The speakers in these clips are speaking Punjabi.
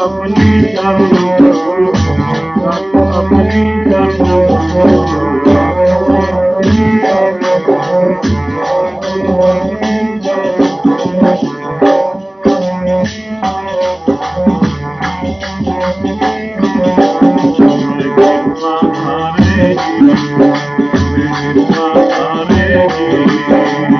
ਆਪੋ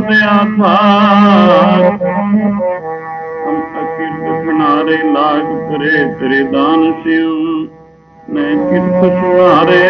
ਪਿਆ ਥਾਰ ਸੰਤ ਕਿਰਤ ਸੁਨਾਰੇ ਲਾਗ ਕਰੇ ਤੇਰੇ ਦਾਨ ਸਿਉ ਮੈਂ ਕਿਰਤ ਸੁਨਾਰੇ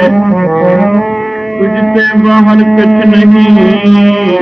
ਤੁਝ ਤੇ ਬਾਹਨ ਕਿਛ ਨਹੀਂ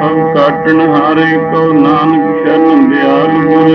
ਹਮ ਕਾਟਣ ਹਾਰੇ ਕੋ ਨਾਨਕ ਸ਼ਰਨ ਦਿਆਲ ਗੁਰ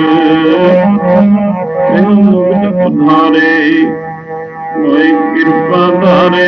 ਮੈਨੂੰ ਮੁਗਤ ਪਧਾਰੇ ਹੋਏ ਕਿਰਪਾ ਧਾਰੇ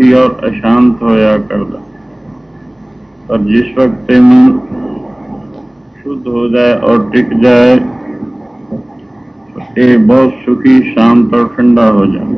ਅਤਿਅੰਤ ਦੁਖੀ ਔਰ ਅਸ਼ਾਂਤ ਹੋਇਆ ਕਰਦਾ ਪਰ ਜਿਸ ਵਕਤ ਤੇ ਮਨ शुद्ध हो जाए और टिक जाए तो ये बहुत सुखी शांत और ठंडा हो जाए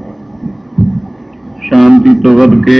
ਸ਼ਾਂਤੀ ਤੋਂ ਵੱਧ ਕੇ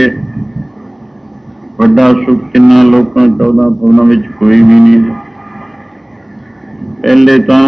ਵੱਡਾ ਸੁੱਖ ਕਿੰਨਾ ਲੋਕਾਂ ਚੌਦਾਂ ਭਵਨਾਂ ਵਿੱਚ ਕੋਈ ਵੀ ਨਹੀਂ ਹੈ ਪਹਿਲੇ ਤਾਂ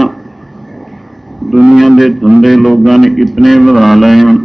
ਦੁਨੀਆ ਦੇ ਧੰਦੇ ਲੋਕਾਂ ਨੇ ਇਤਨੇ ਵਧਾ ਲਏ ਹਨ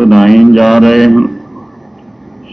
ਵਧਾਈ ਜਾ ਰਹੇ ਹਨ।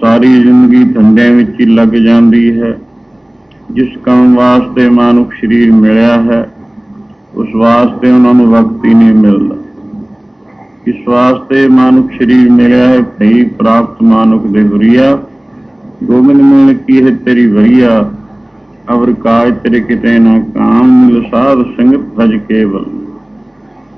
ਸਾਰੀ ਜ਼ਿੰਦਗੀ ਧੰਦਿਆਂ ਵਿੱਚ ਹੀ ਲੱਗ ਜਾਂਦੀ ਹੈ। ਜਿਸ ਕੰਮ ਵਾਸਤੇ ਮਾਨੁਖ ਸਰੀਰ ਮਿਲਿਆ ਹੈ, ਉਸ ਵਾਸਤੇ ਉਹਨਾਂ ਨੂੰ ਵਕਤ ਹੀ ਨਹੀਂ ਮਿਲਦਾ। ਇਸ ਵਾਸਤੇ ਮਾਨੁਖ ਸਰੀਰ ਮਿਲਿਆ ਹੈ, ਭਈ ਪ੍ਰਾਪਤ ਮਾਨੁਖ ਦੇ ਵਰੀਆ, ਗੋਬਿੰਦ ਮਿਲ ਕੀ ਹੈ ਤੇਰੀ ਵਰੀਆ, ਅਵਰ ਕਾਜ ਤੇਰੇ ਕਿਤੇ ਨਾ ਕਾਮ, ਮਿਲ ਸਾਧ ਸੰਗਤ ਭਜ ਕੇਵਲ।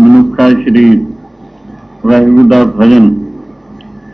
ਮਨੁੱਖਾ ਸਰੀਰ ਵਾਹਿਗੁਰੂ ਦਾ ਭਜਨ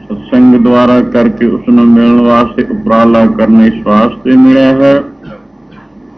ਸਤਸੰਗ ਦੁਆਰਾ ਕਰਕੇ ਉਸ ਨੂੰ ਮਿਲਣ ਵਾਸਤੇ ਉਪਰਾਲਾ ਕਰਨੇ ਇਸ ਵਾਸਤੇ ਮਿਲਿਆ ਹੈ।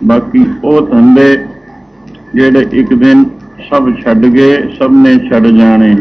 ਬਾਕੀ ਉਹ ਧੰਦੇ ਜਿਹੜੇ ਇੱਕ ਦਿਨ ਸਭ ਛੱਡ ਗਏ, ਸਭ ਨੇ ਛੱਡ ਜਾਣੇ।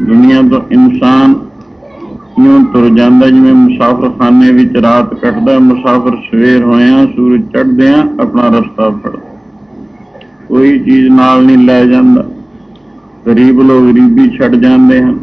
ਦੁਨੀਆ ਤੋਂ ਇਨਸਾਨ ਨੂੰ ਤੁਰ ਜਾਂਦਾ ਜਿਵੇਂ ਮੁਸਾਫ਼ਰ ਖਾਨੇ ਵਿੱਚ ਰਾਤ ਕੱਟਦਾ, ਮੁਸਾਫਰ ਸਵੇਰ ਹੋਇਆ ਸੂਰਜ ਚੜ੍ਹਦਿਆਂ ਆਪਣਾ ਰਸਤਾ ਫੜਦਾ। ਕੋਈ ਚੀਜ਼ ਨਾਲ ਨਹੀਂ ਲੈ ਜਾਂਦਾ। ਗਰੀਬ ਲੋਕ ਗਰੀਬੀ ਛੱਡ ਜਾਂਦੇ ਹਨ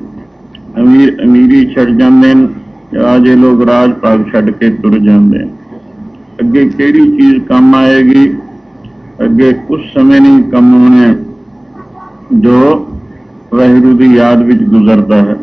ਅਮੀਰ ਅਮੀਰੀ ਛੱਡ ਜਾਂਦੇ ਹਨ ਰਾਜੇ ਲੋਕ ਰਾਜ ਭਾਗ ਛੱਡ ਕੇ ਤੁਰ ਜਾਂਦੇ ਨੇ ਅੱਗੇ ਕਿਹੜੀ ਚੀਜ਼ ਕੰਮ ਆਏਗੀ? ਅੱਗੇ ਉਸ ਸਮੇਂ ਨਹੀਂ ਕੰਮ ਆਉਣਾ ਜੋ ਵਾਹਿਗੁਰੂ ਦੀ ਯਾਦ ਵਿੱਚ ਗੁਜ਼ਰਦਾ ਹੈ।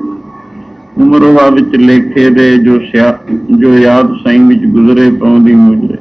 ਉਮਰੋਹਾ ਵਿੱਚ ਲੇਖੇ ਦੇ ਜੋ ਸਿਆ, ਜੋ ਯਾਦ ਸਾਈਂ ਵਿੱਚ ਗੁਜ਼ਰੇ ਪਾਉਂਦੀ ਮੁਜਰੇ।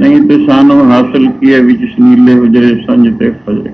ਨਹੀਂ ਤੇ ਸਾਨੂੰ ਹਾਸਲ ਕੀਏ ਵਿੱਚ ਸੁਨੀਲੇ ਹੁਜਰੇ ਸੰਜ ਤੇ ਫਜਰੇ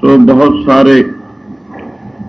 ਸੋ ਬਹੁਤ ਸਾਰੇ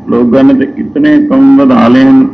ਲੋਕਾਂ ਨੇ ਤੇ ਕਿਤਨੇ ਕੰਮ ਵਧਾ ਲਏ ਹਨ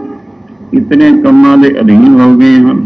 ਕਿਤਨੇ ਕੰਮਾਂ ਦੇ ਅਧੀਨ ਹੋ ਗਏ ਹਨ।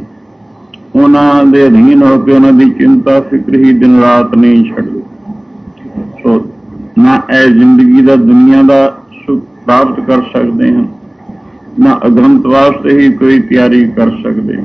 ਉਹਨਾਂ ਦੇ ਅਧੀਨ ਹੋ ਕੇ ਉਹਨਾਂ ਦੀ ਚਿੰਤਾ, ਫਿਕਰ ਹੀ ਦਿਨ ਰਾਤ ਨਹੀਂ ਛੱਡਦੀ। ਸੋ ਨਾ ਇਹ ਜ਼ਿੰਦਗੀ ਦਾ, ਦੁਨੀਆ ਦਾ ਸੁਖ ਪ੍ਰਾਪਤ ਕਰ ਸਕਦੇ ਹਨ, ਨਾ ਅਗੰਤ ਵਾਸਤੇ ਹੀ ਕੋਈ ਤਿਆਰੀ ਕਰ ਸਕਦੇ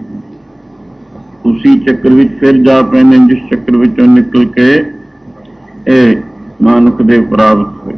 ਉਸੇ ਚੱਕਰ ਵਿੱਚ ਫਿਰ ਜਾ ਪੈਂਦੇ ਜਿਸ ਚੱਕਰ ਵਿੱਚੋਂ ਨਿਕਲ ਕੇ ਇਹ ਮਾਨੁਖ ਦੇ ਪ੍ਰਾਪਤ ਹੋਏ।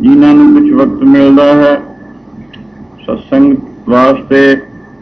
ਜਿਨ੍ਹਾਂ ਨੂੰ ਕੁਝ ਵਕਤ ਮਿਲਦਾ ਹੈ, ਸਤਸੰਗ ਵਾਸਤੇ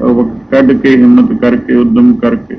ਵਕਤ ਕੱਢ ਕੇ ਹਿੰਮਤ ਕਰਕੇ, ਉਦਮ ਕਰਕੇ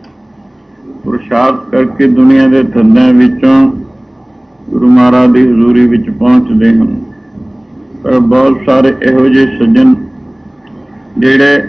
ਪੁਰਸ਼ਾਰਥ ਕਰਕੇ ਦੁਨੀਆ ਦੇ ਧੰਦਿਆਂ ਵਿੱਚੋਂ ਗੁਰੂ ਮਹਾਰਾਜ ਦੀ ਹਜ਼ੂਰੀ ਵਿੱਚ ਪਹੁੰਚਦੇ ਹਨ। ਪਰ ਬਹੁਤ ਸਾਰੇ ਇਹੋ ਜਿਹੇ ਸੱਜਣ ਜਿਹੜੇ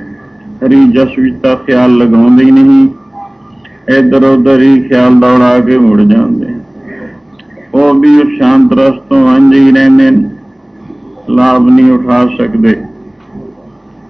ਹਰੀ ਜਸ ਵਿੱਚ ਤਾਂ ਖਿਆਲ ਲਗਾਉਂਦੇ ਹੀ ਨਹੀਂ ਇਧਰ ਉਧਰ ਹੀ ਖਿਆਲ ਦੌੜਾ ਕੇ ਮੁੜ ਜਾਂਦੇ। ਉਹ ਵੀ ਸ਼ਾਂਤ ਰਸ ਤੋਂ ਵਾਂਝੇ ਹੀ ਰਹਿੰਦੇ ਨੇ। ਲਾਭ ਨਹੀਂ ਉਠਾ ਸਕਦੇ।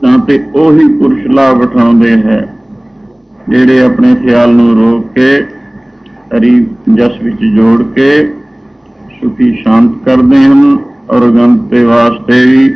ਤਾਂ ਤੇ ਉਹੀ ਪੁਰਸ਼ ਲਾਭ ਉਠਾਉਂਦੇ ਹੈ, ਜਿਹੜੇ ਆਪਣੇ ਖਿਆਲ ਨੂੰ ਰੋਕ ਕੇ, ਹਰੀ ਜਸ ਵਿੱਚ ਜੋੜ ਕੇ ਸੁਖੀ ਸ਼ਾਂਤ ਕਰਦੇ ਹਨ ਔਰ ਗੰਤ ਦੇ ਵਾਸਤੇ ਵੀ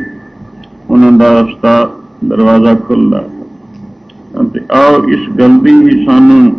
ਉਹਨਾਂ ਦਾ ਰਸਤਾ ਦਰਵਾਜ਼ਾ ਖੁੱਲਦਾ ਹੈ। ਤੇ ਆਓ ਇਸ ਗਲਤੀ ਦੀ ਹੀ ਸਾਨੂੰ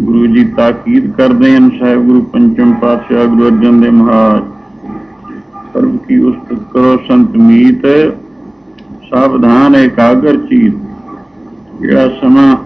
ਗੁਰੂ ਜੀ ਤਾਕੀਦ ਕਰਦੇ ਹਨ, ਸਾਹਿਬ ਗੁਰੂ ਪੰਚਮ ਪਾਤਸ਼ਾਹ ਗੁਰੂ ਅਰਜਨ ਦੇਵ ਮਹਾਰਾਜ। ਸਰਬ ਕੀ ਉਸਤਤ ਕਰੋ ਸੰਤ ਮੀਤ? ਸਾਵਧਾਨ, ਇਕਾਗਰ ਚੀਤ। ਜਿਹੜਾ ਸਮਾਂ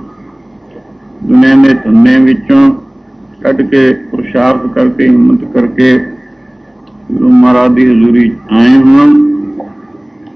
ਦੁਨੀਆਂ ਦੇ ਧੰਨੇ ਵਿੱਚੋਂ ਕੱਢ ਕੇ ਪੁਰਸ਼ਾਰਥ ਕਰਕੇ, ਹਿੰਮਤ ਕਰਕੇ ਗੁਰੂ ਮਹਾਰਾਜ ਦੀ ਹਜ਼ੂਰੀ ਆਏ ਹਾਂ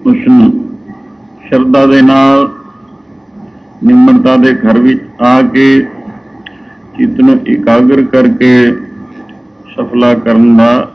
ਉਸ ਨੂੰ ਸ਼ਰਧਾ ਦੇ ਨਾਲ, ਨਿਮਰਤਾ ਦੇ ਘਰ ਵਿੱਚ ਆ ਕੇ ਚਿੱਤ ਨੂੰ ਇਕਾਗਰ ਕਰਕੇ ਸਫਲਾ ਕਰਨ ਦਾ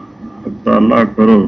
ਉਪਰਾਲਾ ਕਰੋ।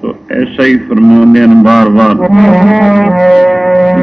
ਸੋ ਐਸਾ ਹੀ ਫਰਮਾਉਂਦੇ ਹਨ ਬਾਰ-ਬਾਰ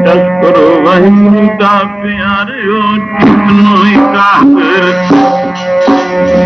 ਦਸ ਕਰੋ, ਵਾਹਿਗੁਰੂ ਦਾ ਪਿਆਰਿਓ, ਚਿੱਤ ਨੂੰ ਇਕਾਗਰ।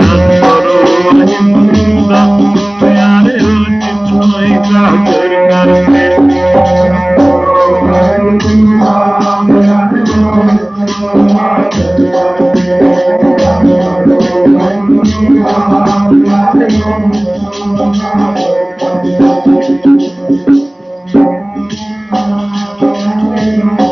ਦਸ ਕਰੋ, ਵਾਹਿਗੁਰੂ ਦਾ ਪਿਆਰਿਓ, ਚਿੱਤ ਨੂੰ ਇਕਾਗਰ ਕਰਕੇ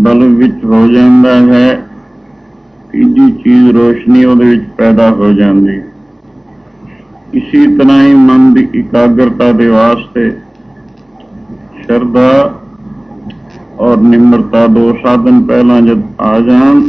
ਬਲਬ ਵਿੱਚ ਹੋ ਜਾਂਦਾ ਹੈ, ਤੀਜੀ ਚੀਜ਼ ਰੋਸ਼ਨੀ ਉਹਦੇ ਵਿੱਚ ਪੈਦਾ ਹੋ ਜਾਂਦੀ। ਇਸੇ ਤਰ੍ਹਾਂ ਹੀ ਮਨ ਦੀ ਇਕਾਗਰਤਾ ਦੇ ਵਾਸਤੇ ਸ਼ਰਧਾ ਔਰ ਨਿਮਰਤਾ ਦੋ ਸਾਧਨ ਪਹਿਲਾਂ ਜਦ ਆ ਜਾਣ,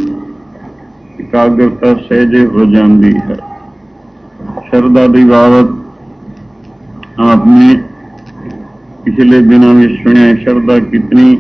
ਇਕਾਗਰਤਾ ਸਹਿਜੇ ਹੋ ਜਾਂਦੀ ਹੈ। ਸ਼ਰਧਾ ਦੀ ਬਾਬਤ ਆਪਨੇ ਪਿਛਲੇ ਦਿਨਾਂ ਵਿੱਚ ਸੁਣਿਆ ਸ਼ਰਧਾ ਕਿਤਨੀ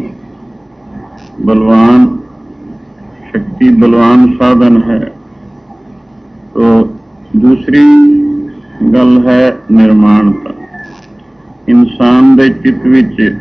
ਬਲਵਾਨ, ਸ਼ਕਤੀ ਬਲਵਾਨ ਸਾਧਨ ਹੈ। ਤੋ ਦੂਸਰੀ ਗੱਲ ਹੈ ਨਿਰਮਾਣਤਾ। ਇਨਸਾਨ ਦੇ ਚਿੱਤ ਵਿੱਚ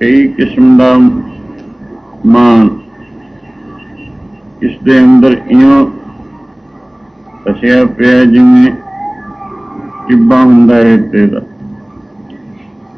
ਕਈ ਕਿਸਮ ਦਾ ਮਾਨ ਇਸ ਦੇ ਅੰਦਰ ਇਉਂ ਫਸਿਆ ਪਿਆ ਜਿਵੇਂ ਟਿੱਬਾ ਹੁੰਦਾ ਹੈ ਰੇਤੇ ਦਾ।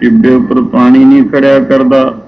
ਟਿੱਬੇ ਉੱਪਰ ਪਾਣੀ ਨਹੀਂ ਖੜਿਆ ਕਰਦਾ।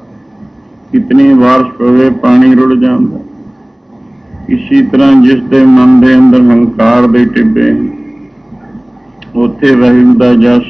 ਕਿਤਨੀ ਬਾਰਿਸ਼ ਪਵੇ ਪਾਣੀ ਰੁੜ ਜਾਂਦਾ। ਇਸੇ ਤਰ੍ਹਾਂ ਜਿਸ ਦੇ ਮਨ ਦੇ ਅੰਦਰ ਹੰਕਾਰ ਦੇ ਟਿੱਬੇ ਹਨ, ਉੱਥੇ ਵਾਹਿਗੁਰੂ ਦਾ ਜਸ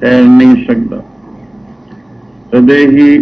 ਕਹਿ ਨਹੀਂ ਸਕਦਾ। ਤਦੇ ਹੀ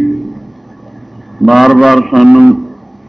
ਬਾਰ-ਬਾਰ ਸਾਨੂੰ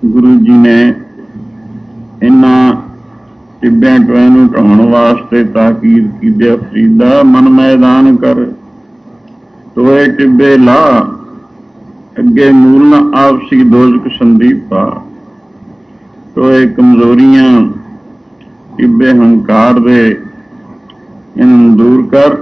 ਗੁਰੂ ਜੀ ਨੇ ਇਹਨਾਂ ਟਿੱਬਿਆਂ ਟੋਇਆਂ ਨੂੰ ਢਾਉਣ ਵਾਸਤੇ ਤਾਕੀਦ ਕੀਤੀ ਫਰੀਦਾ ਮਨ ਮੈਦਾਨ ਕਰ ਟੋਏ ਟਿੱਬੇ ਲਾ। ਅੱਗੇ ਮੂਲ ਨਾ ਆਪਸੀ ਦੋਜਕ ਸੰਦੀਪਾ ਟੋਏ ਕਮਜ਼ੋਰੀਆਂ ਟਿੱਬੇ ਹੰਕਾਰ ਦੇ ਇਹਨੂੰ ਦੂਰ ਕਰ,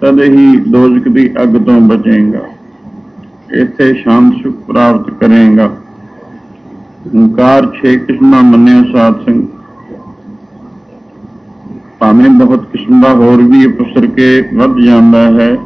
ਤਦ ਹੀ ਦੋਜਕ ਦੀ ਅੱਗ ਤੋਂ ਬਚੇਗਾ। ਇੱਥੇ ਸ਼ਾਂਤ ਸੁਖ ਪ੍ਰਾਪਤ ਕਰੇਗਾ। ਹੰਕਾਰ ਛੇ ਕਿਸਮਾਂ ਮੰਨਿਆ ਸਾਧ ਸਿੰਘ ਭਾਵੇਂ ਬਹੁਤ ਕਿਸਮ ਦਾ ਹੋਰ ਵੀ ਉਪਸਰ ਕੇ ਵੱਧ ਜਾਂਦਾ ਹੈ।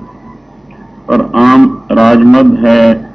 ਪਰ ਆਮ ਰਾਜਮਦ ਹੈ,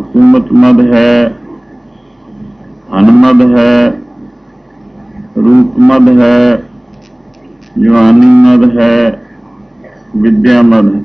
ਹਕੂਮਤ ਮਦ ਹੈ ਹਨਮਦ ਹੈ, ਰੂਪ ਮਦ ਹੈ, ਜਵਾਨੀ ਮਦ ਹੈ, ਵਿਦਿਆ ਮਦ ਹੈ।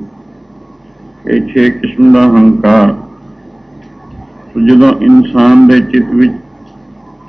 ਇਹ ਛੇ ਕਿਸਮ ਦਾ ਹੰਕਾਰ। ਜਦੋਂ ਇਨਸਾਨ ਦੇ ਚਿੱਤ ਵਿੱਚ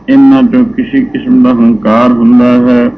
ਇਹਨਾਂ ਤੋਂ ਕਿਸੇ ਕਿਸਮ ਦਾ ਹੰਕਾਰ ਹੁੰਦਾ ਹੈ,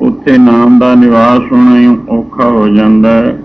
ਉੱਥੇ ਨਾਮ ਦਾ ਨਿਵਾਸ ਹੋਣਾ ਹੀ ਔਖਾ ਹੋ ਜਾਂਦਾ ਹੈ।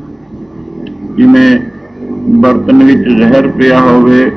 ਜਿਵੇਂ ਬਰਤਨ ਵਿੱਚ ਜ਼ਹਿਰ ਪਿਆ ਹੋਵੇ,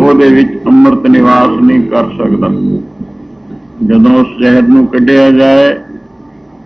ਉਹਦੇ ਵਿੱਚ ਅੰਮ੍ਰਿਤ ਨਿਵਾਸ ਨਹੀਂ ਕਰ ਸਕਦਾ। ਜਦੋਂ ਉਸ ਜ਼ਹਿਰ ਨੂੰ ਕੱਢਿਆ ਜਾਏ,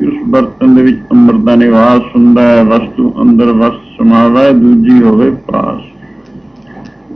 ਉਸ ਬਰਤਨ ਦੇ ਵਿੱਚ ਅੰਮ੍ਰਿਤ ਦਾ ਨਿਵਾਸ ਹੁੰਦਾ ਹੈ, ਵਸਤੂ ਅੰਦਰ ਵਸ ਸਮਾਵੇ, ਦੂਜੀ ਹੋਵੇ ਪ੍ਰਾਸ।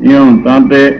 ਇਉਂ ਤਾਂ ਤੇ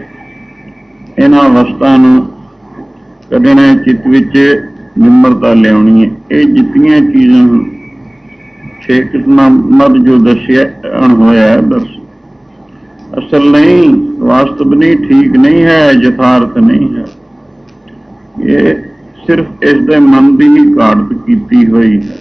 ਇਹਨਾਂ ਵਸਤਾਂ ਨੂੰ ਕੱਢਣਾ, ਚਿੱਤ ਵਿੱਚ ਨਿਮਰਤਾ ਲਿਆਉਣੀ ਹੈ। ਇਹ ਜਿਤਨੀਆਂ ਚੀਜ਼ਾਂ ਹਨ ਛੇ ਕਿਸਮਾਂ ਮਦ ਜੋ ਦੱਸਿਆ ਅਣ ਹੋਇਆ ਹੈ ਬਸ ਅਸਲ ਨਹੀਂ ਵਾਸਤਵ ਨਹੀਂ ਠੀਕ ਨਹੀਂ ਹੈ ਯਥਾਰਥ ਨਹੀਂ ਹੈ ਇਹ ਸਿਰਫ ਇਸ ਦੇ ਮਨ ਦੀ ਹੀ ਘਾੜਤ ਕੀਤੀ ਹੋਈ ਹੈ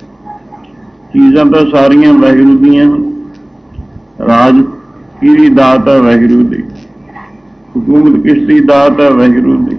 ਚੀਜ਼ਾਂ ਤਾਂ ਸਾਰੀਆਂ ਵਾਹਿਗੁਰੂ ਦੀਆਂ ਹਨ ਰਾਜ ਕਿਹਦੀ ਦਾਤ ਹੈ ਵਾਹਿਗੁਰੂ ਦੀ ਹਕੂਮਤ ਕਿਸ ਦੀ ਦਾਤ ਹੈ ਵਾਹਿਗੁਰੂ ਦੀ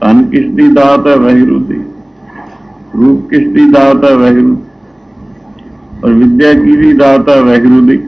ਧਨ ਕਿਸ ਦੀ ਦਾਤ ਹੈ ਵਾਹਿਗੁਰੂ ਦੀ ਰੂਪ ਕਿਸ ਦੀ ਦਾਤ ਹੈ ਵਾਹਿਗੁਰੂ ਔਰ ਵਿਦਿਆ ਦੀ ਦਾਤ ਹੈ ਵਾਹਿਗੁਰੂ ਦੀ,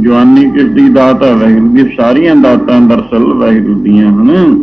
ਜਵਾਨੀ ਕਿਸ ਦੀ ਦਾਤ ਹੈ ਵਾਹਿਗੁਰੂ ਦੀ, ਸਾਰੀਆਂ ਦਾਤਾਂ ਦਰਸਲ ਵਾਹਿਗੁਰੂ ਦੀਆਂ ਹਨ।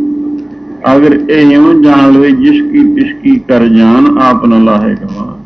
ਅਗਰ ਇਹ ਇਉਂ ਜਾਣ ਲਵੇ, ਜਿਸ ਕੀ ਤਿਸ ਕੀ ਕਰ ਜਾਣ, ਆਪ ਨ ਲਾਹੇ ਗਵਾ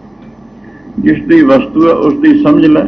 ਜਿਸ ਦੀ ਵਸਤੂ ਹੈ, ਉਸ ਦੀ ਸਮਝ ਲੈ।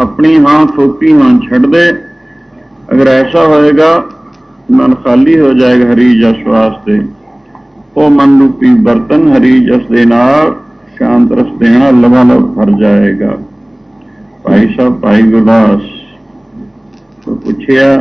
ਆਪਣੀ ਹਾਂ ਥੋਪੀ ਹਾਂ ਛੱਡ ਦੇ। ਅਗਰ ਐਸਾ ਹੋਏਗਾ, ਮਨ ਖਾਲੀ ਹੋ ਜਾਏਗਾ ਹਰੀ ਜਸ ਵਾਸਤੇ ਉਹ ਮਨ ਰੂਪੀ ਬਰਤਨ ਹਰੀ ਜਸ ਦੇ ਨਾਲ ਸ਼ਾਂਤ ਰਸ ਦੇਣਾ, ਲਵਾ ਲਵ ਭਰ ਭਾਈ ਸਾਹਿਬ, ਭਾਈ ਗੁਰਦਾਸ ਤੋਂ ਪੁੱਛਿਆ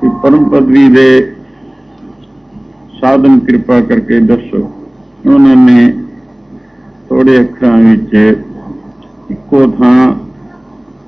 ਕਿ ਪਰਮ ਪਦਵੀ ਦੇ ਸਾਧਨ ਕਿਰਪਾ ਕਰਕੇ ਦੱਸੋ। ਉਹਨਾਂ ਨੇ ਥੋੜੇ ਅੱਖਰਾਂ ਵਿੱਚ ਇੱਕੋ ਥਾਂ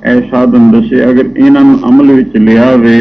ਇਹ ਸਾਧਨ ਦੱਸੇ ਅਗਰ ਇਹਨਾਂ ਨੂੰ ਅਮਲ ਵਿੱਚ ਲਿਆਵੇ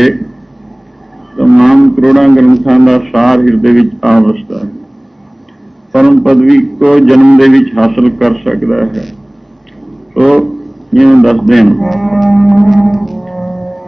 ਨਾਮ ਕਰੋੜਾਂ ਗ੍ਰੰਥਾਂ ਦਾ ਸਾਰ ਹਿਰਦੇ ਵਿੱਚ ਆ ਵਸਦਾ ਹੈ। ਪਰਮ ਪਦਵੀ ਕੋ ਜਨਮ ਦੇ ਵਿੱਚ ਹਾਸਲ ਕਰ ਸਕਦਾ ਹੈ। ਸੋ ਇਹ ਦੱਸਦੇ ਹਾਂ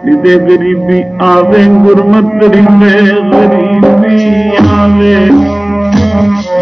ਇਹਦੇ ਗਰੀਬੀ ਆਵੇ, ਗੁਰਮਤ ਰਿੰਦੇ ਗਰੀਬੀ ਆਵੇ।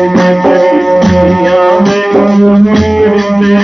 ਇਹਦੇ ਆਵੇ, ਗੁਰਮਤ ਰਿੰਦੇ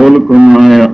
ਤਿਸ ਕਮਾਇਆ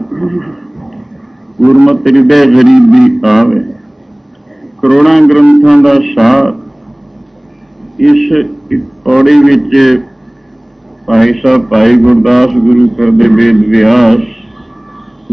ਗੁਰਮਤਿ ਹਿਰਦੇ ਗਰੀਬੀ ਆਵੇ। ਕਰੋੜਾਂ ਗ੍ਰੰਥਾਂ ਦਾ ਸਾਰ। ਇਸ ਇੱਕ ਵਿੱਚ ਭਾਈ ਸਾਹਿਬ, ਭਾਈ ਗੁਰਦਾਸ ਗੁਰੂ ਕਰਦੇ ਵੇਦ ਵਿਆਸ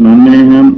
ਨਾਨੇ ਹਨ।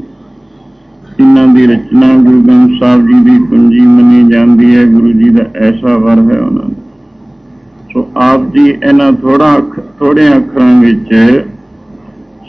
ਇਹਨਾਂ ਦੀ ਰਚਨਾ ਗੁਰੂ ਗ੍ਰੰਥ ਸਾਹਿਬ ਜੀ ਦੀ ਪੂੰਜੀ ਮੰਨੀ ਜਾਂਦੀ ਹੈ। ਗੁਰੂ ਜੀ ਦਾ ਐਸਾ ਵਰ ਹੈ ਉਹਨਾਂ ਨੂੰ ਸੋ ਆਪ ਜੀ ਇਹਨਾਂ ਥੋੜਾ ਥੋੜੇ ਅੱਖਰਾਂ ਵਿੱਚ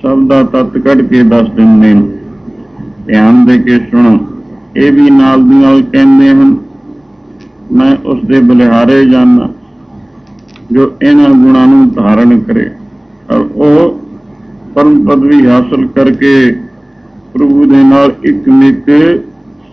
ਸਭ ਦਾ ਤਤ ਕੱਢ ਕੇ ਦੱਸ ਦਿੰਦੇ ਨੇ। ਧਿਆਨ ਦੇ ਕੇ ਸੁਣੋ, ਇਹ ਵੀ ਨਾਲ ਦੀ ਨਾਲ ਕਹਿੰਦੇ ਹਨ, ਮੈਂ ਉਸ ਦੇ ਬਲਿਹਾਰੇ ਜਾਣਾ ਜੋ ਇਹਨਾਂ ਗੁਣਾਂ ਨੂੰ ਧਾਰਨ ਕਰੇ। ਔਰ ਉਹ ਪਰਮ ਪਦਵੀ ਹਾਸਲ ਕਰਕੇ ਪ੍ਰਭੂ ਦੇ ਨਾਲ ਇੱਕ ਮਿਕ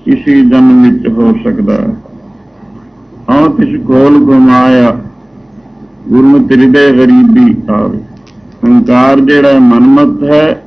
ਕਿਸੇ ਜਨਮ ਵਿੱਚ ਹੋ ਸਕਦਾ ਹੈ। ਹਾਂ, ਤਿਸ ਕੋਲ ਗੁਮਾਇਆ ਗੁਰਮਤਿ ਹਿਰਦੇ ਗਰੀਬੀ ਆਵੇ। ਹੰਕਾਰ ਜਿਹੜਾ ਮਨਮਤ ਹੈ,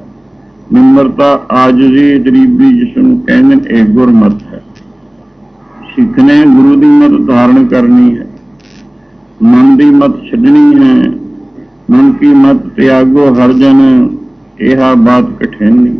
ਨਿਮਰਤਾ ਆਜਜ਼ੀ ਗਰੀਬੀ ਜਿਸ ਨੂੰ ਕਹਿੰਦੇ ਨੇ, ਇਹ ਗੁਰਮਤ ਹੈ। ਸਿੱਖ ਨੇ ਗੁਰੂ ਦੀ ਮਤ ਧਾਰਨ ਕਰਨੀ ਹੈ। ਮਨ ਦੀ ਮਤ ਛੱਡਣੀ ਹੈ। ਮਨ ਕੀ ਮਤ ਤਿਆਗੋ ਹਰ ਜਨ, ਇਹਾ ਬਾਤ ਕਠਿਨੀ।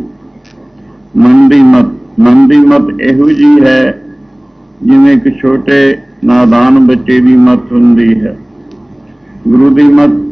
ਮਨ ਦੀ ਮਤ, ਮਨ ਦੀ ਮਤ ਇਹੋ ਜੀ ਹੈ, ਜਿਵੇਂ ਇੱਕ ਛੋਟੇ ਨਾਦਾਨ ਬੱਚੇ ਦੀ ਮਤ ਹੁੰਦੀ ਹੈ। ਗੁਰੂ ਦੀ ਮਤ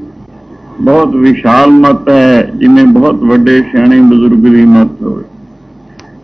ਬਹੁਤ ਵਿਸ਼ਾਲ ਮਤ ਹੈ, ਜਿਵੇਂ ਬਹੁਤ ਵੱਡੇ ਸਿਆਣੇ ਬਜ਼ੁਰਗ ਦੀ ਮਤ ਹੋਵੇ।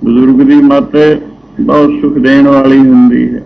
ਬਜ਼ੁਰਗ ਦੀ ਮਤ ਬਹੁਤ ਸੁਖ ਦੇਣ ਵਾਲੀ ਹੁੰਦੀ ਹੈ।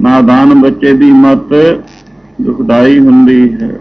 ਨਾਦਾਨ ਬੱਚੇ ਦੀ ਮਤ ਦੁਖਦਾਈ ਹੁੰਦੀ ਹੈ।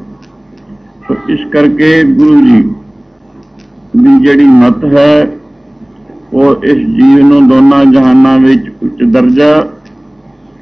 ਸੋ ਇਸ ਕਰਕੇ ਗੁਰੂ ਜੀ ਦੀ ਜਿਹੜੀ ਮਤ ਹੈ, ਉਹ ਇਸ ਜੀਵ ਨੂੰ ਦੋਨਾਂ ਜਹਾਨਾਂ ਵਿੱਚ ਉੱਚ ਦਰਜਾ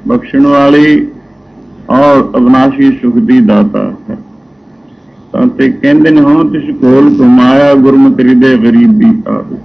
ਬਖਸ਼ਣ ਵਾਲੀ ਔਰ ਅਬਨਾਸ਼ੀ ਸੁਖ ਦੀ ਦਾਤਾ ਹੈ। ਤਾਂ ਤੇ ਕਹਿੰਦੇ ਨੇ, ਹਾਂ, ਤਿਸ ਕੋਲ ਕਮਾਇਆ ਗੁਰਮਤਿ ਹਿਰਦੇ ਗਰੀਬੀ ਆਵੇ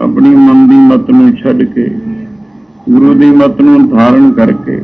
ਆਪਣੀ ਮਨ ਦੀ ਮਤ ਨੂੰ ਛੱਡ ਕੇ, ਗੁਰੂ ਦੀ ਮਤ ਨੂੰ ਧਾਰਨ ਕਰਕੇ,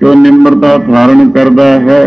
ਜੋ ਨਿਮਰਤਾ ਧਾਰਨ ਕਰਦਾ ਹੈ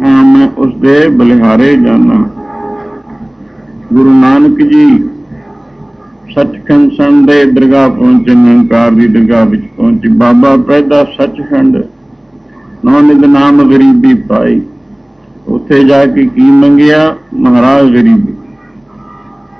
ਹਾਂ ਮੈਂ ਉਸ ਦੇ ਬਲਿਹਾਰੇ ਜਾਣਾ ਗੁਰੂ ਨਾਨਕ ਜੀ ਸੱਚਖੰਡ ਸੰਤ ਦੇ ਦਰਗਾਹ ਪਹੁੰਚੇ ਨਿਰੰਕਾਰ ਦੀ ਦਰਗਾਹ ਵਿੱਚ ਪਹੁੰਚੇ। ਬਾਬਾ ਪੈਦਾ ਸੱਚਖੰਡ, ਨਾਨਕ ਨਾਮ ਗਰੀਬੀ ਪਾਈ। ਉੱਥੇ ਜਾ ਕੇ ਕੀ ਮੰਗਿਆ? ਮਹਾਰਾਜ ਗਰੀਬੀ।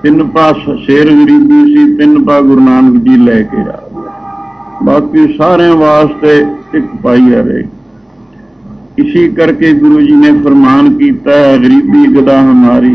ਤਿੰਨ ਪਾਸ ਸ਼ੇਰ ਗਰੀਬੀ ਸੀ, ਤਿੰਨ ਪਾ ਗੁਰੂ ਨਾਨਕ ਜੀ ਲੈ ਕੇ ਆ ਬਾਕੀ ਸਾਰਿਆਂ ਵਾਸਤੇ ਇੱਕ ਪਾਈ ਰਹੇ। ਇਸੀ ਕਰਕੇ ਗੁਰੂ ਜੀ ਨੇ ਫਰਮਾਨ ਕੀਤਾ, ਗਰੀਬੀ ਗਦਾ ਹਮਾਰੀ।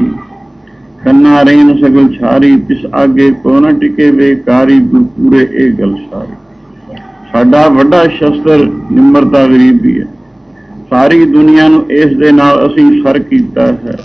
ਕੰਨਾ ਰੇਨ ਸਗਲ ਛਾਰੀ, ਤਿਸ ਆਗੇ ਕੋ ਨਾ ਟਿਕੇ ਵੇਕਾਰੀ ਗੁਰ ਪੂਰੇ ਇਹ ਗਲ ਸਾਰੀ। ਸਾਡਾ ਵੱਡਾ ਸ਼ਸਤਰ ਨਿਮਰਤਾ ਗਰੀਬੀ ਹੈ। ਸਾਰੀ ਦੁਨੀਆ ਨੂੰ ਇਸ ਦੇ ਨਾਲ ਅਸੀਂ ਸਰ ਕੀਤਾ ਹੈ।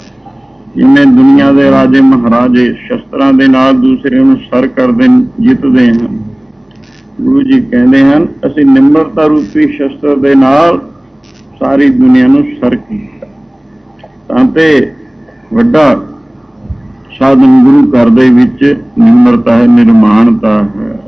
ਜਿਵੇਂ ਦੁਨੀਆ ਦੇ ਰਾਜੇ ਮਹਾਰਾਜੇ ਸ਼ਸਤਰਾਂ ਦੇ ਨਾਲ ਦੂਸਰੇ ਨੂੰ ਸਰ ਕਰਦੇ, ਜਿੱਤਦੇ ਹਨ। ਗੁਰੂ ਜੀ ਕਹਿੰਦੇ ਹਨ, ਅਸੀਂ ਨਿਮਰਤਾ ਰੂਪੀ ਸ਼ਸਤਰ ਦੇ ਨਾਲ ਸਾਰੀ ਦੁਨੀਆ ਨੂੰ ਸਰ ਕੀਤਾ। ਤਾਂ ਤੇ ਵੱਡਾ ਸਾਧਨ ਗੁਰੂ ਘਰ ਦੇ ਵਿੱਚ ਨਿਮਰਤਾ ਹੈ, ਨਿਰਮਾਣਤਾ ਹੈ।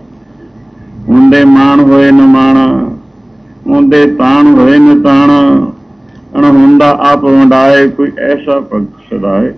ਹੁੰਦੇ ਮਾਣ ਹੋਏ ਨ ਮਾਣਾ ਤਾਣ ਹੋਏ ਨੇ ਤਾਣ ਅਣ ਹੁੰਦਾ ਆਪ ਵੰਡਾਏ, ਕੋਈ ਐਸਾ ਭਗਤ ਸਦਾਏ।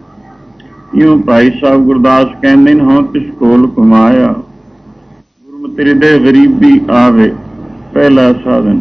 ਇਉਂ ਭਾਈ ਸਾਹਿਬ ਗੁਰਦਾਸ ਕਹਿੰਦੇ ਨੇ, ਹਾਂ ਤਿਸ ਕੋਲ ਕਮਾਇਆ ਗੁਰਮਤਿ ਦੇ ਗਰੀਬੀ ਆਵੇ, ਪਹਿਲਾ ਸਾਧਨ।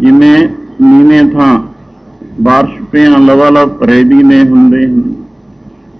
ਜਿਵੇਂ ਨੀਵੇਂ ਥਾਂ, ਬਾਰਿਸ਼ ਪਿਆ ਲਵਾ ਲਵ ਨੇ ਹੁੰਦੇ ਹਨ।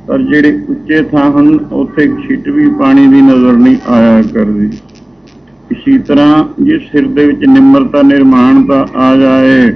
ਪਰ ਜਿਹੜੇ ਉੱਚੇ ਥਾਂ ਹਨ, ਉੱਥੇ ਛਿੱਟ ਵੀ ਪਾਣੀ ਦੀ ਨਜ਼ਰ ਨਹੀਂ ਆਇਆ ਕਰਦੀ। ਇਸੇ ਤਰ੍ਹਾਂ ਜੇ ਸਿਰ ਦੇ ਵਿੱਚ ਨਿਮਰਤਾ, ਨਿਰਮਾਣਤਾ ਆ ਜਾਏ,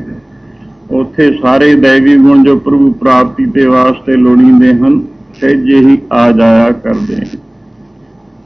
ਉੱਥੇ ਸਾਰੇ ਦੇਵੀ ਗੁਣ ਜੋ ਪ੍ਰਭੂ ਪ੍ਰਾਪਤੀ ਦੇ ਵਾਸਤੇ ਲੋੜੀਂਦੇ ਹਨ, ਸਹਿਜੇ ਹੀ ਆ ਜਾਇਆ ਕਰਦੇ ਹਨ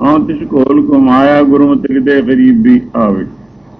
ਹਾਂ, ਤਿਸ ਕੋਲ ਕਮਾਇਆ ਗੁਰਮਤਿ ਦੇ ਗਰੀਬੀ ਆਵੇ,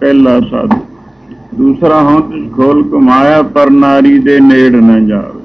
ਪਹਿਲਾ ਸਾਧੂ। ਦੂਸਰਾ, ਹਾਂ, ਤਿਸ ਕੋਲ ਕਮਾਇਆ ਪਰ ਨਾਰੀ ਦੇ ਨੇੜ ਨਾ ਜਾਵੇ।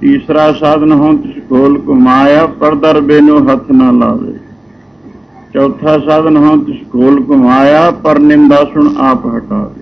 ਤੀਸਰਾ ਸਾਧਨ, ਹਾਂ, ਤਿਸ ਕੋਲ ਕਮਾਇਆ ਪਰ ਦਰਬੇ ਨੂੰ ਹੱਥ ਨਾ ਲਾਵੇ। ਚੌਥਾ ਸਾਧਨ ਹਾਂ, ਤਿਸ ਕੋਲ ਕਮਾਇਆ ਪਰ ਨਿੰਦਾ ਸੁਣ ਆਪ ਹਟਾਵੇ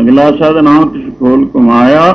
ਅਗਲਾ ਸਾਧਨ ਹਾਂ, ਤਿਸ ਕੋਲ ਕਮਾਇਆ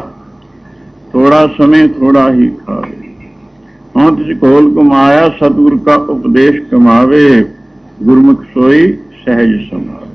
ਥੋੜਾ ਸਮੇਂ ਥੋੜਾ ਹੀ ਖਾਵੇ ਹਾਂ, ਤਿਸ ਕੋਲ ਕਮਾਇਆ ਸਤਿਗੁਰ ਕਾ ਉਪਦੇਸ਼ ਕਮਾਵੇ, ਗੁਰਮੁਖ ਸੋਈ ਸਹਿਜ ਸਮਾਵੇ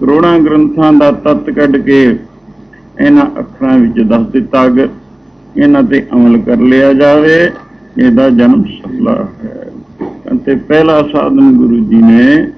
ਕਰੋੜਾਂ ਗ੍ਰੰਥਾਂ ਦਾ ਤਤ ਕੱਢ ਕੇ ਇਹਨਾਂ ਅੱਖਰਾਂ ਵਿੱਚ ਦੱਸ ਦਿੱਤਾ ਇਹਨਾਂ ਤੇ ਅਮਲ ਕਰ ਲਿਆ ਜਾਵੇ, ਇਹਦਾ ਜਨਮ ਸੱਲਾ ਹੈ। ਅਤੇ ਪਹਿਲਾ ਸਾਧਨ ਗੁਰੂ ਜੀ ਨੇ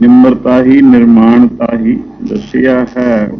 ਨਿਮਰਤਾ ਹੀ, ਨਿਰਮਾਣਤਾ ਹੀ ਦੱਸਿਆ ਹੈ।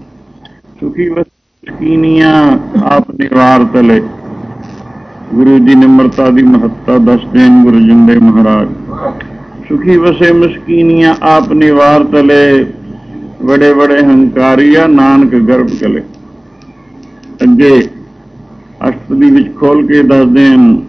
ਸੁਖੀ ਵਸਕੀਨੀਆਂ ਆਪ ਨਿਵਾਰ ਤਲੇ। ਗੁਰੂ ਜੀ ਨਿਮਰਤਾ ਦੀ ਮਹੱਤਤਾ ਦੱਸਦੇ ਹਨ ਗੁਰੂ ਜਿੰਦੇ ਮਹਾਰਾਜ। ਸੁਖੀ ਵਸੇ ਮਸਕੀਨੀਆਂ ਆਪ ਨਿਵਾਰ ਤਲੇ। ਬੜੇ ਬੜੇ ਹੰਕਾਰੀਆ ਨਾਨਕ ਗਰਭ ਕਲੇ ਅੱਗੇ ਅਸ਼ਟਪਦੀ ਵਿੱਚ ਖੋਲ ਕੇ ਦੱਸਦੇ ਹਨ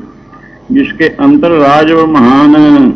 ਜਿਸਕੇ ਅੰਤਰ ਰਾਜ ਵ ਮਹਾਨ,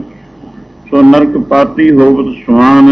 ਸੋ ਨਰਕ ਪਾਤੀ ਹੋਵਤ ਸੁਆਨ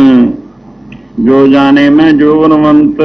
ਜੋ ਜਾਣੇ ਮੈਂ ਜੋਵਨਵੰਤ,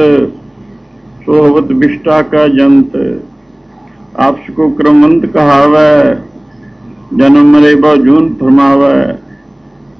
ਸੋ ਹੋਵਤ ਵਿਸ਼ਟਾ ਕਾ ਜੰਤ। ਆਪਸ ਕੋ ਕ੍ਰਮਵੰਤ ਕਹਾਵੈ, ਜਨਮ ਮਰੇ ਬਾ ਜੂਨ ਫਰਮਾਵੈ।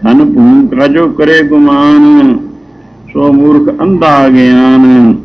ਧਨ ਭੂਮ ਕਾਜੋ ਕਰੇ ਗੁਮਾਨ, ਸੋ ਮੂਰਖ ਅੰਧਾ ਗਿਆਨ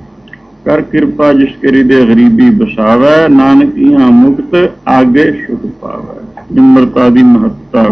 ਕਰ ਕਿਰਪਾ ਜਿਸ ਕਰੀ ਦੇ ਗਰੀਬੀ ਬਸਾਵੈ ਨਾਨਕੀਆਂ ਮੁਕਤ ਆਗੇ ਸੁਖ ਪਾਵੈ। ਨਿਮਰਤਾ ਦੀ ਮਹੱਤਤਾ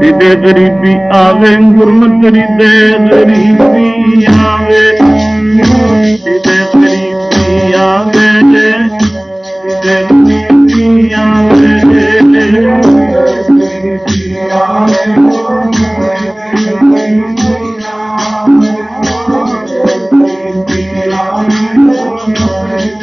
ਰਿਦੇ ਗਰੀਬੀ ਆਵੇ ਗੁਰਮਤਿ ਰਿਦੇ ਗਰੀਬੀ ਆਵੇ। ਰਿਦੇ ਗਰੀਬੀ ਆਵੇ ਰਿਦੇ ਗਰੀਬੀ ਆਵੇ।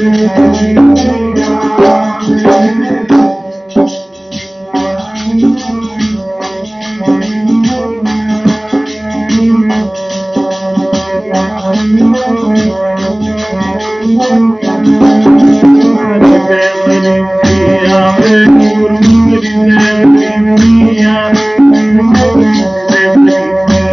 ਇੱਕ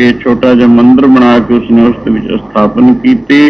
ਕੇ ਛੋਟਾ ਜਿਹਾ ਮੰਦਿਰ ਬਣਾ ਕੇ ਉਸਨੇ ਉਸ ਦੇ ਵਿੱਚ ਸਥਾਪਨ ਕੀਤੀ।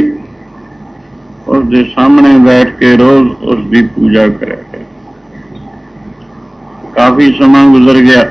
ਉਸ ਦੇ ਸਾਹਮਣੇ ਬੈਠ ਕੇ ਰੋਜ਼ ਉਸ ਦੀ ਪੂਜਾ ਕਰਿਆ ਕਾਫੀ ਸਮਾਂ ਗੁਜ਼ਰ ਗਿਆ।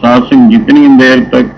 ਸਾਧ ਸਿੰਘ ਜਿਤਨੀ ਦੇਰ ਤੱਕ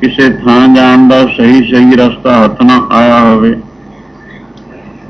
ਕਿਸੇ ਥਾਂ ਜਾਣ ਦਾ ਸਹੀ ਸਹੀ ਰਸਤਾ ਹੱਥ ਨਾ ਆਇਆ ਹੋਵੇ,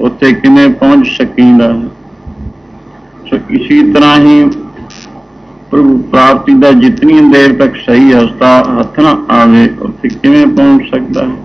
ਉੱਥੇ ਕਿਵੇਂ ਪਹੁੰਚ ਸਕੀਂਦਾ? ਸੋ ਇਸੇ ਤਰ੍ਹਾਂ ਹੀ ਪ੍ਰਭੂ ਪ੍ਰਾਪਤੀ ਦਾ ਜਿਤਨੀ ਦੇਰ ਤੱਕ ਸਹੀ ਹਸਤਾ ਹੱਥ ਨਾ ਆਵੇ, ਉੱਥੇ ਕਿਵੇਂ ਪਹੁੰਚ ਸਕਦਾ ਹੈ?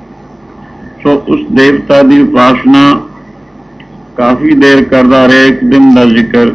ਸੋ ਉਸ ਦੇਵਤਾ ਦੀ ਉਪਾਸਨਾ ਕਾਫੀ ਦੇਰ ਕਰਦਾ ਰਿਹਾ, ਇੱਕ ਦਿਨ ਦਾ ਜ਼ਿਕਰ।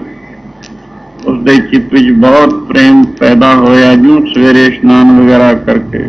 ਉਸ ਦੇ ਚਿੱਤ ਵਿੱਚ ਬਹੁਤ ਪ੍ਰੇਮ ਪੈਦਾ ਹੋਇਆ, ਜਿਉਂ ਸਵੇਰੇ ਇਸ਼ਨਾਨ ਵਗੈਰਾ ਕਰਕੇ।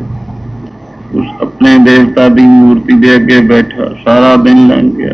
ਉਸ ਆਪਣੇ ਦੇਵਤਾ ਦੀ ਮੂਰਤੀ ਦੇ ਅੱਗੇ ਬੈਠਾ, ਸਾਰਾ ਦਿਨ ਲੰਘ ਗਿਆ।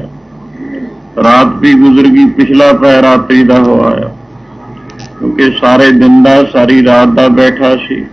ਰਾਤ ਵੀ ਗੁਜ਼ਰ ਗਈ, ਪਿਛਲਾ ਪੈ ਰਾਤਰੀ ਦਾ ਹੋ ਆਇਆ। ਕਿਉਂਕਿ ਸਾਰੇ ਦਿਨ ਦਾ ਸਾਰੀ ਰਾਤ ਦਾ ਬੈਠਾ ਸੀ।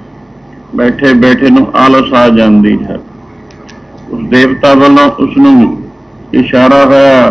ਬੈਠੇ ਬੈਠੇ ਨੂੰ ਆਲਸ ਆ ਜਾਂਦੀ ਹੈ। ਉਸ ਦੇਵਤਾ ਵੱਲੋਂ ਉਸ ਨੂੰ ਇਸ਼ਾਰਾ ਹੋਇਆ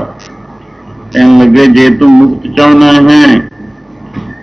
ਕਹਿਣ ਲੱਗੇ ਜੇ ਤੂੰ ਮੁਕਤ ਚਾਹਨਾ ਹੈ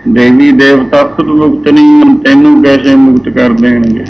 ਦੇਵੀ ਦੇਵਤਾ ਖੁਦ ਮੁਕਤ ਨਹੀਂ ਹਨ, ਤੈਨੂੰ ਕੈਸੇ ਮੁਕਤ ਕਰ ਦੇਣਗੇ?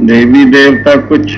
ਦੇਵੀ ਦੇਵਤਾ ਕੁਝ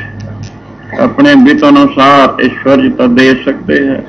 ਆਪਣੇ ਬਿਤ ਅਨੁਸਾਰ ਈਸ਼ਵਰ ਤਾਂ ਦੇ ਸਕਦੇ ਹੈ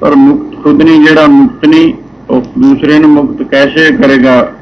ਪਰ ਮੁਕਤ ਖੁਦ ਨਹੀਂ ਜਿਹੜਾ ਮੁਕਤ ਨਹੀਂ ਉਹ ਦੂਸਰੇ ਨੂੰ ਮੁਕਤ ਕੈਸੇ ਕਰੇਗਾ?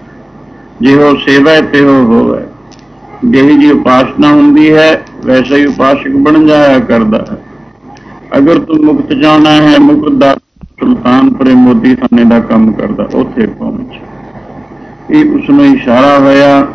ਜੇ ਉਹ ਸੇਵਾ ਤੇ ਉਹ ਹੋਵੇ। ਜਿਹੀ ਜੀ ਉਪਾਸਨਾ ਹੁੰਦੀ ਹੈ, ਵੈਸਾ ਹੀ ਉਪਾਸਕ ਬਣ ਜਾਇਆ ਕਰਦਾ ਹੈ। ਅਗਰ ਤੂੰ ਮੁਕਤ ਜਾਣਾ ਹੈ, ਮੁਕਤ ਦਾ ਸੁਲਤਾਨਪੁਰੇ ਮੋਦੀ ਥਾਣੇ ਦਾ ਕੰਮ ਕਰਦਾ, ਉੱਥੇ ਪਹੁੰਚ। ਇਹ ਉਸ ਨੂੰ ਇਸ਼ਾਰਾ ਹੋਇਆ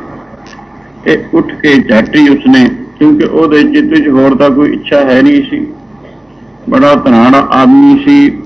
ਇਹ ਉੱਠ ਕੇ ਝਾਟੀ ਉਸਨੇ, ਕਿਉਂਕਿ ਉਹਦੇ ਚਿੱਤ ਵਿੱਚ ਹੋਰ ਤਾਂ ਕੋਈ ਇੱਛਾ ਹੈ ਨਹੀਂ ਸੀ। ਬੜਾ ਧਨਾੜਾ ਆਦਮੀ ਸੀ।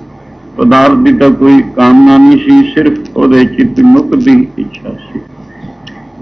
ਪਦਾਰਥ ਦੀ ਤਾਂ ਕੋਈ ਕਾਮਨਾ ਨਹੀਂ ਸੀ, ਸਿਰਫ ਉਹਦੇ ਚਿੱਤ ਮੁਕਤ ਦੀ ਇੱਛਾ ਸੀ।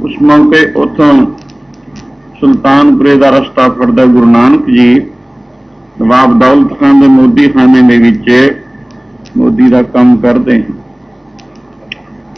ਉਸ ਮੌਕੇ ਉਥੋਂ ਸੁਲਤਾਨਪੁਰੇ ਦਾ ਰਸਤਾ ਫੜਦਾ ਗੁਰੂ ਨਾਨਕ ਜੀ, ਨਵਾਬ ਦੌਲਤ ਖਾਨ ਦੇ ਮੋਦੀ ਖਾਨੇ ਦੇ ਵਿੱਚ ਮੋਦੀ ਦਾ ਕੰਮ ਕਰਦੇ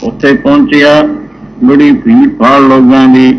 ਉੱਥੇ ਪਹੁੰਚਿਆ, ਬੜੀ ਭੀੜ ਭਾੜ ਲੋਕਾਂ ਦੀ,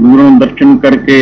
ਦੂਰੋਂ ਦਰਸ਼ਨ ਕਰਕੇ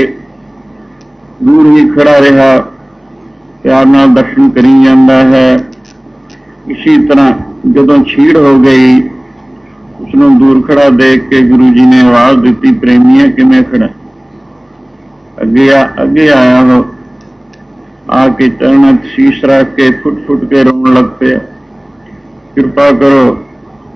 ਦੂਰ ਹੀ ਖੜਾ ਰਿਹਾ, ਪਿਆਰ ਨਾਲ ਦਰਸ਼ਨ ਕਰੀ ਜਾਂਦਾ ਹੈ। ਇਸੇ ਤਰ੍ਹਾਂ ਜਦੋਂ ਛੀੜ ਹੋ ਗਈ ਉਸ ਨੂੰ ਦੂਰ ਖੜਾ ਦੇਖ ਕੇ ਗੁਰੂ ਜੀ ਨੇ ਆਵਾਜ਼ ਦਿੱਤੀ ਪ੍ਰੇਮੀਆਂ ਕਿਵੇਂ ਖੜਾ ਅੱਗੇ ਆ, ਅੱਗੇ ਆਇਆ ਉਹ ਆ ਕੇ ਚਰਨਾਂ 'ਚ ਸ਼ੀਸ਼ ਰੱਖ ਕੇ ਫੁੱਟ ਫੁੱਟ ਕੇ ਰੋਣ ਲੱਗ ਪਿਆ। ਕਿਰਪਾ ਕਰੋ,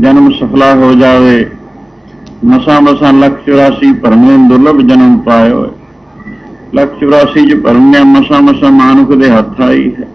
ਜਨਮ ਸਫਲਾ ਹੋ ਜਾਵੇ। ਮਸਾ ਮਸਾ ਲੱਖ 84 ਭਰਮੇ ਦੁਰਲਭ ਜਨਮ ਪਾਇਓ। ਲੱਖ 84 ਚ ਭਰਮਿਆ ਮਸਾ ਮਸਾ ਮਾਨੁਖ ਦੇ ਹੱਥ ਆਈ ਹੈ।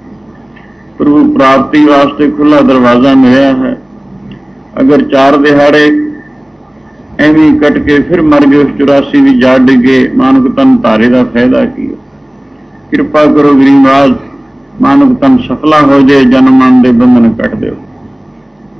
ਪ੍ਰਭੂ ਪ੍ਰਾਪਤੀ ਵਾਸਤੇ ਖੁੱਲਾ ਦਰਵਾਜ਼ਾ ਮਿਲਿਆ ਹੈ। ਅਗਰ ਚਾਰ ਦਿਹਾੜੇ ਐਵੇਂ ਕੱਟ ਕੇ ਫਿਰ ਮਰ ਗਏ, ਉਸ 84 ਵੀ ਜਾ ਡਿੱਗੇ। ਮਾਨੁਖ ਤਨ ਧਾਰੇ ਦਾ ਫਾਇਦਾ ਕੀ ਕਿਰਪਾ ਕਰੋ ਗਰੀਬਾਜ ਮਾਨੁਖ ਤਨ ਸਫਲਾ ਹੋ ਜਾਏ ਜਨਮ ਮਨ ਦੇ ਬੰਧਨ ਕੱਟ ਦਿਓ।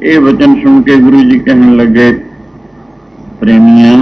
ਇਹ ਵਚਨ ਸੁਣ ਕੇ ਗੁਰੂ ਜੀ ਕਹਿਣ ਲੱਗੇ, ਪ੍ਰੇਮੀਆਂ,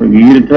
ਭਗੀਰਥ,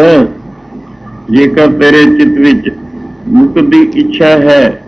ਜੇਕਰ ਤੇਰੇ ਚਿੱਤ ਵਿੱਚ ਮੁਕਤ ਦੀ ਇੱਛਾ ਹੈ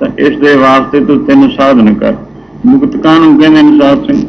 ਤਾਂ ਇਸ ਦੇ ਵਾਸਤੇ ਤੂੰ ਤਿੰਨ ਸਾਧਨ ਕਰ। ਮੁਕਤ ਕਾਨੂੰ ਕਹਿੰਦੇ ਨੇ, ਸਾਧ ਸਿੰਘ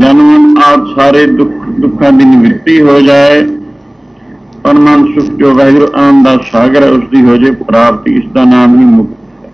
ਜਨਮ ਆਪ ਸਾਰੇ ਦੁੱਖ, ਦੁੱਖਾਂ ਦੀ ਨਿਵਰਤੀ ਹੋ ਜਾਏ। ਪਰਮਾਨ ਸੁਖ ਜੋ ਵਾਹਿਗੁਰੂ ਆਨੰਦ ਦਾ ਸਾਗਰ ਹੈ, ਉਸ ਦੀ ਹੋ ਜੇ ਪ੍ਰਾਪਤੀ, ਇਸ ਦਾ ਨਾਮ ਹੀ ਮੁਕਤ ਹੈ।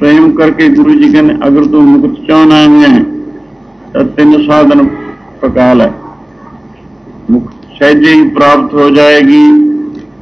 ਸਵੈਮ ਕਰਕੇ ਗੁਰੂ ਜੀ ਕਹਿੰਦੇ, ਅਗਰ ਤੂੰ ਮੁਕਤ ਚਾਹਨਾ ਹੈ ਤਾਂ ਤਿੰਨ ਸਾਧਨ ਪਕਾ ਲੈ। ਮੁਕਤ ਸਹਿਜੇ ਹੀ ਪ੍ਰਾਪਤ ਹੋ ਜਾਏਗੀ।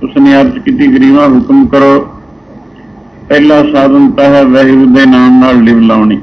ਉਸਨੇ ਅਰਜ ਕੀਤੀ ਗਰੀਵਾ ਹੁਕਮ ਕਰੋ। ਪਹਿਲਾ ਸਾਧਨ ਤਾਂ ਹੈ ਵਾਹਿਗੁਰੂ ਦੇ ਨਾਮ ਨਾਲ ਲਿਵ ਲਾਉਣੀ।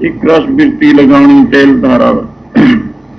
ਇੱਕ ਰਸ ਬਿਰਤੀ ਲਗਾਉਣੀ, ਤੇਲ ਧਾਰਾ।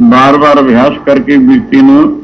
ਬਾਰ-ਬਾਰ ਅਭਿਆਸ ਕਰਕੇ ਬਿਰਤੀ ਨੂੰ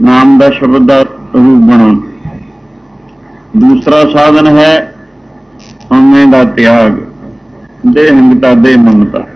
ਨਾਮ ਦਾ ਸ਼ਬਦ ਦਾ ਰੂਪ ਬਣਾਉਣਾ। ਦੂਸਰਾ ਸਾਧਨ ਹੈ ਹਉਮੈ ਦਾ ਤਿਆਗ, ਦੇਹੰਗਤਾ ਦੇ ਮਮਤਾ।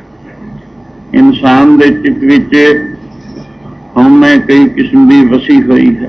ਇਨਸਾਨ ਦੇ ਚਿੱਤ ਵਿੱਚ ਹਉਮੈ ਕਈ ਕਿਸਮ ਦੀ ਵਸੀ ਹੋਈ ਹੈ।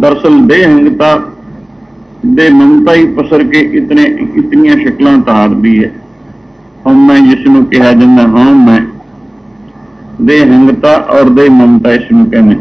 ਦਰਸਲ ਦੇਹੰਗਤਾ ਦੇ ਮਮਤਾ ਹੀ ਪਸਰ ਕੇ ਇਤਨੇ, ਇਤਨੀਆਂ ਸ਼ਕਲਾਂ ਧਾਰਦੀ ਹੈ। ਹਉਮੈ ਜਿਸ ਨੂੰ ਕਿਹਾ ਜਾਂਦਾ ਹਮ ਮੈਂ। ਦੇ ਹੰਗਤਾ ਔਰ ਦੇ ਮਮਤਾ ਇਸ ਨੂੰ ਕਹਿੰਦੇ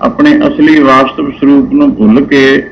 ਆਪਣੇ ਅਸਲੀ ਵਾਸਤਵ ਸਰੂਪ ਨੂੰ ਭੁੱਲ ਕੇ,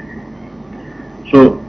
ਸੋ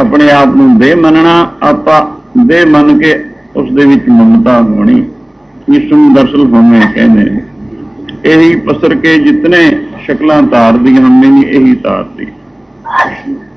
ਆਪਣੇ ਆਪ ਨੂੰ ਦੇ ਮੰਨਣਾ, ਆਪਾਂ ਦੇ ਮੰਨ ਕੇ ਉਸ ਦੇ ਵਿੱਚ ਮਮਤਾ ਹੋਣੀ ਇਸ ਨੂੰ ਦਰਸਲ ਹਉਮੈ ਕਹਿੰਦੇ ਇਹੀ ਪਸਰ ਕੇ ਜਿਤਨੇ ਸ਼ਕਲਾਂ ਧਾਰਦੀ ਹਮੇ ਨਹੀਂ ਇਹੀ ਧਾਰਦੀ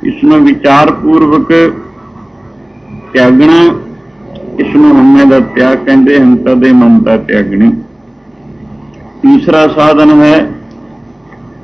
ਇਸ ਨੂੰ ਵਿਚਾਰ ਪੂਰਵਕ ਤਿਆਗਣਾ ਇਸ ਨੂੰ ਹਮੇ ਦਾ ਤਿਆਗ ਕਹਿੰਦੇ ਹਨ, ਤਦੇ ਮਮਤਾ ਤਿਆਗਣੀ। ਤੀਸਰਾ ਸਾਧਨ ਹੈ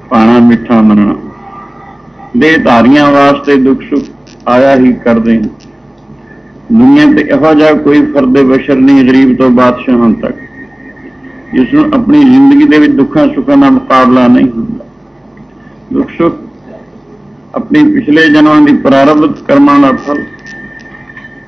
ਪਾਣਾ ਮਿੱਠਾ ਮੰਨਣਾ। ਦੇ ਧਾਰੀਆਂ ਵਾਸਤੇ ਦੁੱਖ ਸੁੱਖ ਆਇਆ ਹੀ ਕਰਦੇ ਹਨ। ਦੁਨੀਆ ਤੇ ਇਹੋ ਜਿਹਾ ਕੋਈ ਫਰਦੇ ਬਸ਼ਰ ਨਹੀਂ ਗਰੀਬ ਤੋਂ ਬਾਦਸ਼ਾਹਾਂ ਤੱਕ। ਜਿਸ ਨੂੰ ਆਪਣੀ ਜ਼ਿੰਦਗੀ ਦੇ ਵਿੱਚ ਦੁੱਖਾਂ ਸੁੱਖਾਂ ਦਾ ਮੁਕਾਬਲਾ ਨਹੀਂ ਹੁੰਦਾ। ਦੁੱਖ ਸੁੱਖ ਆਪਣੀ ਪਿਛਲੇ ਜਨਮਾਂ ਦੀ ਪ੍ਰਾਰਬਧ ਕਰਮਾਂ ਦਾ ਫਲ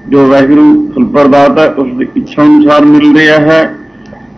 ਜੋ ਵਾਹਿਗੁਰੂ ਫਲ ਪ੍ਰਦਾਤਾ ਹੈ ਉਸ ਦੀ ਇੱਛਾ ਅਨੁਸਾਰ ਮਿਲ ਰਿਹਾ ਹੈ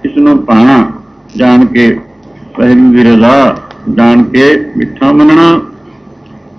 ਇਸ ਨੂੰ ਪਾਣਾ ਜਾਣ ਕੇ ਵਾਹਿਗੁਰੂ ਦੀ ਰਜ਼ਾ ਜਾਣ ਕੇ ਮਿੱਠਾ ਮੰਨਣਾ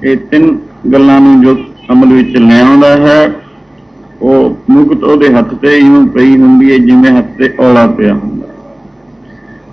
ਇਹ ਤਿੰਨ ਗੱਲਾਂ ਨੂੰ ਜੋ ਅਮਲ ਵਿੱਚ ਲੈ ਆਉਂਦਾ ਹੈ ਉਹ ਮੁਕਤ ਉਹਦੇ ਹੱਥ ਤੇ ਇਉਂ ਪਈ ਹੁੰਦੀ ਹੈ ਜਿਵੇਂ ਹੱਥ ਤੇ ਔਲਾ ਪਿਆ ਹੁੰਦਾ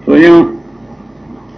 ਸੋ ਇਉਂ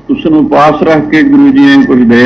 ਉਸ ਨੂੰ ਪਾਸ ਰੱਖ ਕੇ ਗੁਰੂ ਜੀ ਨੇ ਕੁਝ ਦੇ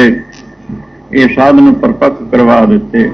ਇਹ ਸਾਧਨ ਪਰਪੱਕ ਕਰਵਾ ਦਿੱਤੇ।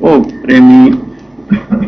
ਉਹ ਪ੍ਰੇਮੀ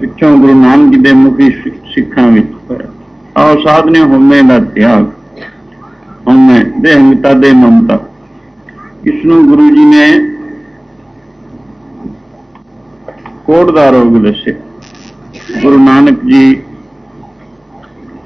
ਪਿੱਛੋਂ ਗੁਰੂ ਨਾਨਕ ਜੀ ਦੇ ਮੁਖੀ ਸਿੱਖਾਂ ਵਿੱਚ ਹੋਇਆ ਆਓ ਸਾਧਨੇ ਹਉਮੈ ਦਾ ਤਿਆਗ, ਹਉਮੈ ਦੇਹਮਤਾ ਦੇ ਮਮਤਾ। ਇਸ ਨੂੰ ਗੁਰੂ ਜੀ ਨੇ ਕੋੜ ਦਾ ਰੋਗ ਦੱਸਿਆ। ਗੁਰੂ ਨਾਨਕ ਜੀ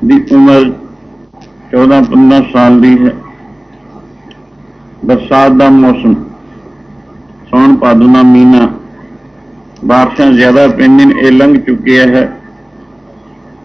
ਦੀ ਉਮਰ 14-15 ਸਾਲ ਦੀ ਹੈ। ਬਰਸਾਤ ਦਾ ਮੌਸਮ ਸੌਣ ਭਾਦੋਂ ਦਾ ਮਹੀਨਾ। ਬਾਰਿਸ਼ਾਂ ਜ਼ਿਆਦਾ ਪੈਂਦੀਆਂ ਨੇ, ਇਹ ਲੰਘ ਚੁੱਕਿਆ ਹੈ।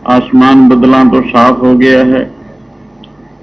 ਆਸਮਾਨ ਬਦਲਾਂ ਤੋਂ ਸਾਫ਼ ਹੋ ਗਿਆ ਹੈ।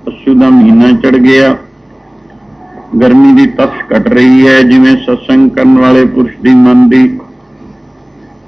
ਅਸੂ ਦਾ ਮਹੀਨਾ ਚੜ ਗਿਆ। ਗਰਮੀ ਦੀ ਤਪਸ਼ ਘਟ ਰਹੀ ਹੈ ਜਿਵੇਂ ਸਤਸੰਗ ਕਰਨ ਵਾਲੇ ਪੁਰਸ਼ ਦੀ ਮਨ ਦੀ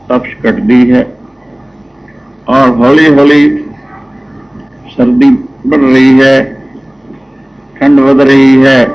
ਤਪਸ਼ ਘਟਦੀ ਹੈ। ਔਰ ਹੌਲੀ ਹੌਲੀ ਸਰਦੀ बढ़ ਰਹੀ ਹੈ ਠੰਡ ਵਧ ਰਹੀ ਹੈ।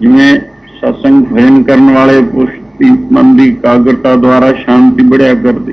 ਜਿਵੇਂ ਸਤਸੰਗ ਭਜਨ ਕਰਨ ਵਾਲੇ ਪੁਰਸ਼ ਦੀ ਮਨ ਦੀ ਕਾਗਰਤਾ ਦੁਆਰਾ ਸ਼ਾਂਤੀ ਬੜਿਆ ਕਰਦੀ।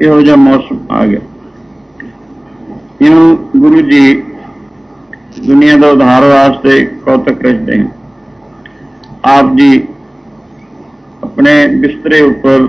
ਇਹੋ ਜਿਹਾ ਮੌਸਮ ਆ ਗਿਆ। ਇਹਨੂੰ ਗੁਰੂ ਜੀ ਦੁਨੀਆ ਦਾ ਉਧਾਰ ਵਾਸਤੇ ਕੌਤਕ ਰਚਦੇ ਹਨ। ਆਪ ਜੀ ਆਪਣੇ ਬਿਸਤਰੇ ਉੱਪਰ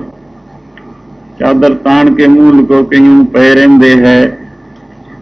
ਚਾਦਰ ਤਾਣ ਕੇ ਮੂੰਹ ਲੁਕੋ ਕੇ ਯੂੰ ਪਏ ਰਹਿੰਦੇ ਹੈ,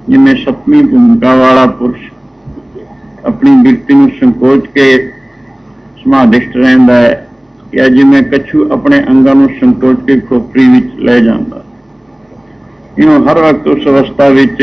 ਜਿਵੇਂ ਸਤਵੀਂ ਭੂਮਿਕਾ ਵਾਲਾ ਪੁਰਸ਼ ਆਪਣੀ ਬਿਰਤੀ ਨੂੰ ਸੰਕੋਚ ਕੇ ਸਮਾਦਿਸ਼ਟ ਰਹਿੰਦਾ ਹੈ ਜਾਂ ਜਿਵੇਂ ਕਛੂ ਆਪਣੇ ਅੰਗਾਂ ਨੂੰ ਸੰਤੋਚ ਕੇ ਖੋਪਰੀ ਵਿੱਚ ਲੈ ਜਾਂਦਾ ਇਹਨੂੰ ਹਰ ਵਕਤ ਉਸ ਅਵਸਥਾ ਵਿੱਚ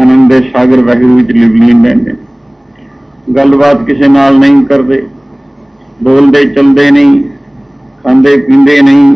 ਆਨੰਦ ਦੇ ਸਾਗਰ ਵਾਹਿਗੁਰੂ ਵਿੱਚ ਲਿਵਲੀਨ ਰਹਿੰਦੇ ਨੇ। ਗੱਲਬਾਤ ਕਿਸੇ ਨਾਲ ਨਹੀਂ ਕਰਦੇ, ਬੋਲਦੇ, ਚਲਦੇ ਨਹੀਂ, ਖਾਂਦੇ, ਪੀਂਦੇ ਨਹੀਂ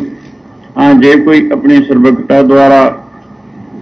ਹਾਂ, ਜੇ ਕੋਈ ਆਪਣੀ ਸਰਬਕਤਾ ਦੁਆਰਾ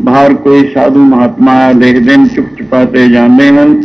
ਬਾਹਰ ਕੋਈ ਸਾਧੂ ਮਹਾਤਮਾ ਆਇਆ ਦੇਖਦੇ ਨੇ ਚੁੱਪ ਚੁਪਾਤੇ ਜਾਂਦੇ ਹਨ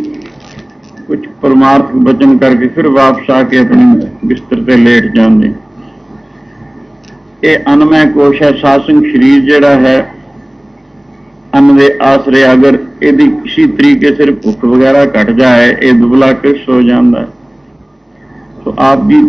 ਕੁਝ ਪਰਮਾਰਥ ਬਚਨ ਕਰਕੇ ਫਿਰ ਵਾਪਸ ਆ ਕੇ ਆਪਣੀ ਬਿਸਤਰ ਤੇ ਲੇਟ ਜਾਂਦੇ। ਇਹ ਅਨਮੈ ਕੋਸ਼ ਹੈ ਸ਼ਾਸਨ ਸਰੀਰ ਜਿਹੜਾ ਹੈ, ਅੰਨ ਦੇ ਆਸਰੇ ਅਗਰ ਇਹਦੀ ਕਿਸੇ ਤਰੀਕੇ ਸਿਰ ਭੁੱਖ ਵਗੈਰਾ ਘਟ ਜਾਏ, ਇਹ ਦੁਬਲਾ ਕੇ ਹੋ ਜਾਂਦਾ। ਸੋ ਆਪ ਜੀ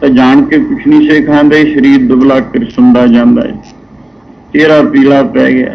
ਤਾਂ ਜਾਣ ਕੇ ਕੁਛ ਨਹੀਂ ਸੇ ਖਾਂਦੇ ਸਰੀਰ ਦੁਬਲਾ ਕੇ ਸੁੰਦਾ ਜਾਂਦਾ ਹੈ। ਚਿਹਰਾ ਪੀਲਾ ਪੈ ਗਿਆ।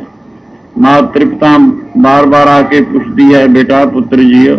ਮਾਂ ਤ੍ਰਿਪਤਾ ਬਾਰ-ਬਾਰ ਆ ਕੇ ਪੁੱਛਦੀ ਹੈ, ਬੇਟਾ ਪੁੱਤਰ ਜੀਓ।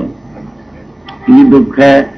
ਕੀ ਦੁੱਖ ਹੈ?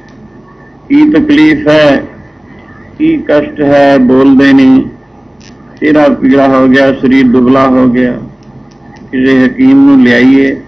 ਕੀ ਤਕਲੀਫ ਹੈ? ਕੀ ਕਸ਼ਟ ਹੈ? ਬੋਲਦੇ ਨਹੀਂ। ਚਿਹਰਾ ਪੀੜਾ ਹੋ ਗਿਆ, ਸਰੀਰ ਦੁਬਲਾ ਹੋ ਗਿਆ। ਕਿਸੇ ਹਕੀਮ ਨੂੰ ਲਿਆਈਏ।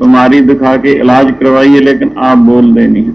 ਬਿਮਾਰੀ ਦਿਖਾ ਕੇ ਇਲਾਜ ਕਰਵਾਈਏ, ਲੇਕਿਨ ਆਪ ਬੋਲਦੇ ਨਹੀਂ।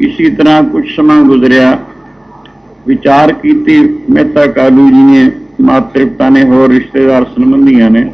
ਇਸੀ ਤਰ੍ਹਾਂ ਕੁਝ ਸਮਾਂ ਗੁਜ਼ਰਿਆ। ਵਿਚਾਰ ਕੀਤੀ ਮਹਿਤਾ ਕਾਲੂ ਜੀ ਨੇ ਮਾਤ੍ਰਿਪਤਾ ਨੇ, ਹੋਰ ਰਿਸ਼ਤੇਦਾਰ ਸੰਬੰਧੀਆਂ ਨੇ।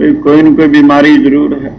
ਵੀ ਕੋਈ ਨਾ ਕੋਈ ਬਿਮਾਰੀ ਜ਼ਰੂਰ ਹੈ।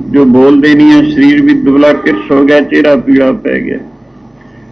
ਜੋ ਬੋਲਦੇ ਨਹੀਂ ਹੈ ਸਰੀਰ ਵੀ ਦੁਬਲਾ ਕਿਰਸ ਹੋ ਗਿਆ, ਚਿਹਰਾ ਪੀਲਾ ਪੈ ਗਿਆ।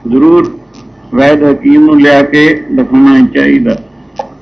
ਜ਼ਰੂਰ ਵੈਦ ਹਕੀਮ ਨੂੰ ਲਿਆ ਕੇ ਦਿਖਾਉਣਾ ਚਾਹੀਦਾ।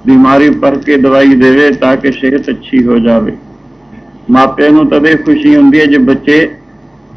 ਬਿਮਾਰੀ ਪਰ ਕੇ ਦਵਾਈ ਦੇਵੇ ਤਾਂ ਕਿ ਸਿਹਤ ਅੱਛੀ ਹੋ ਜਾਵੇ। ਮਾਪੇ ਨੂੰ ਤਦੇ ਖੁਸ਼ੀ ਹੁੰਦੀ ਹੈ ਜੇ ਬੱਚੇ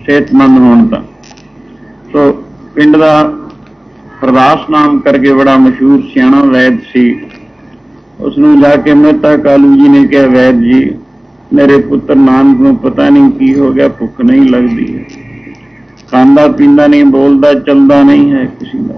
ਸਿਹਤਮੰਦ ਹੋਣ ਤਾਂ। ਸੋ ਪਿੰਡ ਦਾ ਪ੍ਰਦਾਸ ਨਾਮ ਕਰਕੇ ਬੜਾ ਮਸ਼ਹੂਰ ਸਿਆਣਾ ਵੈਦ ਸੀ। ਉਸ ਨੂੰ ਜਾ ਕੇ ਮਹਿਤਾ ਕਾਲੂ ਜੀ ਨੇ ਕਿਹਾ, ਵੈਦ ਜੀ ਮੇਰੇ ਪੁੱਤਰ ਨਾਨਕ ਨੂੰ ਪਤਾ ਨਹੀਂ ਕੀ ਹੋ ਗਿਆ, ਭੁੱਖ ਨਹੀਂ ਲੱਗਦੀ ਹੈ। ਖਾਂਦਾ ਪੀਂਦਾ ਨਹੀਂ, ਬੋਲਦਾ ਚੱਲਦਾ ਨਹੀਂ ਹੈ ਕਿਸੇ ਦਾ।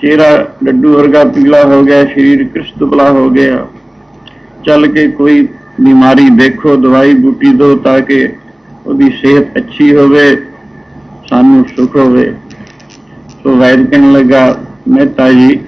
ਚਿਹਰਾ ਡੱਡੂ ਵਰਗਾ ਪੀਲਾ ਹੋ ਗਿਆ, ਸਰੀਰ ਕ੍ਰਿਸ਼ ਦੁਬਲਾ ਹੋ ਗਿਆ। ਚੱਲ ਕੇ ਕੋਈ ਬਿਮਾਰੀ ਦੇਖੋ, ਦਵਾਈ ਬੂਟੀ ਦਿਓ ਤਾਂ ਕਿ ਉਹਦੀ ਸਿਹਤ ਅੱਛੀ ਹੋਵੇ, ਸਾਨੂੰ ਸੁਖ ਹੋਵੇ। ਸੋ ਵੈਦ ਕਹਿਣ ਲੱਗਾ, ਮਹਿਤਾ ਜੀ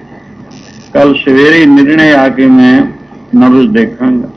ਕੱਲ ਸਵੇਰੇ ਨਿਰਣੇ ਆ ਕੇ ਮੈਂ ਨਬਜ਼ ਦੇਖਾਂਗਾ।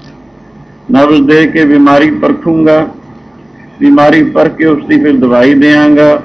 ਨਬਜ਼ ਦੇ ਕੇ ਬਿਮਾਰੀ ਪਰਖੂੰਗਾ, ਬਿਮਾਰੀ ਪਰਖ ਕੇ ਉਸ ਦੀ ਫਿਰ ਦਵਾਈ ਦੇਵਾਂਗਾ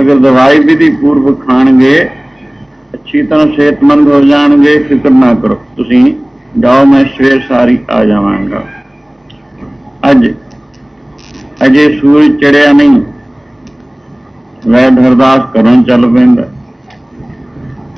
ਅਗਰ ਦਵਾਈ ਵਿਧੀ ਪੂਰਵਕ ਖਾਣਗੇ, ਅੱਛੀ ਤਰ੍ਹਾਂ ਸਿਹਤਮੰਦ ਹੋ ਜਾਣਗੇ, ਫਿਕਰ ਨਾ ਕਰੋ। ਤੁਸੀਂ ਜਾਓ, ਮੈਂ ਸਵੇਰ ਸਾਰੀ ਆ ਜਾਵਾਂਗਾ। ਅੱਜ ਅਜੇ ਸੂਰਜ ਚੜਿਆ ਨਹੀਂ। ਵੈਦ ਅਰਦਾਸ ਕਰਨ ਚੱਲ ਪੈਂਦਾ।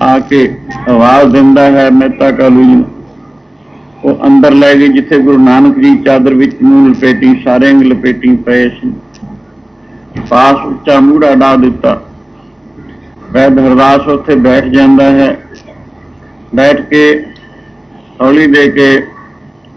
ਆ ਕੇ ਆਵਾਜ਼ ਦਿੰਦਾ ਹੈ ਮਹਿਤਾ ਕਾਲੂ ਜੀ ਉਹ ਅੰਦਰ ਲੈ ਗਏ ਜਿੱਥੇ ਗੁਰੂ ਨਾਨਕ ਜੀ ਚਾਦਰ ਵਿੱਚ ਨੂੰ ਲਪੇਟੀ ਸਾਰੇ ਅੰਗ ਲਪੇਟੀ ਪਏ ਸੀ। ਪਾਸ ਉੱਚਾ ਮੂੜਾ ਡਾ ਦਿੱਤਾ। ਵੈਦ ਹਰਦਾਸ ਉੱਥੇ ਬੈਠ ਜਾਂਦਾ ਹੈ। ਬੈਠ ਕੇ ਹੌਲੀ ਦੇ ਕੇ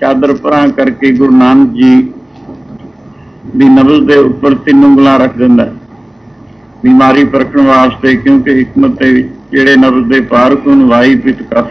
ਚਾਦਰ ਪਰਾਂ ਕਰਕੇ ਗੁਰੂ ਨਾਨਕ ਜੀ ਦੀ ਨਬਜ਼ ਦੇ ਉੱਪਰ ਤਿੰਨ ਉਂਗਲਾਂ ਰੱਖ ਦਿੰਦਾ ਬਿਮਾਰੀ ਪਰਖਣ ਵਾਸਤੇ ਕਿਉਂਕਿ ਹਕਮਤ ਦੇ ਜਿਹੜੇ ਨਬਜ਼ ਦੇ ਪਾਰਕ ਨੂੰ ਵਾਈ ਪਿਤ ਕਫ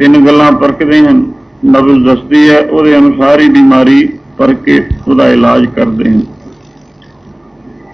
ਤਿੰਨ ਗੱਲਾਂ ਪਰਖਦੇ ਹਨ। ਨਬਜ਼ ਦੱਸਦੀ ਹੈ, ਉਹਦੇ ਅਨੁਸਾਰ ਹੀ ਬਿਮਾਰੀ ਪਰਖ ਕੇ ਉਹਦਾ ਇਲਾਜ ਕਰਦੇ ਹਨ।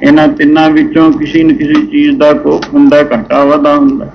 ਇਹਨਾਂ ਤਿੰਨਾਂ ਵਿੱਚੋਂ ਕਿਸੇ ਨਾ ਕਿਸੇ ਚੀਜ਼ ਦਾ ਕੋ ਹੁੰਦਾ, ਘਾਟਾ ਵਾਧਾ ਹੁੰਦਾ।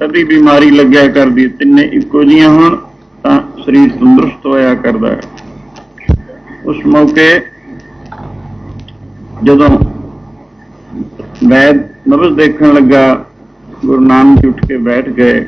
ਤਦੀ ਬਿਮਾਰੀ ਲੱਗਿਆ ਕਰਦੀ ਤਿੰਨੇ ਇੱਕੋ ਜਿਹੀਆਂ ਹੋਣ, ਤਾਂ ਸਰੀਰ ਤੰਦਰੁਸਤ ਹੋਇਆ ਕਰਦਾ ਹੈ। ਉਸ ਮੌਕੇ ਜਦੋਂ ਵੈਦ ਨਬਜ਼ ਦੇਖਣ ਲੱਗਾ, ਗੁਰੂ ਨਾਨਕ ਜੀ ਉੱਠ ਕੇ ਬੈਠ ਗਏ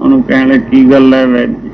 ਉਹਨੂੰ ਕਹਿਣ ਲੱਗੇ, ਕੀ ਗੱਲ ਹੈ ਵੈਦ ਜੀ?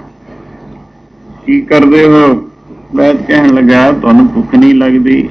ਕੀ ਕਰਦੇ ਹੋ? ਵੈਦ ਕਹਿਣ ਲੱਗਾ, ਤੁਹਾਨੂੰ ਭੁੱਖ ਨਹੀਂ ਲੱਗਦੀ।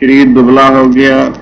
ਸਰੀਰ ਦੁਬਲਾ ਹੋ ਗਿਆ,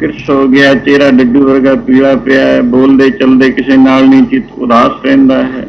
ਕਿਰਸ ਹੋ ਗਿਆ, ਚਿਹਰਾ ਡੱਡੂ ਵਰਗਾ ਪੀਲਾ ਪਿਆ ਹੈ, ਬੋਲਦੇ ਚਲਦੇ ਕਿਸੇ ਨਾਲ ਨਹੀਂ, ਚਿੱਤ ਉਦਾਸ ਰਹਿੰਦਾ ਹੈ।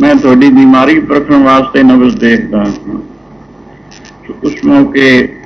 ਮੈਂ ਤੁਹਾਡੀ ਬਿਮਾਰੀ ਪਰਖਣ ਵਾਸਤੇ ਨਬਜ਼ ਦੇਖਦਾ ਹਾਂ। ਉਸ ਮੌਕੇ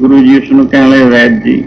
ਗੁਰੂ ਜੀ ਉਸ ਨੂੰ ਕਹਿਣ ਲੱਗੇ, ਵੈਦ ਜੀ,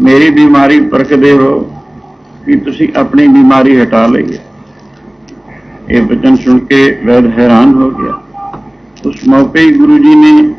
ਮੇਰੀ ਬਿਮਾਰੀ ਪਰਖਦੇ ਹੋ ਕਿ ਤੁਸੀਂ ਆਪਣੀ ਬਿਮਾਰੀ ਹਟਾ ਲਈਏ ਇਹ ਬਚਨ ਸੁਣ ਕੇ ਵੈਦ ਹੈਰਾਨ ਹੋ ਗਿਆ। ਉਸ ਮੌਕੇ ਹੀ ਗੁਰੂ ਜੀ ਨੇ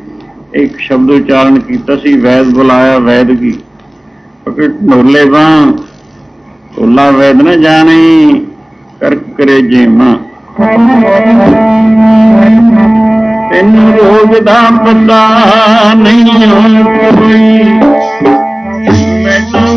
ਇੱਕ ਸ਼ਬਦ ਉਚਾਰਨ ਕੀਤਾ ਸੀ, ਵੈਦ ਬੁਲਾਇਆ ਵੈਦ ਕੀ? ਪਕੜ ਢੋਲੇ ਬਾਂ ਢੋਲਾ ਵੈਦ ਨਾ ਜਾਣੀ, ਕਰਕ ਕਰੇ ਜੇ ਮਾਂ ਤੈਨੂੰ ਰੋਗ ਦਾ ਪਤਾ ਨਹੀਂ ਕੋਈ।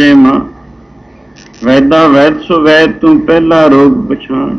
ਜੇ ਮਾਂ ਵੈਦਾ ਵੈਦ ਸੋ ਵੈਦ ਤੂੰ ਪਹਿਲਾ ਰੋਗ ਪਛਾਣ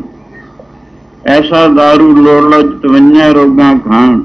ਐਸਾ दारू ਲੋੜ ਲਜ ਤਵੰਨਿਆ ਰੋਗਾਂ ਖਾਣ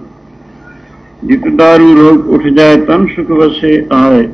ਜਿਤ दारू ਰੋਗ ਉੱਠ ਜਾਏ ਤਨ ਸੁਖ ਵਸੇ ਆਏ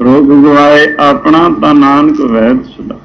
ਰੋਗ ਗਵਾਏ ਆਪਣਾ ਤਾਂ ਨਾਨਕ ਵੈਦ ਸਦਾ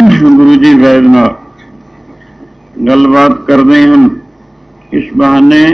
ਗੁਰੂ ਜੀ ਵੈਦ ਨਾਲ ਗੱਲਬਾਤ ਕਰਦੇ ਹਨ ਇਸ ਬਹਾਨੇ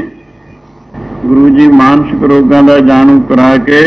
ਗੁਰੂ ਜੀ ਮਾਨਸਿਕ ਰੋਗਾਂ ਦਾ ਜਾਣੂ ਕਰਾ ਕੇ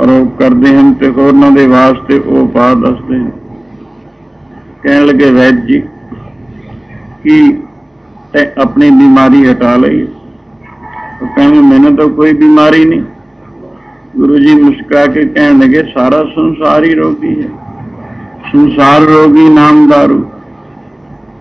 ਉਸ ਕਰਦੇ ਹਨ ਤੇ ਉਹਨਾਂ ਦੇ ਵਾਸਤੇ ਉਹ ਉਪਾਅ ਦੱਸਦੇ ਹਨ। ਕਹਿਣ ਲੱਗੇ, ਵੈਦ ਜੀ, ਕਿ ਤੇ ਆਪਣੀ ਬਿਮਾਰੀ ਹਟਾ ਲਈ। ਉਹ ਕਹਿੰਦੇ, ਮੈਨੂੰ ਤਾਂ ਕੋਈ ਬਿਮਾਰੀ ਨਹੀਂ। ਗੁਰੂ ਜੀ ਮੁਸਕਰਾ ਕੇ ਕਹਿਣ ਲੱਗੇ, ਸਾਰਾ ਸੰਸਾਰ ਹੀ ਰੋਗੀ ਹੈ। ਸੰਸਾਰ ਰੋਗੀ ਨਾਮ ਦਾਰੂ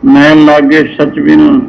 ਮੈਂ ਲਾਗੇ ਸਚ ਬਿਨ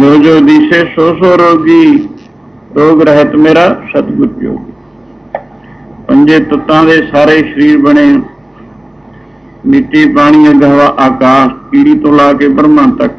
ਜੋ ਜੋ ਦਿਸੇ ਸੋ ਸੋ ਰੋਗੀ। ਰੋਗ ਰਹਿਤ ਮੇਰਾ ਸਤਿਗੁਰ ਜੋਗੀ ਪੰਜੇ ਤੱਤਾਂ ਦੇ ਸਾਰੇ ਸਰੀਰ ਬਣੇ। ਮਿੱਟੀ, ਪਾਣੀ, ਅਗਵਾ, ਆਕਾਸ਼, ਕੀੜੀ ਤੋਂ ਲਾ ਕੇ ਬ੍ਰਹਮਾ ਤੱਕ।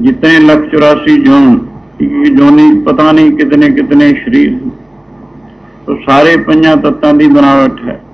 ਜਿਤਨੇ ਲੱਖ 84 ਜੋਨ, ਇਹ ਜੋਨੀ ਪਤਾ ਨਹੀਂ ਕਿਤਨੇ ਕਿਤਨੇ ਸਰੀਰ तो ਸਾਰੇ ਪੰਜਾਂ ਤੱਤਾਂ ਦੀ ਬਣਾਵਟ ਹੈ।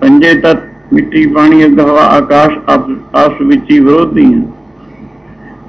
ਪੰਜੇ ਤੱਤ ਮਿੱਟੀ, ਪਾਣੀ, ਅਗਵਾ, ਆਕਾਸ਼ ਆਪ- ਆਪਸ ਵਿੱਚ ਹੀ ਵਿਰੋਧੀ ਹਨ।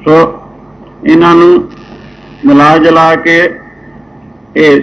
ਸੋ, ਇਹਨਾਂ ਨੂੰ ਮਿਲਾ ਜਲਾ ਕੇ ਇਹ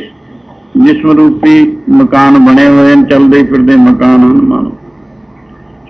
ਜਿਸਮ ਰੂਪੀ ਮਕਾਨ ਬਣੇ ਹੋਏ ਨੇ ਚੱਲਦੇ ਫਿਰਦੇ ਮਕਾਨ ਹਨ, ਮਾਨੋ।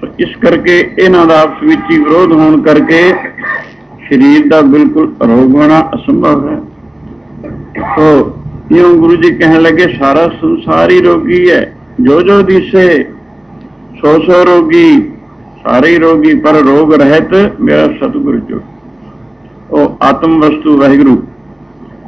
ਸੋ ਇਸ ਕਰਕੇ ਇਹਨਾਂ ਦਾ ਆਪਸ ਵਿੱਚ ਹੀ ਵਿਰੋਧ ਹੋਣ ਕਰਕੇ ਸਰੀਰ ਦਾ ਬਿਲਕੁਲ ਰੋਗ ਹੋਣਾ ਅਸੰਭਵ ਹੈ। ਸੋ ਇਉਂ ਗੁਰੂ ਜੀ ਕਹਿਣ ਲੱਗੇ, ਸਾਰਾ ਸੰਸਾਰ ਹੀ ਰੋਗੀ ਹੈ। ਜੋ ਜੋ ਦਿਸੇ ਸੋ ਸੋ ਰੋਗੀ, ਸਾਰੇ ਹੀ ਰੋਗੀ, ਪਰ ਰੋਗ ਰਹਿਤ ਮੇਰਾ ਸਤਿਗੁਰ ਜੋ ਉਹ ਆਤਮ ਵਸਤੂ ਵਾਹਿਗੁਰੂ,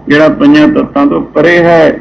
ਜਿਹੜਾ ਪੰਜਾਂ ਤੱਤਾਂ ਤੋਂ ਪਰੇ ਹੈ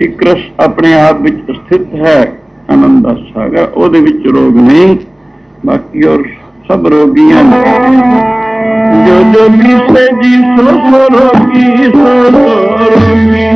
ਇੱਕ ਰਸ ਆਪਣੇ ਆਪ ਵਿੱਚ ਸਥਿਤ ਹੈ, ਆਨੰਦ ਦਾ ਸਾਗਰ, ਉਹਦੇ ਵਿੱਚ ਰੋਗ ਨਹੀਂ, ਬਾਕੀ ਔਰ ਸਭ ਰੋਗੀਆਂ ਨੇ। ਜੋ ਜੋ ਕਿਸੇ ਜੀ ਸੋ ਸੋ ਰੋਗੀ ਸੋ ਰੋਗੀ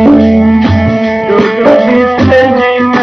ਜੋ ਜੋ ਕਿਸੇ ਜੀ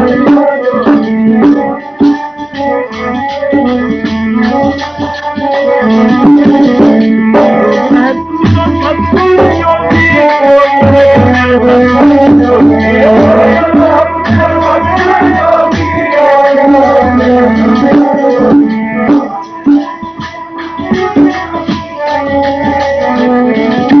Thank you.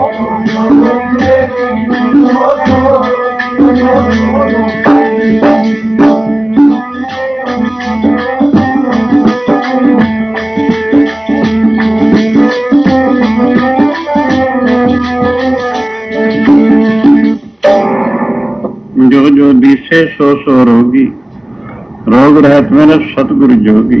ਰੋਗ ਰਹਿਤ ਮੇਰਾ ਸਤਿਗੁਰ ਜੋਗੀ।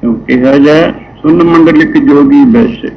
ਕਿਉਂਕਿ ਹੈ ਜੈ ਸੁਨ ਮੰਡਲਿਕ ਜੋਗੀ ਬੈਸੇ।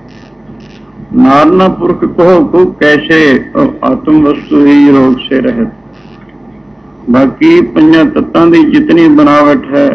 ਨਾਰਨਾ ਪੁਰਖ ਕੋ ਕੋ ਕੈਸੇ ਆਤਮ ਵਸਤੂ ਹੀ ਰੋਗ ਸੇ ਰਹਿਤ। ਬਾਕੀ ਪੰਜਾਂ ਤੱਤਾਂ ਦੀ ਜਿਤਨੀ ਬਣਾਵਟ ਹੈ,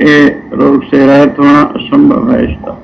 ਇਹ ਰੋਗ ਸੇ ਰਹਿਤ ਹੋਣਾ ਅਸੰਭਵ ਹੈ ਇਸ ਦਾ।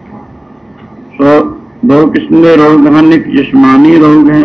ਸੋ ਦੋ ਕਿਸਮ ਦੇ ਰੋਗ ਹਨ, ਇੱਕ ਜਿਸਮਾਨੀ ਰੋਗ ਹੈ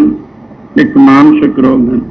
ਇੱਕ ਮਾਨਸਿਕ ਰੋਗ ਹਨ।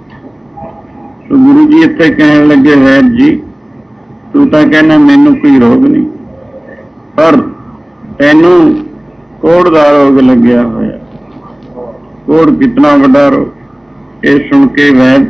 ਸੋ ਗੁਰੂ ਜੀ ਇੱਥੇ ਕਹਿਣ ਲੱਗੇ ਹੈ ਜੀ ਤੂੰ ਤਾਂ ਕਹਿੰਦਾ ਮੈਨੂੰ ਕੋਈ ਰੋਗ ਨਹੀਂ। ਪਰ ਤੈਨੂੰ ਕੋੜ ਦਾ ਰੋਗ ਲੱਗਿਆ ਹੋਇਆ। ਕੋੜ ਕਿਤਨਾ ਵੱਡਾ ਰੋਗ। ਇਹ ਸੁਣ ਕੇ ਵੈਦ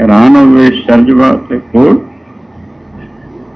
ਹੈਰਾਨ ਹੋਵੇ ਸਰਜਵਾ ਤੇ ਕੋੜ।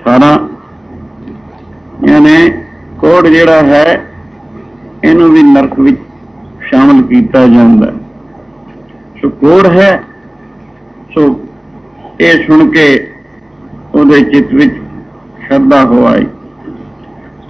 18 ਯਾਨੀ ਕੋੜ ਜਿਹੜਾ ਹੈ, ਇਹਨੂੰ ਵੀ ਨਰਕ ਵਿੱਚ ਸ਼ਾਮਲ ਕੀਤਾ ਜਾਂਦਾ। ਸੋ ਕੋੜ ਹੈ। ਸੋ ਇਹ ਸੁਣ ਕੇ ਉਹਦੇ ਚਿੱਤ ਵਿੱਚ ਸ਼ਰਧਾ ਹੋ ਆਈ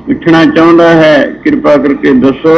ਪੁੱਛਣਾ ਚਾਹੁੰਦਾ ਹੈ, ਕਿਰਪਾ ਕਰਕੇ ਦੱਸੋ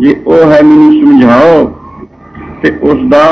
ਜੇ ਉਹ ਹੈ ਮੈਨੂੰ ਸਮਝਾਓ ਤੇ ਉਸ ਦਾ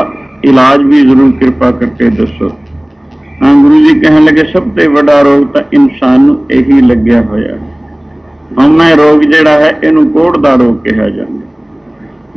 ਇਲਾਜ ਵੀ ਜ਼ਰੂਰ ਕਿਰਪਾ ਕਰਕੇ ਦੱਸੋ। ਹਾਂ, ਗੁਰੂ ਜੀ ਕਹਿਣ ਲੱਗੇ, ਸਭ ਤੋਂ ਵੱਡਾ ਰੋਗ ਤਾਂ ਇਨਸਾਨ ਨੂੰ ਇਹੀ ਲੱਗਿਆ ਹੋਇਆ ਹੈ। ਹਉਮੈ ਰੋਗ ਜਿਹੜਾ ਹੈ, ਇਹਨੂੰ ਕੋੜ ਦਾ ਰੋਗ ਕਿਹਾ ਜਾਂਦਾ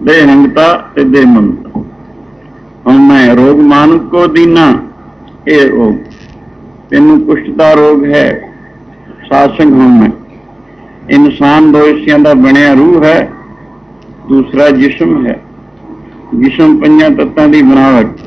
ਦੇਹੰਗਤਾ ਤੇ ਦੇਮਨਤਾ ਹਉਮੈ ਰੋਗ ਮਾਨੁ ਕੋ ਦੀਨਾ, ਇਹ ਰੋਗ। ਇਹਨੂੰ ਕੁਸ਼ਟ ਦਾ ਰੋਗ ਹੈ, ਸਾਸੰਗ ਹਉਮੈ ਇਨਸਾਨ ਦੋ ਹਿੱਸਿਆਂ ਦਾ ਬਣਿਆ ਰੂਹ ਹੈ, ਦੂਸਰਾ ਜਿਸਮ ਹੈ। ਜਿਸਮ ਪੰਜਾਂ ਤੱਤਾਂ ਦੀ ਬਣਾਵਟ।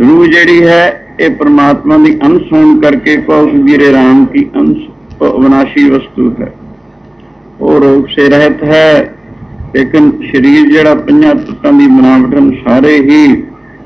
ਰੂਹ ਜਿਹੜੀ ਹੈ, ਇਹ ਪ੍ਰਮਾਤਮਾ ਦੀ ਅੰਸ਼ ਹੋਣ ਕਰਕੇ ਕੌਸ਼ ਵੀਰੇ ਰਾਮ ਕੀ ਅੰਸ਼ ਅਵਨਾਸ਼ੀ ਵਸਤੂ ਹੈ। ਉਹ ਰੋਗ ਸੇ ਰਹਿਤ ਹੈ, ਲੇਕਿਨ ਸਰੀਰ ਜਿਹੜਾ ਪੰਜਾਂ ਤੱਤਾਂ ਦੀ ਬਣਾਵਟ ਅਨੁਸਾਰੇ ਹੀ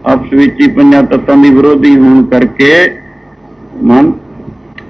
ਆਪਸ ਵਿੱਚ ਹੀ ਪੰਜਾਂ ਤੱਤਾਂ ਦੀ ਵਿਰੋਧੀ ਹੋਣ ਕਰਕੇ ਮਨ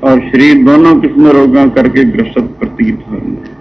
ਔਰ ਸਰੀਰ ਦੋਨੋਂ ਕਿਸਮ ਦੇ ਰੋਗਾਂ ਕਰਕੇ ਗ੍ਰਸਤ ਪ੍ਰਤੀਤ ਹੁੰਦੇ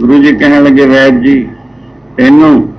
ਗੁਰੂ ਜੀ ਕਹਿਣ ਲੱਗੇ, ਵੈਦ ਜੀ, ਤੈਨੂੰ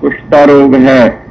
ਕੁਸ਼ਤਾ ਰੋਗ ਹੈ?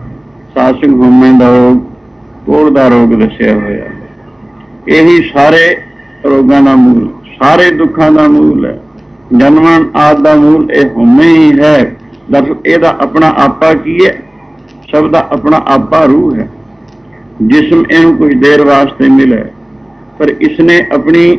ਸਾਸੰਗ ਹੋਮੇ ਦਾ ਰੋਗ ਕੋੜ ਦਾ ਰੋਗ ਦੱਸਿਆ ਹੋਇਆ ਹੈ। ਇਹੀ ਸਾਰੇ ਰੋਗਾਂ ਦਾ ਮੂਲ, ਸਾਰੇ ਦੁੱਖਾਂ ਦਾ ਮੂਲ ਹੈ। ਜਨਮਨ ਆਦ ਦਾ ਮੂਲ ਇਹ ਹੋਮੇ ਹੀ ਹੈ। ਦਰਅਸਲ ਇਹਦਾ ਆਪਣਾ ਆਪਾ ਕੀ ਹੈ? ਸਭ ਦਾ ਆਪਣਾ ਆਪਾ ਰੂਹ ਹੈ। ਜਿਸਮ ਇਹਨੂੰ ਕੁਝ ਦੇਰ ਵਾਸਤੇ ਮਿਲਿਆ ਪਰ ਇਸਨੇ ਆਪਣੀ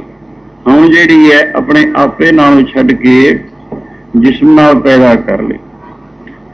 ਹੁਣ ਜਿਹੜੀ ਹੈ ਆਪਣੇ ਆਪੇ ਨਾਲੋਂ ਛੱਡ ਕੇ ਜਿਸਮ ਨਾਲ ਪੈਦਾ ਕਰ ਲਈ।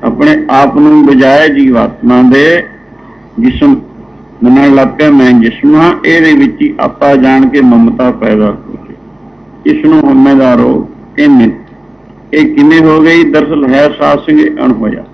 ਆਪਣੇ ਆਪ ਨੂੰ ਬਜਾਏ ਜੀਵਾਤਮਾ ਦੇ ਜਿਸਮ ਮੰਨਣ ਲੱਗ ਪਿਆ ਮੈਂ ਜਿਸਮ ਹਾਂ, ਇਹਦੇ ਵਿੱਚ ਹੀ ਆਪਾ ਜਾਣ ਕੇ ਮਮਤਾ ਪੈਦਾ ਹੋ ਗਈ। ਇਸ ਨੂੰ ਹਉਮੈ ਕਹਿੰਦੇ ਇਹ ਕਿਵੇਂ ਹੋ ਗਈ? ਦਰਸਲ ਹੈ ਸਾਧ ਸਿੰਘ ਅਣਹੋਇਆ।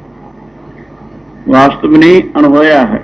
ਵਾਸਤਵ ਨਹੀਂ, ਅਣਹੋਇਆ ਹੈ।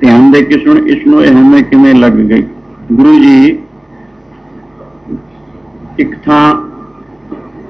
ਧਿਆਨ ਦੇ ਕੇ ਸੁਣ ਇਸ ਨੂੰ ਇਹ ਹਉਮੈ ਕਿਵੇਂ ਲੱਗ ਗਈ? ਗੁਰੂ ਜੀ, ਇੱਕ ਥਾਂ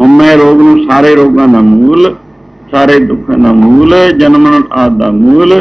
ਹਉਮੈ ਰੋਗ ਨੂੰ ਸਾਰੇ ਰੋਗਾਂ ਦਾ ਮੂਲ, ਸਾਰੇ ਦੁੱਖਾਂ ਦਾ ਮੂਲ ਜਨਮਨ ਆਦ ਦਾ ਮੂਲ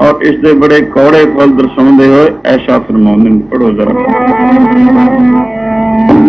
ਔਰ ਇਸ ਦੇ ਬੜੇ ਕੌੜੇ ਫਲ ਦਰਸਾਉਂਦੇ ਹੋਏ ਐਸਾ ਫਰਮਾਉਂਦੇ ਨੇ ਪੜੋ ਜ਼ਰਾ।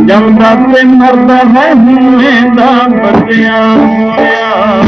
ਜਮਦਾ ਤੇ ਮਰਦਾ ਹੈ ਹੂਏ ਦਾ ਬਚਿਆ ਹੋਇਆ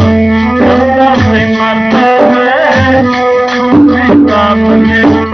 ਜਮਦਾ ਤੇ ਮਰਦਾ ਹੈ ਹੂਏ ਦਾ ਬਚਿਆ।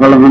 ਕੋੜੇ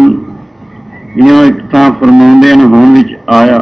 ਜਿਉਂ ਇੱਕ ਥਾਂ ਫਰਮਾਉਂਦੇ ਹਨ ਹਾਂ ਵਿੱਚ ਆਇਆ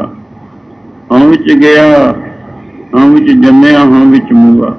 ਹਾਂ ਵਿੱਚ ਗਿਆ ਹਾਂ ਵਿੱਚ ਜੰਮਿਆ ਹਾਂ ਵਿੱਚ ਮੂਆ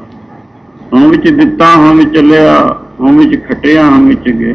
ਹਾਂ ਵਿੱਚ ਦਿੱਤਾ ਹਾਂ ਵਿੱਚ ਲਿਆ ਹਾਂ ਵਿੱਚ ਖਟਿਆ ਹਾਂ ਵਿੱਚ ਗਿਆ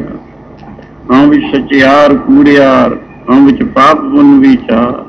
ਹਾਂ ਵਿੱਚ ਸਚਿਆਰ ਕੂੜਿਆਰ ਹਾਂ ਵਿੱਚ ਪਾਪ ਪੁੰਨ ਵਿਚਾਰ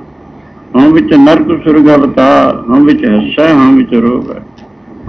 ਹਾਂ ਵਿੱਚ ਨਰਕ ਸੁਰਗ ਅਵਤਾਰ ਹਾਂ ਵਿੱਚ ਹੱਸਾ ਹਾਂ ਵਿੱਚ ਰੋਗ ਹੈ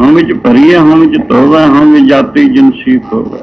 ਹਾਂ ਵਿੱਚ ਭਰੀਏ ਹਾਂ ਵਿੱਚ ਤੋਬਾ ਹਾਂ ਵਿੱਚ ਜਾਤੀ ਜਿਨਸੀ ਹੋਵੇ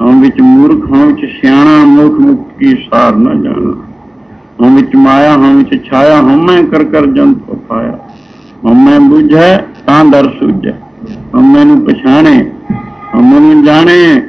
ਹਾਂ ਵਿੱਚ ਮੂਰਖ ਹਾਂ ਵਿੱਚ ਸਿਆਣਾ ਮੁਖ ਮੁਖ ਕੀ ਸਾਰ ਨਾ ਜਾਣਾ। ਹਾਂ ਵਿੱਚ ਮਾਇਆ ਹਾਂ ਵਿੱਚ ਛਾਇਆ ਹਾਂ ਮੈਂ ਕਰ ਕਰ ਜੰਤ ਪਾਇਆ। ਹਾਂ ਮੈਂ ਬੁਝੈ, ਤਾਂ ਦਰ ਸੁਝੈ। ਹਾਂ ਮੈਨੂੰ ਪਛਾਣੇ ਹਾਂ ਮੈਨੂੰ ਜਾਣੇ।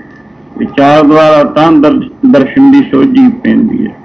ਵਿਚਾਰ ਦੁਆਰਾ ਤਾਂ ਦਰ- ਦਰਸ਼ਨ ਦੀ ਸੋਝੀ ਪੈਂਦੀ ਹੈ।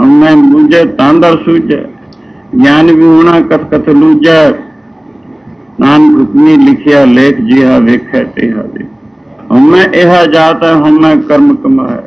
ਹਾਂ ਮੈਂ ਬੁਝੈ, ਤਾਂ ਦਰ ਸੁਝੈ। ਗਿਆਨ ਵੀ ਹੋਣਾ ਕਤ ਕਤ ਲੂਝੈ। ਨਾਨਕ ਹੁਕਮੀ ਲਿਖਿਆ, ਲੇਖ ਜਿਹਾ ਵੇਖੈ ਤੇ ਦੇ ਹਉਮੈ ਇਹ ਜਾਤ ਹੈ ਹਉਮੈ ਕਰਮ ਕਮਾਏ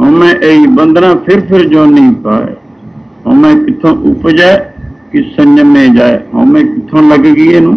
ਹਉਮੈ ਇਹੀ ਬੰਦਨਾ ਫਿਰ ਫਿਰ ਜੋ ਨਹੀਂ ਪਾਏ। ਹਉਮੈ ਕਿੱਥੋਂ ਉਪਜੈ ਕਿ ਸੰਜਮੇ ਜਾਏ? ਹਉਮੈ ਕਿੱਥੋਂ ਲੱਗ ਗਈ ਇਹਨੂੰ?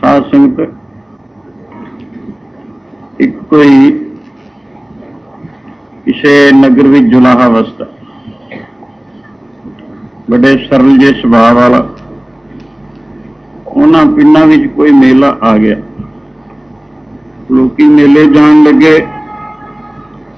ਸਾਧ ਸੰਗਤ, ਇੱਕ ਕੋਈ ਕਿਸੇ ਨਗਰ ਵਿੱਚ ਜੁਲਾਹਾ ਵਸਦਾ ਬੜੇ ਸਰਲ ਜੇ ਸੁਭਾਅ ਵਾਲਾ, ਉਹਨਾਂ ਪਿੰਡਾਂ ਵਿੱਚ ਕੋਈ ਮੇਲਾ ਆ ਗਿਆ। ਲੋਕੀ ਮੇਲੇ ਜਾਣ ਲੱਗੇ।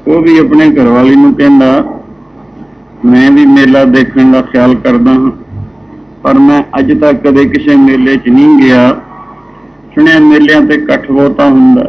ਉਹ ਵੀ ਆਪਣੇ ਘਰਵਾਲੀ ਨੂੰ ਕਹਿੰਦਾ, ਮੈਂ ਵੀ ਮੇਲਾ ਦੇਖਣ ਦਾ ਖਿਆਲ ਕਰਦਾ ਹਾਂ, ਪਰ ਮੈਂ ਅੱਜ ਤੱਕ ਕਦੇ ਕਿਸੇ ਮੇਲੇ 'ਚ ਨਹੀਂ ਗਿਆ। ਸੁਣਿਆ ਮੇਲਿਆਂ ਤੇ ਇਕੱਠ ਬਹੁਤਾ ਹੁੰਦਾ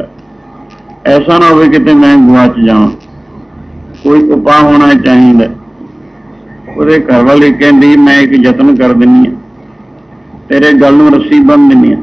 ਐਸਾ ਨਾ ਹੋਵੇ ਕਿਤੇ ਮੈਂ ਗੁਆਚ ਜਾਵਾਂ। ਕੋਈ ਉਪਾਅ ਹੋਣਾ ਚਾਹੀਦਾ ਉਹਦੇ ਘਰਵਾਲੀ ਕਹਿੰਦੀ, ਮੈਂ ਇੱਕ ਯਤਨ ਕਰ ਦਿੰਨੀ ਹਾਂ। ਤੇਰੇ ਗੱਲ ਨੂੰ ਰੱਸੀ ਬੰਨ ਦਿੰਨੀ ਆ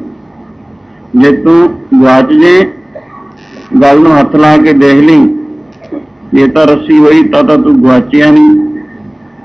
ਜੇ ਤੂੰ ਗੁਆਚ ਜੇ ਗੱਲ ਨੂੰ ਹੱਥ ਲਾ ਕੇ ਦੇਖ ਲਈ, ਜੇ ਤਾਂ ਰੱਸੀ ਹੋਈ ਤਾਂ ਤਾਂ ਤੂੰ ਗਵਾਚਿਆ ਨਹੀਂ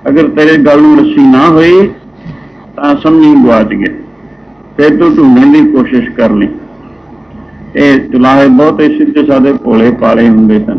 ਅਗਰ ਤੇਰੇ ਗੱਲ ਨੂੰ ਰੱਸੀ ਨਾ ਹੋਈ, ਤਾਂ ਸਮਝੀ ਗਵਾਚ ਗਿਆ। ਫਿਰ ਤੂੰ ਢੂੰਡਣ ਦੀ ਕੋਸ਼ਿਸ਼ ਕਰ ਲਈ। ਇਹ ਚੁਲਾਹੇ ਬਹੁਤ ਸਿੱਧੇ ਸਾਦੇ ਭੋਲੇ ਪਾਲੇ ਹੁੰਦੇ ਸਨ।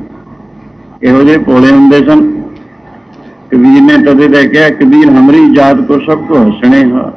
ਇਹੋ ਜਿਹੇ ਭੋਲੇ ਹੁੰਦੇ ਸਨ ਕਬੀਰ ਨੇ ਤਦੇ ਦੇ ਕਿਹਾ, ਕਬੀਰ, ਹਮਰੀ ਜਾਤ ਕੋ ਸਭ ਕੋ ਹਸਣੇ ਹਾਂ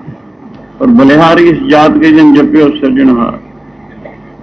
ਔਰ ਬਲਿਹਾਰੀ ਇਸ ਜਾਤ ਕੇ ਜਨ ਜਪਿਓ ਸਿਰਜਣਹਾਰ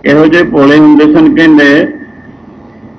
ਇਹੋ ਜਿਹੇ ਭੋਲੇ ਹੁੰਦੇ ਸਨ ਕਹਿੰਦੇ,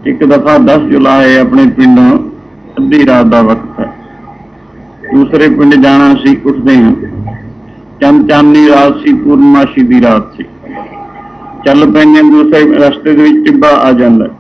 ਇੱਕ ਦਫਾ 10 ਜੁਲਾਈ ਆਪਣੇ ਪਿੰਡੋਂ ਅੱਧੀ ਰਾਤ ਦਾ ਵਕਤ ਹੈ। ਦੂਸਰੇ ਪਿੰਡ ਜਾਣਾ ਸੀ, ਉੱਠਦੇ ਹਾਂ। ਚੰਦ ਚਾਨਣੀ ਰਾਤ ਸੀ, ਪੂਰਨਮਾਸ਼ੀ ਦੀ ਰਾਤ ਸੀ। ਚੱਲ ਪੈਂਦੇ ਦੂਸਰੇ ਰਸਤੇ ਦੇ ਵਿੱਚ ਟਿੱਬਾ ਆ ਜਾਂਦਾ ਹੈ।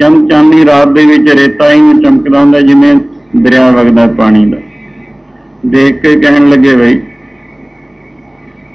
ਚੰਦ ਚਾਨਣੀ ਰਾਤ ਦੇ ਵਿੱਚ ਰੇਤਾ ਹੀ ਚਮਕਦਾ ਹੁੰਦਾ, ਜਿਵੇਂ ਦਰਿਆ ਵਗਦਾ ਪਾਣੀ ਦਾ। ਦੇਖ ਕੇ ਕਹਿਣ ਲੱਗੇ, ਬਈ,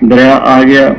ਦਰਿਆ ਆ ਗਿਆ।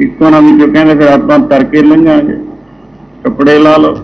ਇੱਕੋ ਨਾ ਵਿੱਚੋਂ ਕਹਿੰਦੇ ਫਿਰ ਆਪਾਂ ਤਰ ਕੇ ਲੰਘਾਂਗੇ। ਕੱਪੜੇ ਲਾ ਲਓ।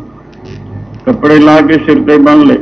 ਕੱਪੜੇ ਲਾ ਕੇ ਸਿਰ ਤੇ ਬੰਨ ਲਏ।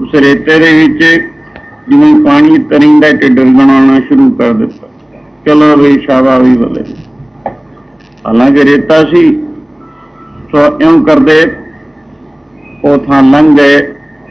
ਉਸ ਰੇਤੇ ਦੇ ਵਿੱਚ ਜਿਵੇਂ ਪਾਣੀ ਤਰਿੰਦਾ ਢਿੱਡ ਬਣਾਉਣਾ ਸ਼ੁਰੂ ਕਰ ਦਿੱਤਾ। ਚਲੋ ਵੀ ਸ਼ਾਬਾ ਵੀ ਬਲੇ ਹਾਲਾਂਕਿ ਰੇਤਾ ਸੀ, ਸੋ ਇਉਂ ਕਰਦੇ ਉਹ ਥਾਂ ਲੰਘ ਗਏ,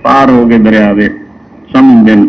ਪਾਰ ਹੋ ਗਏ ਦਰਿਆ ਦੇ ਸਮਝਦੇ ਨੇ।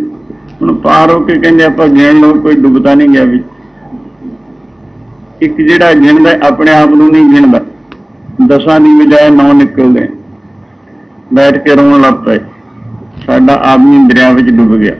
ਹੁਣ ਪਾਰ ਹੋ ਕੇ ਕਹਿੰਦੇ ਆਪਾਂ ਗੇਣ ਲਓ, ਕੋਈ ਡੁੱਬਦਾ ਨਹੀਂ ਗਿਆ ਵਿੱਚ। ਇੱਕ ਜਿਹੜਾ ਗਿਣਦਾ ਆਪਣੇ ਆਪ ਨੂੰ ਨਹੀਂ ਗਿਣਦਾ ਦਸਾਂ ਦੀ ਬਜਾਏ ਨੌ ਨਿਕਲਦੇ। ਬੈਠ ਕੇ ਰੋਣ ਲੱਗ ਪਏ। ਸਾਡਾ ਆਦਮੀ ਦਰਿਆ ਵਿੱਚ ਡੁੱਬ ਗਿਆ।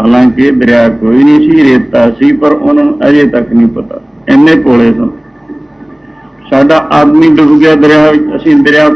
ਹਾਲਾਂਕਿ ਦਰਿਆ ਕੋਈ ਨਹੀਂ ਸੀ, ਰੇਤਾ ਸੀ, ਪਰ ਉਹਨਾਂ ਨੂੰ ਅਜੇ ਤੱਕ ਨਹੀਂ ਪਤਾ। ਇੰਨੇ ਕੋਲੇ ਸਨ। ਸਾਡਾ ਆਦਮੀ ਡੁੱਬ ਗਿਆ ਦਰਿਆ ਵਿੱਚ। ਅਸੀਂ ਦਰਿਆ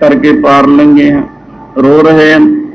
ਕਰਕੇ ਪਾਰ ਲੰਘੇ ਹਾਂ। ਰੋ ਰਹੇ ਹਨ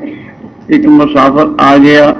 ਇੱਕ ਮੁਸਾਫਰ ਆ ਗਿਆ।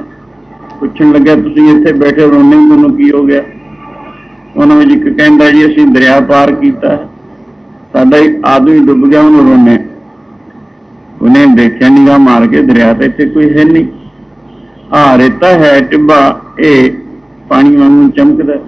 ਪੁੱਛਣ ਲੱਗਿਆ, ਤੁਸੀਂ ਇੱਥੇ ਬੈਠੇ ਰੋਣੇ ਤੁਹਾਨੂੰ ਕੀ ਹੋ ਗਿਆ? ਉਹਨਾਂ ਵਿੱਚ ਇੱਕ ਕਹਿੰਦਾ ਜੀ, ਅਸੀਂ ਦਰਿਆ ਪਾਰ ਕੀਤਾ। ਸਾਡਾ ਇੱਕ ਆਦਮੀ ਡੁੱਬ ਗਿਆ, ਉਹਨੂੰ ਰੋਣੇ ਉਹਨੇ ਦੇਖਿਆ ਨਿਗਾਹ ਮਾਰ ਕੇ ਦਰਿਆ ਤੇ, ਇੱਥੇ ਕੋਈ ਹੈ ਨਹੀਂ ਆ ਰੇਤਾ ਹੈ ਟਿੱਬਾ, ਇਹ ਪਾਣੀ ਵਾਂਗੂ ਚਮਕਦਾ ਹੈ।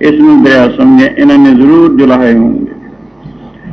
ਇਸ ਨੂੰ ਦਰਿਆ ਸਮਝੇ ਇਹਨਾਂ ਨੇ ਜ਼ਰੂਰ ਜੁਲਾਏ ਹੋਣਗੇ।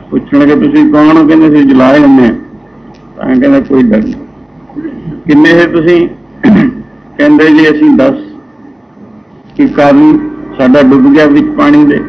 ਪੁੱਛਣਗੇ ਤੁਸੀਂ ਕੌਣ ਹੋ? ਕਹਿੰਦੇ, ਅਸੀਂ ਜੁਲਾਏ ਹੁੰਦੇ ਹਾਂ ਤਾਂ ਕਹਿੰਦਾ, ਕੋਈ ਡਰ ਨਹੀਂ ਕਿੰਨੇ ਹੈ ਤੁਸੀਂ? ਕਹਿੰਦੇ ਜੀ, ਅਸੀਂ 10 ਕਿ ਕਾਰਨ ਸਾਡਾ ਡੁੱਬ ਗਿਆ ਵਿੱਚ ਪਾਣੀ ਦੇ।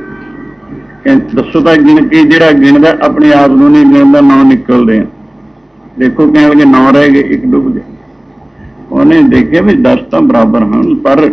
ਦੱਸੋ ਤਾਂ ਗਿਣਤੀ ਜਿਹੜਾ ਗਿਣਦਾ ਆਪਣੇ ਆਪ ਨੂੰ ਨਹੀਂ ਗਿਣਦਾ, ਨੌ ਨਿਕਲਦੇ ਆ। ਦੇਖੋ ਕਹਿਣ ਲੱਗੇ ਨੌ ਰਹਿ ਗਏ, ਇੱਕ ਡੁੱਬ ਗਏ ਉਹਨੇ ਦੇਖਿਆ ਵੀ 10 ਤਾਂ ਬਰਾਬਰ ਹਨ, ਪਰ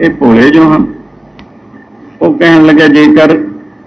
ਇਹ ਭੋਲੇ ਜੋ ਹਨ, ਉਹ ਕਹਿਣ ਲੱਗਾ ਜੇਕਰ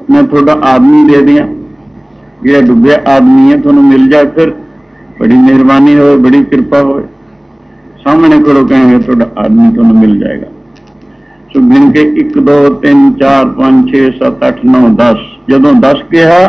ਮੈਂ ਤੁਹਾਡਾ ਆਦਮੀ ਦੇ ਦਿਆਂ, ਜਿਹੜਾ ਡੁੱਬਿਆ ਆਦਮੀ ਹੈ, ਤੁਹਾਨੂੰ ਮਿਲ ਜਾ ਫਿਰ, ਬੜੀ ਮਿਹਰਬਾਨੀ ਹੋਵੇ, ਬੜੀ ਕਿਰਪਾ ਹੋਵੇ। ਸਾਹਮਣੇ ਖੜੋ ਕਹਾਂਗੇ ਤੁਹਾਡਾ ਆਦਮੀ ਤੁਹਾਨੂੰ ਮਿਲ ਜਾਏਗਾ। ਸੋ ਗਿਣ ਕੇ 1 2 3 4 5 6 7 8 9 10 ਜਦੋਂ 10 ਕਿਹਾ,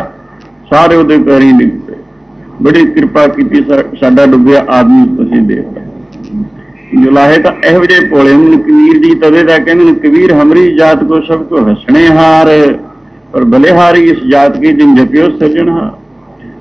ਸਾਰੇ ਉਹਦੇ ਪੈਰੀਂ ਡਿੱਗ ਪਏ। ਬੜੀ ਕਿਰਪਾ ਕੀਤੀ ਸਾਡਾ ਡੁੱਬਿਆ ਆਦਮੀ ਤੁਸੀਂ ਦੇਖੋ ਜੁਲਾਹੇ ਤਾਂ ਇਹੋ ਜਿਹੇ ਭੋਲੇ ਨੂੰ, ਕਬੀਰ ਜੀ ਤਦੇ ਦਾ ਕਹਿੰਦੇ ਨੇ, ਕਬੀਰ ਹਮਰੀ ਜਾਤ ਕੋ ਸਭ ਕੋ ਹਸਣੇ ਹਾਰ। ਪਰ ਬਲਿਹਾਰੀ ਇਸ ਜਾਤ ਕੀ ਜਿਨ ਜਪਿਓ ਸਜਣਹਾਰ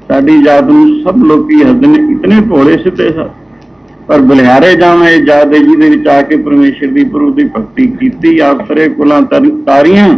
ਸਾਡੀ ਜਾਤ ਨੂੰ ਸਭ ਲੋਕੀ ਹੱਸਦੇ ਨੇ, ਇਤਨੇ ਭੋਲੇ ਸਿੱਧੇ ਸਨ ਪਰ ਬਲਿਹਾਰੇ ਜਾਵੇਂ ਇਹ ਜਾਤ ਹੈ ਜਿਹਦੇ ਵਿੱਚ ਆ ਕੇ ਪਰਮੇਸ਼ਰ ਦੀ ਪ੍ਰਭੂ ਦੀ ਭਗਤੀ ਕੀਤੀ ਆਸਰੇ ਕੁਲਾਂ ਤਾਰੀਆਂ,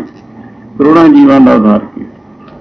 ਕਰੋੜਾਂ ਜੀਵਾਂ ਦਾ ਉਧਾਰ ਕੀਤਾ।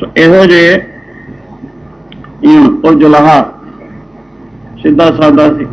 ਸੋ ਇਹੋ ਜਿਹੇ ਇਹ ਉਹ ਜੁਲਾਹਾ ਸਿੱਧਾ ਸਾਦਾ ਸੀ।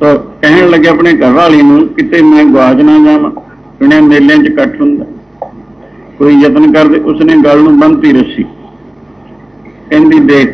ਤਾਂ ਕਹਿਣ ਲੱਗੇ ਆਪਣੇ ਘਰ ਵਾਲੀ ਨੂੰ, ਕਿਤੇ ਮੈਂ ਗਵਾਚ ਨਾ ਜਾਵਾਂ ਸੁਣਿਆ ਮੇਲਿਆਂ 'ਚ ਇਕੱਠ ਹੁੰਦਾ। ਕੋਈ ਯਤਨ ਕਰਦੇ, ਉਸਨੇ ਗੱਲ ਨੂੰ ਬੰਨਤੀ ਰੱਸੀ। ਕਹਿੰਦੀ ਦੇਖ,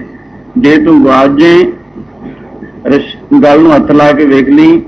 ਜੇ ਤੂੰ ਗਵਾਚ ਜਾਏ ਗੱਲ ਨੂੰ ਹੱਥ ਲਾ ਕੇ ਵੇਖ ਲਈ।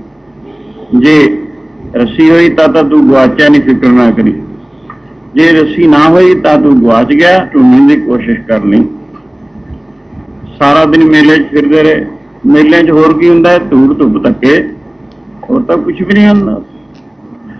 ਜੇ ਰੱਸੀ ਹੋਈ ਤਾਂ ਤਾਂ ਤੂੰ ਗਵਾਚਿਆ ਨਹੀਂ ਫਿਕਰ ਨਾ ਕਰੀ। ਜੇ ਰੱਸੀ ਨਾ ਹੋਈ ਤਾਂ ਤੂੰ ਗਵਾਚ ਗਿਆ ਢੂੰਡਣ ਦੀ ਕੋਸ਼ਿਸ਼ ਕਰ ਲਈ। ਸਾਰਾ ਦਿਨ ਮੇਲੇ 'ਚ ਫਿਰਦੇ ਰਹੇ। ਮੇਲਿਆਂ 'ਚ ਹੋਰ ਕੀ ਹੁੰਦਾ? ਹੈ ਧੂੜ ਧੁੱਪ ਧੱਕੇ। ਹੋਰ ਤਾਂ ਕੁਝ ਵੀ ਨਹੀਂ ਹੁੰਦਾ।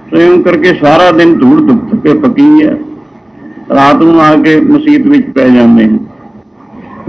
ਸੋ ਕਰਕੇ ਸਾਰਾ ਦਿਨ ਧੂੜ ਧੁੱਪ ਧੱਕੇ ਪੱਕੀ ਹੈ ਰਾਤ ਨੂੰ ਆ ਕੇ ਮਸਜਿਦ ਵਿੱਚ ਪੈ ਜਾਂਦੇ ਹਨ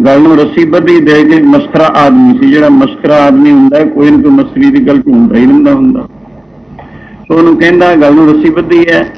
ਗੱਲ ਨੂੰ ਰੱਸੀ ਬੱਧੀ ਦੇ ਕੇ ਮਸਕਰਾ ਆਦਮੀ ਸੀ, ਜਿਹੜਾ ਮਸਕਰਾ ਆਦਮੀ ਹੁੰਦਾ ਕੋਈ ਨਾ ਕੋਈ ਮਸਕਰੀ ਦੀ ਗੱਲ ਢੂੰਡਦਾ ਹੀ ਰਹਿੰਦਾ ਹੁੰਦਾ ਸੋ ਉਹਨੂੰ ਕਹਿੰਦਾ, ਗੱਲ ਨੂੰ ਰੱਸੀ ਬੱਧੀ ਹੈ।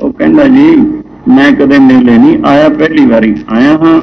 ਉਹ ਕਹਿੰਦਾ, ਜੀ, ਮੈਂ ਕਦੇ ਮੇਲੇ ਨਹੀਂ ਆਇਆ ਪਹਿਲੀ ਵਾਰੀ। ਆਇਆ ਹਾਂ।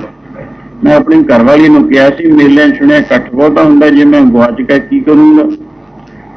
ਮੈਂ ਆਪਣੀ ਘਰਵਾਲੀ ਨੂੰ ਕਿਹਾ ਸੀ, ਮੇਲਿਆਂ ਸੁਣਿਆ ਇਕੱਠ ਬਹੁਤਾ ਹੁੰਦਾ, ਜੇ ਮੈਂ ਗਵਾਚ ਕੇ ਕੀ ਕਰੂੰਗਾ?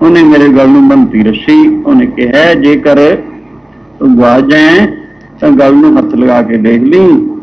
ਉਹਨੇ ਮੇਰੇ ਗੱਲ ਨੂੰ ਬੰਤੀ ਰੱਸੀ। ਉਹਨੇ ਕਿਹਾ, ਜੇਕਰ ਤੂੰ ਗਵਾਚ ਜਾਏ, ਤਾਂ ਗੱਲ ਨੂੰ ਹੱਥ ਲਗਾ ਕੇ ਦੇਖ ਲਈ।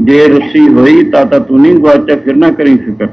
ਜੇ ਰੱਸੀ ਹੋਈ ਤਾਂ ਤਾਂ ਤੂੰ ਨਹੀਂ ਗਵਾਚਿਆ ਫਿਰ ਨਾ ਕਰੀ ਫਿਕਰ।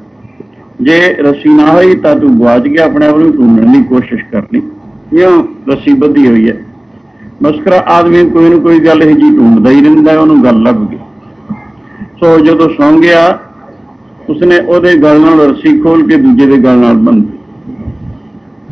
ਜੇ ਰੱਸੀ ਨਾ ਹੋਈ ਤਾਂ ਤੂੰ ਗਵਾਚ ਗਿਆ, ਆਪਣੇ ਆਪ ਨੂੰ ਢੂੰਡਣ ਦੀ ਕੋਸ਼ਿਸ਼ ਕਰਨੀ। ਕਿਉਂ ਰੱਸੀ ਬੱਧੀ ਹੋਈ ਹੈ। ਮਸਕਰਾ ਆਦਮੀ ਕੋਈ ਨਾ ਕੋਈ ਗੱਲ ਇਹ ਜੀ ਢੂੰਡਦਾ ਹੀ ਰਹਿੰਦਾ ਉਹਨੂੰ ਗੱਲ ਲੱਭ ਗਈ। ਸੋ ਜਦੋਂ ਸੌਂ ਗਿਆ, ਉਸਨੇ ਉਹਦੇ ਗਲ ਨਾਲ ਰੱਸੀ ਖੋਲ ਕੇ ਦੂਜੇ ਦੇ ਗਲ ਨਾਲ ਬੰਨ੍ਹ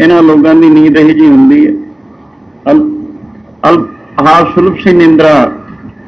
ਇਹਨਾਂ ਲੋਕਾਂ ਦੀ ਨੀਂਦ ਇਹ ਜੀ ਹੁੰਦੀ ਹੈ। ਅਲ ਅਲ ਆਹ ਸੁਲਭ ਸੀ ਨਿੰਦਰਾ।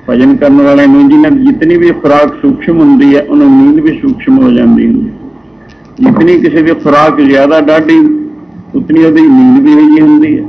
ਭਜਨ ਕਰਨ ਵਾਲੇ ਨੂੰ ਜਿਹਨਾਂ ਦੀ ਜਿਤਨੀ ਵੀ ਖੁਰਾਕ ਸੂਖਸ਼ਮ ਹੁੰਦੀ ਹੈ, ਉਹਨੂੰ ਨੀਂਦ ਵੀ ਸੂਖਸ਼ਮ ਹੋ ਜਾਂਦੀ ਹੁੰਦੀ ਹੈ। ਜਿਤਨੀ ਕਿਸੇ ਦੀ ਖੁਰਾਕ ਜ਼ਿਆਦਾ ਡਾਢੀ, ਉਤਨੀ ਉਹਦੀ ਨੀਂਦ ਵੀ ਇਹੀ ਹੁੰਦੀ ਹੈ।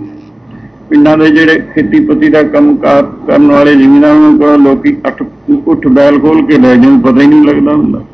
ਪਿੰਡਾਂ ਦੇ ਜਿਹੜੇ ਖੇਤੀਪਤੀ ਦਾ ਕੰਮ ਕਾਰ ਕਰਨ ਵਾਲੇ ਜ਼ਿਮੀਂਦਾਰਾਂ ਕੋਲ ਲੋਕੀ ਅੱਠ, ਉੱਠ ਬੈਲ ਖੋਲ ਕੇ ਲੈ ਜਾਣ, ਪਤਾ ਹੀ ਨਹੀਂ ਲੱਗਦਾ ਹੁੰਦਾ।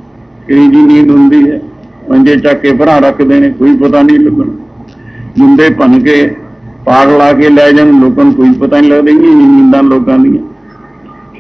ਕਿਹੜੀ ਜੀ ਨੀਂਦ ਹੁੰਦੀ ਹੈ। ਪੰਜੇ ਚੱਕ ਕੇ ਭਰਾ ਰੱਖਦੇ ਨੇ, ਕੋਈ ਪਤਾ ਨਹੀਂ ਲੱਗਣਾ। ਮੁੰਡੇ ਭੰਨ ਕੇ ਪਾਗ ਲਾ ਕੇ ਲੈ ਜਾਣ, ਲੋਕਾਂ ਨੂੰ ਕੋਈ ਪਤਾ ਨਹੀਂ ਲੱਗਦਾ ਇਹ ਨੀਂਦਾਂ ਲੋਕਾਂ ਦੀਆਂ।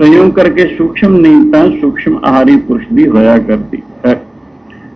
ਸੰਯੋਗ ਕਰਕੇ ਸੂਖਸ਼ਮ ਨਹੀਂ ਤਾਂ ਸੂਖਸ਼ਮ ਆਹਾਰੀ ਪੁਰਸ਼ ਦੀ ਹੋਇਆ ਕਰਦੀ ਹੈ।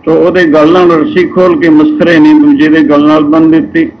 ਸੋ ਉਹਦੇ ਗਲ ਨਾਲ ਰੱਸੀ ਖੋਲ ਕੇ ਮਸਤਰੇ ਨੇ ਦੂਜੇ ਦੇ ਗਲ ਨਾਲ ਬੰਨ ਦਿੱਤੀ।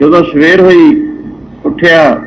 ਜਦੋਂ ਸਵੇਰ ਹੋਈ, ਉੱਠਿਆ,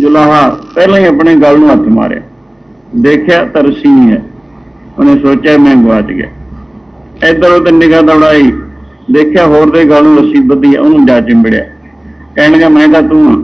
ਜੁਲਾਹਾ, ਪਹਿਲਾਂ ਹੀ ਆਪਣੇ ਗਲ ਨੂੰ ਹੱਥ ਮਾਰਿਆ। ਦੇਖਿਆ ਤਾਂ ਰੱਸੀ ਨਹੀਂ ਹੈ। ਉਹਨੇ ਸੋਚਿਆ ਮੈਂ ਗਵਾਚ ਗਿਆ। ਇੱਧਰ ਉਧਰ ਨਿਗਾਹ ਦੌੜਾਈ। ਦੇਖਿਆ ਹੋਰ ਦੇ ਗਲ ਨੂੰ ਰੱਸੀ ਬੱਧੀ ਉਹਨੂੰ ਜਾ ਚਿੰਬੜਿਆ। ਕਹਿਣ ਲੱਗਾ, ਮੈਂ ਤਾਂ ਤੂੰ ਹਾਂ।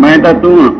ਮੈਂ ਤਾਂ ਤੂੰ ਹਾਂ।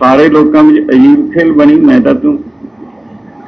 ਸਾਰੇ ਲੋਕਾਂ ਵਿੱਚ ਅਜੀਬ ਖੇਲ ਬਣੀ, ਮੈਂ ਤਾਂ ਤੂੰ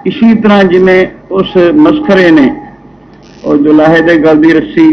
ਇਸੇ ਤਰ੍ਹਾਂ ਜਿਵੇਂ ਉਸ ਮਸਖਰੇ ਨੇ, ਉਹ ਜੁਲਾਹੇ ਦੇ ਗਲ ਦੀ ਰੱਸੀ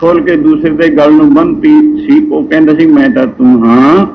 ਖੋਲ ਕੇ ਦੂਸਰੇ ਦੇ ਗਲ ਨੂੰ ਬੰਨਤੀ ਸੀ, ਉਹ ਕਹਿੰਦਾ ਸੀ, ਮੈਂ ਤਾਂ ਤੂੰ ਹਾਂ।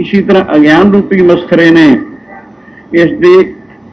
ਇਸੇ ਤਰ੍ਹਾਂ ਅਗਿਆਨ ਰੂਪੀ ਮਸਖਰੇ ਨੇ, ਇਸ ਦੀ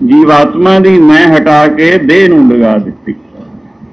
ਜੀਵਾਤਮਾ ਦੀ ਮੈਂ ਹਟਾ ਕੇ ਦੇਹ ਨੂੰ ਲਗਾ ਦਿੱਤੀ।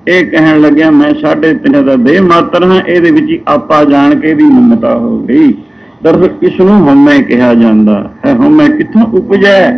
ਇਹ ਕਹਿਣ ਲੱਗਿਆ, ਮੈਂ ਸਾਢੇ ਤਿੰਨ ਦਾ ਦੇਹ ਮਾਤਰ ਹਾਂ, ਇਹਦੇ ਵਿੱਚ ਹੀ ਆਪਾ ਜਾਣ ਕੇ ਦੀ ਮਮਤਾ ਹੋ ਗਈ। ਦਰਅਸਲ ਇਸ ਨੂੰ ਹਉਮੈ ਕਿਹਾ ਜਾਂਦਾ ਹੈ? ਹਉਮੈ ਕਿੱਥੋਂ ਉਪਜੈ?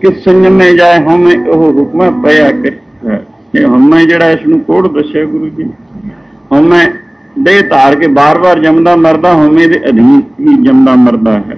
ਕਿ ਸੰਜਮੇ ਜਾਏ ਹਉਮੈ? ਉਹ ਹੁਕਮ ਪਿਆ ਕਿ ਇਹ ਹਉਮੈ ਜਿਹੜਾ ਇਸ ਨੂੰ ਕੋੜ ਦੱਸਿਆ ਗੁਰੂ ਜੀ। ਨੇ। ਹਉਮੈ ਦੇਹ ਧਾਰ ਕੇ ਬਾਰ-ਬਾਰ ਜੰਮਦਾ ਮਰਦਾ, ਹਉਮੈ ਦੇ ਅਧੀਨ ਹੀ ਜੰਮਦਾ ਮਰਦਾ ਹੈ।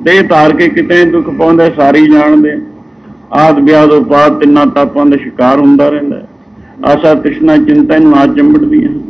ਦੇਹ ਧਾਰ ਕੇ ਕਿਤੇ ਦੁੱਖ ਪਾਉਂਦਾ, ਸਾਰੀ ਜਾਣਦੇ। ਆਦ ਵਿਆਦ ਉਪਾਦ ਤਿੰਨਾਂ ਤਾਪਾਂ ਦਾ ਸ਼ਿਕਾਰ ਹੁੰਦਾ ਰਹਿੰਦਾ ਆਸਾ ਤ੍ਰਿਸ਼ਨਾ ਚਿੰਤਾ ਨੂੰ ਆ ਚੰਬੜਦੀਆਂ ਹਨ।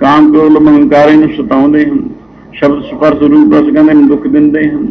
ਕਾਮ ਕ੍ਰੋਧ ਮਹੰਕਾਰ ਨੂੰ ਸਤਾਉਂਦੇ ਹਨ। ਸ਼ਬਦ ਸਪਰਸ਼ ਰੂਪ ਰਸ ਕਹਿੰਦੇ ਨੂੰ, ਦੁੱਖ ਦਿੰਦੇ ਹਨ।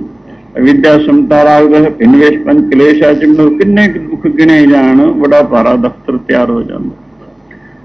ਅਵਿਦਿਆ ਸਮਤਾ ਰਾਗ ਦਾ ਪਿਨਵੇਸ਼ ਪੰਜ ਕਲੇਸ਼ ਆ ਚਿੰਬੜ ਕਿੰਨੇ ਕੁ ਦੁੱਖ ਗਿਣੇ ਜਾਣ, ਬੜਾ ਭਾਰਾ ਦਫ਼ਤਰ ਤਿਆਰ ਹੋ ਜਾਂਦਾ।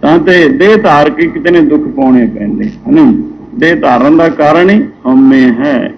ਤਾਂ ਤੇ ਦੇਹ ਧਾਰ ਕੇ ਕਿਤੇ ਦੁੱਖ ਪਾਉਣੇ ਪੈਂਦੇ, ਹਨ? ਦੇਹ ਧਾਰਨ ਦਾ ਕਾਰਨ ਹੀ ਹਉਮੈ ਹੈ।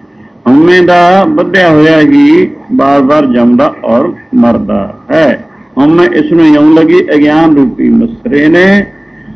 ਹਉਮੈ ਦਾ ਵਧਿਆ ਹੋਇਆ ਹੀ ਬਾਰ-ਬਾਰ ਜੰਮਦਾ ਔਰ ਮਰਦਾ ਹੈ। ਹਉਮੈ ਇਸ ਨੂੰ ਇਉਂ ਲੱਗੀ, ਅਗਿਆਨ ਰੂਪੀ ਮਸਰੇ ਨੇ,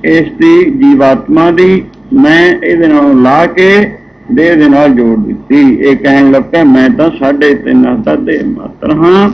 ਇਸ ਦੀ ਜੀਵਾਤਮਾ ਦੀ ਮੈਂ ਇਹਦੇ ਨਾਲ ਲਾ ਕੇ ਦੇਹ ਦੇ ਨਾਲ ਜੋੜ ਦਿੱਤੀ। ਇਹ ਕਹਿਣ ਲੱਗਾ, ਮੈਂ ਤਾਂ ਸਾਢੇ ਤਿੰਨ ਦਾ ਦੇਹ ਮਾਤਰ ਹਾਂ।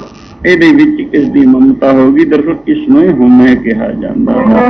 ਇਹਦੇ ਵਿੱਚ ਇਸ ਦੀ ਮਮਤਾ ਹੋਗੀ ਦਰਅਸਲ ਇਸ ਨੂੰ ਹਉਮੈ ਕਿਹਾ ਜਾਂਦਾ ਹੈ?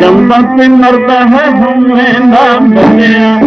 ਜੰਮਦਾ ਤੇ ਮਰਦਾ ਹੈ, ਹਉਮੈ ਦਾ ਬੰਦਿਆ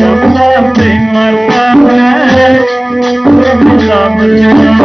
ਜੰਮਦਾ ਤੇ ਮਰਦਾ ਹੈ ਹਉਮੈ ਦਾ ਬੰਦਿਆ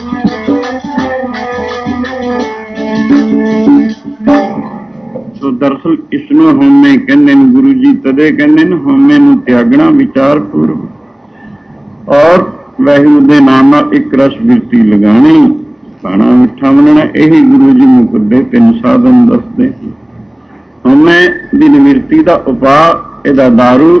ਦੱਸਦੇ ਹਉਮੈ ਦੀ ਨਿਵਰਤੀ ਦਾ ਉਪਾਅ ਇਹਦਾ दारू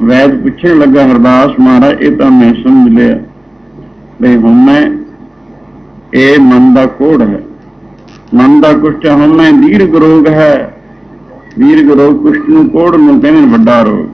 ਵੈਦ ਪੁੱਛਣ ਲੱਗਾ ਹਰਦਾਸ ਮਹਾਰਾਜ ਇਹ ਤਾਂ ਮੈਂ ਸਮਝ ਲਿਆ ਬਈ ਹਉਮੈ ਇਹ ਮਨ ਦਾ ਕੋੜ ਹੈ ਮਨ ਦਾ ਕੁਸ਼ਟ ਹਉਮੈ ਦੀਰਘ ਰੋਗ ਹੈ ਦੀਰਘ ਰੋਗ ਕੁਸ਼ਟ ਨੂੰ ਕੋੜ ਨੂੰ ਕਹਿੰਦੇ ਨੇ ਵੱਡਾ ਰੋਗ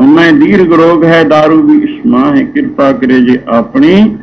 ਹਉਮੈ ਦੀਰਘ ਰੋਗ ਹੈ दारू ਵੀ ਇਸਮਾ ਹੈ ਕਿਰਪਾ ਕਰੇ ਜੇ ਆਪਣੀ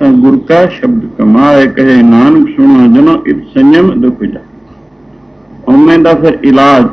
ਤਾਂ ਗੁਰ ਕਾ ਸ਼ਬਦ ਕਮਾਏ ਕਹੇ ਨਾਨਕ ਸੁਣੋ ਜਨੋ ਇਤ ਸੰਯਮ ਦੁਖ ਜਾ ਹਉਮੈ ਦਾ ਫਿਰ ਇਲਾਜ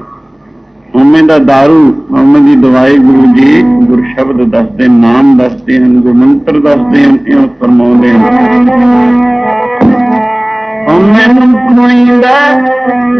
ਹਉਮੈ ਦਾ दारू ਹਉਮੈ ਦੀ ਦਵਾਈ ਗੁਰੂ ਜੀ ਗੁਰ ਸ਼ਬਦ ਦੱਸਦੇ, ਨਾਮ ਦੱਸਦੇ ਹਨ ਗੁਰ ਮੰਤਰ ਦੱਸਦੇ ਹਨ, ਇਹ ਫਰਮਾਉਂਦੇ ਹਨ। ਹਉਮੈ ਨੂੰ ਪੁਈਂਦਾ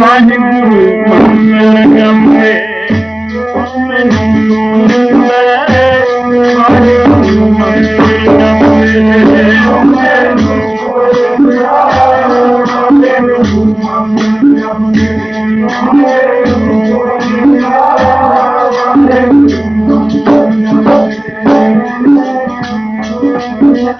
ਵਾਹਿਗੁਰੂ, ਮਨ ਜਪੇ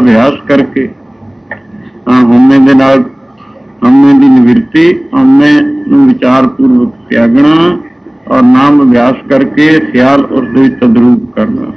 ਦਾ ਅਭਿਆਸ ਕਰਕੇ ਆ ਹਉਮੈ ਦੇ ਨਾਲ ਹਉਮੈ ਦੀ ਨਿਵਰਤੀ, ਹਉਮੈ ਨੂੰ ਵਿਚਾਰਪੂਰਵਕ ਤਿਆਗਣਾ ਔਰ ਨਾਮ ਅਭਿਆਸ ਕਰਕੇ ਖਿਆਲ ਉਸ ਦੇ ਤਦਰੂਪ ਕਰਨਾ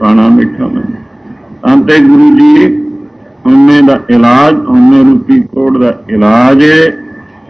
ਖਾਣਾ ਮਿੱਠਾ ਨਹੀਂ ਤਾਂ ਗੁਰੂ ਜੀ, ਹਉਮੈ ਦਾ ਇਲਾਜ, ਹਉਮੈ ਰੂਪੀ ਕੋੜ ਦਾ ਇਲਾਜ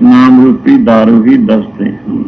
ਨਾਮ ਰੂਪੀ ਦਾਰੂ ਹੀ ਦੱਸਦੇ ਹਨ।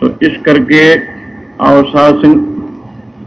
ਸੋ ਇਸ ਕਰਕੇ ਆਓ ਸਾਧ ਸਿੰਘ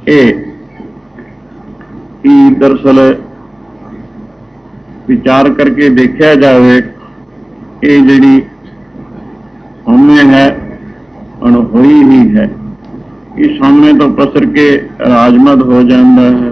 ਇਹ ਕੀ ਦਰਸਲ ਵਿਚਾਰ ਕਰਕੇ ਦੇਖਿਆ ਜਾਵੇ, ਇਹ ਜਿਹੜੀ ਹਉਮੈ ਹੈ, ਅਣਹੋਈ ਹੀ ਹੈ। ਇਸ ਹਉਮੈ ਤੋਂ ਪਸਰ ਕੇ ਰਾਜਮਦ ਹੋ ਜਾਂਦਾ ਹੈ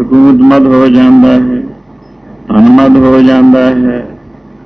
ਹਕੂਮਤਮਦ ਹੋ ਜਾਂਦਾ ਹੈ ਧਨਮਦ ਹੋ ਜਾਂਦਾ ਹੈ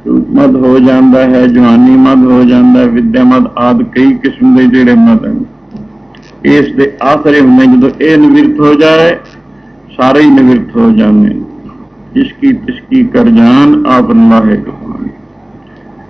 ਮਦ ਹੋ ਜਾਂਦਾ ਹੈ ਜਵਾਨੀ ਮਦ ਹੋ ਜਾਂਦਾ ਹੈ ਵਿਦਿਆ ਮਦ ਆਦ ਕਈ ਕਿਸਮ ਦੇ ਜਿਹੜੇ ਮਦ ਹਨ। ਇਸ ਦੇ ਆਸਰੇ ਹੁੰਦੇ ਜਦੋਂ ਇਹ ਨਿਵਿਰਤ ਹੋ ਜਾਏ, ਸਾਰੇ ਹੀ ਨਿਵਿਰਤ ਹੋ ਜਾਂਦੇ ਨੇ ਜਿਸ ਕਰ ਜਾਨ ਆਪ ਲਾਹੇ ਕਹਾਣੀ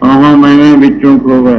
ਆਹਾਂ ਮੈਂ ਵਿੱਚੋਂ ਖੋਵੇ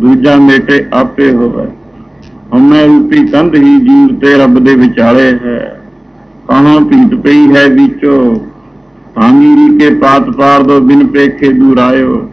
ਦੂਜਾ ਮੇਟੇ ਆਪੇ ਹੋਵੇ। ਹਮੇ ਰੂਪੀ ਕੰਧ ਹੀ ਜੀਵ ਤੇ ਰੱਬ ਦੇ ਵਿਚਾਲੇ ਹੈ। ਕਹਾਂ ਭੀਤ ਪਈ ਹੈ ਵਿੱਚੋਂ? ਭਾਂਗੀਰੀ ਕੇ ਪਾਤ ਪਾਰ ਦੋ ਬਿਨ ਪੇਖੇ ਦੂਰ ਆਇਓ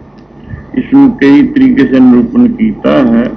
ਇਸ ਨੂੰ ਕਈ ਤਰੀਕੇ ਸੇ ਨਿਰੂਪਣ ਕੀਤਾ ਹੈ।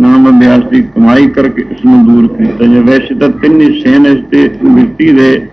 ਨਾਮ ਅਭਿਆਸ ਦੀ ਕਮਾਈ ਕਰਕੇ ਇਸ ਨੂੰ ਦੂਰ ਕੀਤਾ ਜੇ ਵੈਸੇ ਤਾਂ ਤਿੰਨ ਹਿੱਸੇ ਨੇ ਇਸ ਤੇ ਮਿੱਟੀ ਦੇ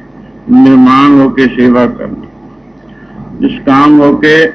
ਨਿਰਮਾਣ ਹੋ ਕੇ ਸੇਵਾ ਕਰਨੀ। ਜਿਸ ਕਾਮ ਹੋ ਕੇ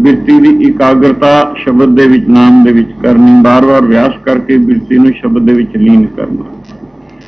ਬਿਰਤੀ ਦੀ ਇਕਾਗਰਤਾ ਸ਼ਬਦ ਦੇ ਵਿੱਚ, ਨਾਮ ਦੇ ਵਿੱਚ ਕਰਨੀ, ਬਾਰ-ਬਾਰ ਅਭਿਆਸ ਕਰਕੇ ਬਿਰਤੀ ਨੂੰ ਸ਼ਬਦ ਦੇ ਵਿੱਚ ਲੀਨ ਕਰਨਾ।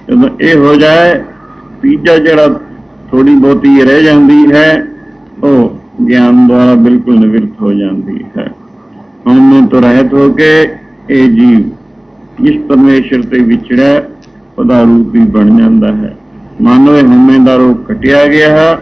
ਜਦੋਂ ਇਹ ਹੋ ਜਾਏ, ਤੀਜਾ ਜਿਹੜਾ ਥੋੜੀ ਬਹੁਤੀ ਰਹਿ ਜਾਂਦੀ ਹੈ, ਉਹ ਗਿਆਨ ਦੁਆਰਾ ਬਿਲਕੁਲ ਨਿਵਰਤ ਹੋ ਜਾਂਦੀ ਹੈ। ਹਉਮੈ ਤੋਂ ਰਹਿਤ ਹੋ ਕੇ ਇਹ ਜੀਵ ਇਸ ਪਰਮੇਸ਼ਰ ਤੇ ਵਿਚੜਿਆ ਉਹਦਾ ਰੂਪ ਹੀ ਬਣ ਜਾਂਦਾ ਹੈ। ਮਾਨਵੇ ਇਹ ਹਉਮੈ ਦਾ ਰੋਗ ਕਟਿਆ ਗਿਆ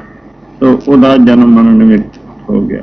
ਤਾਂ ਉਹਦਾ ਜਨਮ ਮਰਨ ਨਿਵਰਤ ਹੋ ਗਿਆ।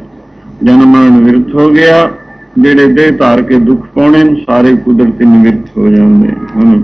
ਜਨਮ ਮਰਨ ਨਿਵਰਤ ਹੋ ਗਿਆ, ਜਿਹੜੇ ਦੇਹ ਧਾਰ ਕੇ ਦੁੱਖ ਪਾਉਣੇ ਸਾਰੇ ਕੁਦਰਤੀ ਨਿਵਰਤ ਹੋ ਜਾਂਦੇ ਹਨ।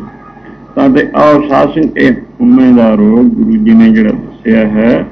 ਤਾਂ ਤੇ ਆਓ ਸਾਸਿੰ, ਇਹ ਹਉਮੈ ਦਾ ਰੋਗ ਗੁਰੂ ਜੀ ਨੇ ਜਿਹੜਾ ਦੱਸਿਆ ਹੈ,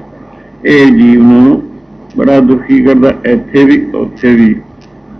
ਇਹ ਜੀਵ ਨੂੰ ਬੜਾ ਦੁਖੀ ਕਰਦਾ, ਇੱਥੇ ਵੀ, ਉੱਥੇ ਵੀ।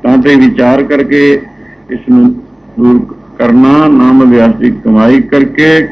ਤਾਂ ਤੇ ਵਿਚਾਰ ਕਰਕੇ ਇਸ ਨੂੰ ਦੂਰ ਕਰਨਾ ਨਾਮ ਅਭਿਆਸ ਦੀ ਕਮਾਈ ਕਰਕੇ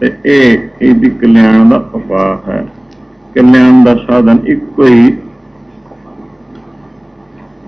ਤੇ ਇਹ ਇਹਦੀ ਕਲਿਆਣ ਦਾ ਉਪਾਅ ਹੈ। ਕਲਿਆਣ ਦਾ ਸਾਧਨ ਇੱਕੋ ਹੀ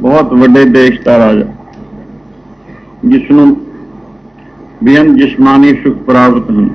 ਬਹੁਤ ਵੱਡੇ ਦੇਸ਼ ਦਾ ਰਾਜਾ ਜਿਸ ਨੂੰ ਬੇਅੰਤ ਜਿਸਮਾਨੀ ਸੁਖ ਪ੍ਰਾਪਤ ਹਨ।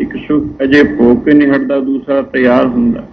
ਇੱਕ ਸੁਖ ਅਜੇ ਭੋਗ ਕੇ ਨਹੀਂ ਹਟਦਾ, ਦੂਸਰਾ ਤਿਆਰ ਹੁੰਦਾ।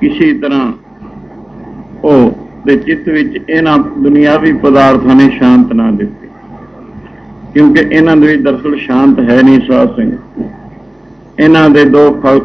ਕਿਸੇ ਤਰ੍ਹਾਂ ਉਹ ਦੇ ਚਿੱਤ ਵਿੱਚ ਇਹਨਾਂ ਦੁਨਿਆਵੀ ਪਦਾਰਥਾਂ ਨੇ ਸ਼ਾਂਤ ਨਾ ਦਿੱਤੀ। ਕਿਉਂਕਿ ਇਹਨਾਂ ਦੇ ਵਿੱਚ ਦਰਸਲ ਸ਼ਾਂਤ ਹੈ ਨਹੀਂ ਸਾਧ ਸਿੰਘ ਇਹਨਾਂ ਦੇ ਦੋ ਫਲ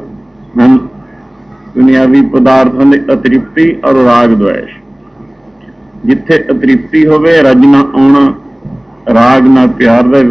ਹਨ, ਦੁਨਿਆਵੀ ਪਦਾਰਥਾਂ ਦੇ ਅਤ੍ਰਿਪਤੀ ਔਰ ਰਾਗ ਦ્વੈਸ਼ ਜਿੱਥੇ ਅਤ੍ਰਿਪਤੀ ਹੋਵੇ, ਰੱਜ ਨਾ ਆਉਣਾ, ਰਾਗ ਨਾ ਪਿਆਰ ਦਾ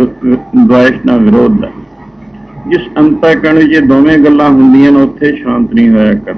ਦੁਆਇਸ਼ ਨਾ ਵਿਰੋਧ ਦਾ। ਜਿਸ ਅੰਤਕਣ ਵਿੱਚ ਇਹ ਦੋਵੇਂ ਗੱਲਾਂ ਹੁੰਦੀਆਂ ਨੇ, ਉੱਥੇ ਸ਼ਾਂਤ ਨਹੀਂ ਹੋਇਆ ਕਰ।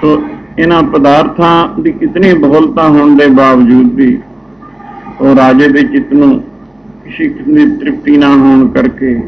ਸੋ ਇਹਨਾਂ ਪਦਾਰਥਾਂ ਦੀ ਕਿਤਨੀ ਬਹੁਲਤਾ ਹੋਣ ਦੇ ਬਾਵਜੂਦ ਵੀ ਉਹ ਰਾਜੇ ਦੇ ਚਿੱਤ ਨੂੰ ਕਿਸੇ ਦੀ ਤ੍ਰਿਪਤੀ ਨਾ ਹੋਣ ਕਰਕੇ,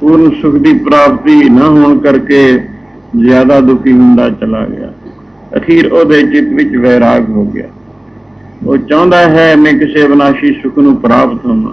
ਪੂਰਨ ਸੁਖ ਦੀ ਪ੍ਰਾਪਤੀ ਨਾ ਹੋਣ ਕਰਕੇ ਜ਼ਿਆਦਾ ਦੁਖੀ ਹੁੰਦਾ ਚਲਾ ਗਿਆ। ਅਖੀਰ ਉਹਦੇ ਚਿੱਤ ਵਿੱਚ ਵੈਰਾਗ ਹੋ ਗਿਆ। ਉਹ ਚਾਹੁੰਦਾ ਹੈ, ਮੈਂ ਕਿਸੇ ਵਿਨਾਸ਼ੀ ਸੁਖ ਨੂੰ ਪ੍ਰਾਪਤ ਹੋਵਾਂ।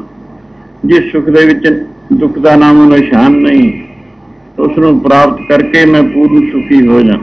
ਜਿਸ ਸੁਖ ਦੇ ਵਿੱਚ ਦੁੱਖ ਦਾ ਨਾਮ ਨਿਸ਼ਾਨ ਨਹੀਂ, ਉਸ ਨੂੰ ਪ੍ਰਾਪਤ ਕਰਕੇ ਮੈਂ ਪੂਰਨ ਸੁਖੀ ਹੋ ਜਾ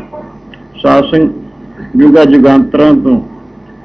ਸਾਸੰਗ ਯੁਗਾ ਜੁਗਾਂਤਰਾਂ ਤੋਂ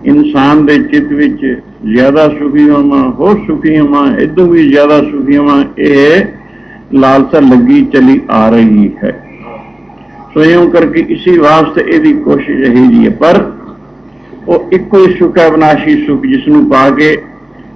ਇਨਸਾਨ ਦੇ ਚਿੱਤ ਵਿੱਚ ਜ਼ਿਆਦਾ ਸੁਖੀ ਹੋਵਾਂ, ਹੋਰ ਸੁਖੀ ਹੋਵਾਂ ਇਦੋਂ ਵੀ ਜ਼ਿਆਦਾ ਸੁਖੀ ਹੋਵਾਂ, ਇਹ ਲਾਲਸਾ ਲੱਗੀ ਚਲੀ ਆ ਰਹੀ ਹੈ। ਸੋ ਇਉਂ ਕਰਕੇ ਇਸੇ ਵਾਸਤੇ ਇਹਦੀ ਕੋਸ਼ਿਸ਼ ਰਹੀ ਜੀ ਹੈ। ਪਰ ਉਹ ਇੱਕੋ ਹੀ ਸੁਖ ਹੈ ਵਿਨਾਸ਼ੀ ਸੁਖ ਜਿਸ ਨੂੰ ਪਾ ਕੇ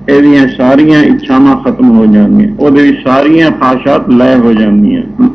ਇਹਦੀਆਂ ਸਾਰੀਆਂ ਇੱਛਾਵਾਂ ਖਤਮ ਹੋ ਜਾਂਦੀਆਂ। ਉਹਦੇ ਵਿੱਚ ਸਾਰੀਆਂ ਖਾਸ਼ਾਤ ਲੈ ਹੋ ਜਾਂਦੀਆਂ।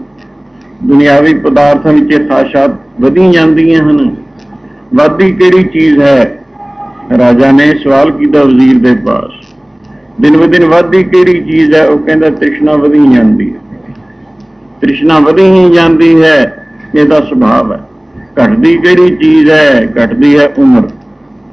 ਦੁਨਿਆਵੀ ਪਦਾਰਥਾਂ ਵਿੱਚ ਇਹ ਖਾਸ਼ਾਤ ਵਧੀ ਜਾਂਦੀਆਂ ਹਨ। ਵਾਦੀ ਕਿਹੜੀ ਚੀਜ਼ ਹੈ? ਰਾਜਾ ਨੇ ਸਵਾਲ ਕੀਤਾ ਵਜ਼ੀਰ ਦੇ ਪਾਸ, ਦਿਨ ਬ ਦਿਨ ਵੱਧਦੀ ਕਿਹੜੀ ਚੀਜ਼ ਹੈ? ਉਹ ਕਹਿੰਦਾ, ਤ੍ਰਿਸ਼ਨਾ ਵਧੀ ਜਾਂਦੀ ਹੈ। ਤ੍ਰਿਸ਼ਨਾ ਵਧੀ ਹੀ ਜਾਂਦੀ ਹੈ, ਇਹਦਾ ਸੁਭਾਅ ਹੈ। ਘਟਦੀ ਕਿਹੜੀ ਚੀਜ਼ ਹੈ? ਘਟਦੀ ਹੈ ਉਮਰ।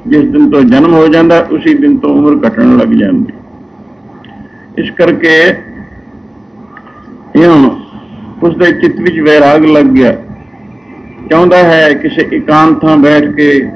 ਜਿਸ ਦਿਨ ਤੋਂ ਜਨਮ ਹੋ ਜਾਂਦਾ, ਉਸੇ ਦਿਨ ਤੋਂ ਉਮਰ ਘਟਣ ਲੱਗ ਜਾਂਦੀ ਇਸ ਕਰਕੇ ਇਉਂ ਉਸ ਦੇ ਚਿੱਤ ਵਿੱਚ ਵੈਰਾਗ ਲੱਗ ਗਿਆ। ਚਾਹੁੰਦਾ ਹੈ, ਕਿਸੇ ਇਕਾਂਤ ਥਾਂ ਬੈਠ ਕੇ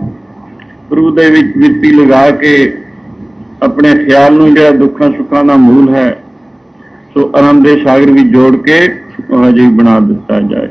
ਗੁਰੂ ਦੇ ਵਿੱਚ ਵਿਰਤੀ ਲਗਾ ਕੇ ਆਪਣੇ ਖਿਆਲ ਨੂੰ ਜਿਹੜਾ ਦੁੱਖਾਂ ਸੁੱਖਾਂ ਦਾ ਮੂਲ ਹੈ, ਸੋ ਆਨੰਦ ਦੇ ਸਾਗਰ ਵਿੱਚ ਜੋੜ ਕੇ ਉਹ ਬਣਾ ਦਿੱਤਾ ਜਾਏ।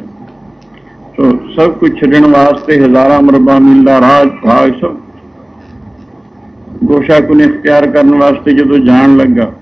ਸੋ ਸਭ ਕੁਝ ਛੱਡਣ ਵਾਸਤੇ ਹਜ਼ਾਰਾਂ ਮਰਬਾ ਮੀਲ ਦਾ ਰਾਜ ਭਾਗ ਸਭ। ਗੋਸ਼ਾ ਕੁਨ ਇਖਤਿਆਰ ਕਰਨ ਵਾਸਤੇ ਜਦੋਂ ਜਾਣ ਲੱਗਾ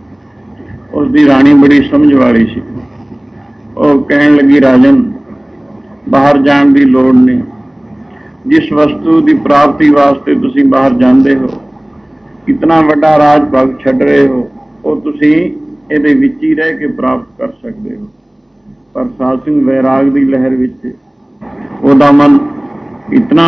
ਉਸ ਦੀ ਰਾਣੀ ਬੜੀ ਸਮਝ ਵਾਲੀ ਸੀ। ਉਹ ਕਹਿਣ ਲੱਗੀ, ਰਾਜਨ, ਬਾਹਰ ਜਾਣ ਦੀ ਲੋੜ ਨਹੀਂ। ਜਿਸ ਵਸਤੂ ਦੀ ਪ੍ਰਾਪਤੀ ਵਾਸਤੇ ਤੁਸੀਂ ਬਾਹਰ ਜਾਂਦੇ ਹੋ, ਕਿਤਨਾ ਵੱਡਾ ਰਾਜ ਭਗ ਛੱਡ ਰਹੇ ਹੋ, ਉਹ ਤੁਸੀਂ ਇਹਦੇ ਵਿੱਚ ਹੀ ਰਹਿ ਕੇ ਪ੍ਰਾਪਤ ਕਰ ਸਕਦੇ ਹੋ। ਪਰ ਸਾਧ ਸਿੰਘ ਵੈਰਾਗ ਦੀ ਲਹਿਰ ਵਿੱਚ ਉਹਦਾ ਮਨ ਇਤਨਾ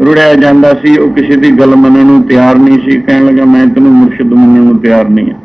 ਰੁੜਿਆ ਜਾਂਦਾ ਸੀ, ਉਹ ਕਿਸੇ ਦੀ ਗੱਲ ਮੰਨਣ ਨੂੰ ਤਿਆਰ ਨਹੀਂ ਸੀ, ਕਹਿਣ ਲੱਗਾ, ਮੈਂ ਤੈਨੂੰ ਮੁਰਸ਼ਿਦ ਮੰਨਣ ਨੂੰ ਤਿਆਰ ਨਹੀਂ ਹਾਂ।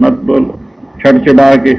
ਮਤ ਬੋਲ, ਛੱਡ ਛਡਾ ਕੇ,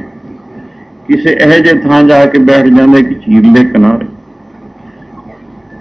ਕਿਸੇ ਇਹੋ ਜਿਹੇ ਥਾਂ ਜਾ ਕੇ ਬੈਠ ਜਾਂਦੇ ਕਿ ਝੀਲ ਦੇ ਕਿਨਾਰੇ।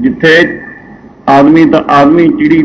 ਜਿੱਥੇ ਆਦਮੀ ਤਾਂ ਆਦਮੀ ਚਿੜੀ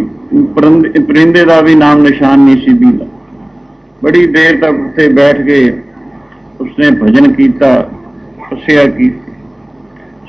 ਪਰਿੰਦ- ਪਰਿੰਦੇ ਦਾ ਵੀ ਨਾਮ ਨਿਸ਼ਾਨ ਨਹੀਂ ਸੀ ਦਿੰਦਾ। ਬੜੀ ਦੇਰ ਤੱਕ ਉੱਥੇ ਬੈਠ ਕੇ ਉਸਨੇ ਭਜਨ ਕੀਤਾ ਤਪੱਸਿਆ ਕੀਤੀ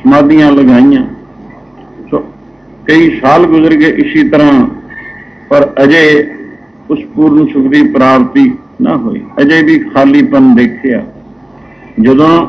ਸਮਾਧੀਆਂ ਲਗਾਈਆਂ। ਸੋ ਕਈ ਸਾਲ ਗੁਜ਼ਰ ਗਏ ਇਸੇ ਤਰ੍ਹਾਂ, ਪਰ ਅਜੇ ਉਸ ਪੂਰਨ ਸੁਖ ਦੀ ਪ੍ਰਾਪਤੀ ਨਾ ਹੋਈ। ਅਜੇ ਵੀ ਖਾਲੀਪਨ ਦੇਖਿਆ। ਜਦੋਂ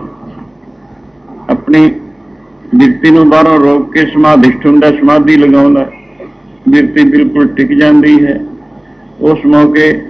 ਆਪਣੀ ਬਿਰਤੀ ਨੂੰ ਬਾਹਰੋਂ ਰੋਕ ਕੇ ਸਮਾਧਿਸ਼ਟ ਹੁੰਦਾ ਸਮਾਧੀ ਲਗਾਉਂਦਾ। ਬਿਰਤੀ ਬਿਲਕੁਲ ਟਿਕ ਜਾਂਦੀ ਹੈ। ਉਸ ਮੌਕੇ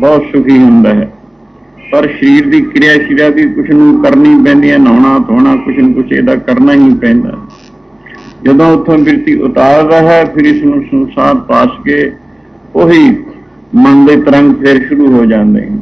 ਬਹੁਤ ਸੁਖੀ ਹੁੰਦਾ ਹੈ। ਪਰ ਸਰੀਰ ਦੀ ਕਿਰਿਆ ਸ਼ਿਰਿਆ ਵੀ ਕੁਛ ਨੂੰ ਕਰਨੀ ਪੈਂਦੀ ਹੈ। ਨਹਾਉਣਾ, ਧੋਣਾ, ਕੁਛ ਨੂੰ ਕੁਛ ਇਹਦਾ ਕਰਨਾ ਹੀ ਪੈਂਦਾ ਜਦੋਂ ਉੱਥੋਂ ਬਿਰਤੀ ਉਤਾਰਦਾ ਹੈ, ਫਿਰ ਇਸ ਨੂੰ ਸੰਸਾਰ ਪਾਸ ਕੇ ਉਹੀ ਮਨ ਦੇ ਤਰੰਗ ਫੇਰ ਸ਼ੁਰੂ ਹੋ ਜਾਂਦੇ ਹਨ।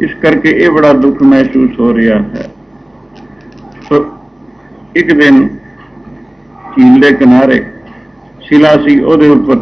ਇਸ ਕਰਕੇ ਇਹ ਬੜਾ ਦੁੱਖ ਮਹਿਸੂਸ ਹੋ ਰਿਹਾ ਹੈ। ਇੱਕ ਦਿਨ ਝੀਲ ਦੇ ਕਿਨਾਰੇ ਸ਼ਿਲਾ ਸੀ, ਉਹਦੇ ਉੱਪਰ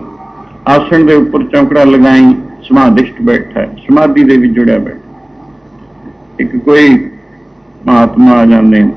ਆਸਣ ਦੇ ਉੱਪਰ ਚੌਂਕੜਾ ਲਗਾਈ, ਸਮਾਧਿਸ਼ਟ ਬੈਠਾ ਹੈ, ਸਮਾਧੀ ਦੇ ਵਿੱਚ ਜੁੜਿਆ ਬੈਠਾ ਇੱਕ ਕੋਈ ਮਹਾਤਮਾ ਆ ਜਾਂਦੇ ਹਨ,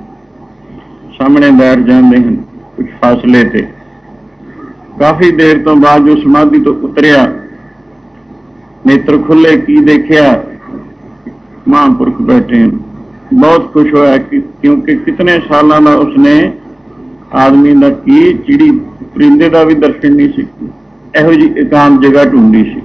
ਸਾਹਮਣੇ ਬੈਠ ਜਾਂਦੇ ਹਨ ਕੁਝ ਫਾਸਲੇ ਤੇ। ਕਾਫੀ ਦੇਰ ਤੋਂ ਬਾਅਦ ਜੋ ਸਮਾਧੀ ਤੋਂ ਉਤਰਿਆ, ਨੇਤਰ ਖੁੱਲੇ ਕੀ ਦੇਖਿਆ? ਮਹਾਂਪੁਰਖ ਬੈਠੇ ਹਨ। ਬਹੁਤ ਖੁਸ਼ ਹੋਇਆ ਕਿ ਕਿਉਂਕਿ ਕਿਤਨੇ ਸਾਲਾਂ ਦਾ ਉਸਨੇ ਆਦਮੀ ਦਾ ਕੀ ਚਿੜੀ ਪਰਿੰਦੇ ਦਾ ਵੀ ਦਰਸ਼ਨ ਨਹੀਂ ਸੀ ਇਹੋ ਜੀ ਇਕਾਂਤ ਜਗ੍ਹਾ ਢੂੰਡੀ ਸੀ।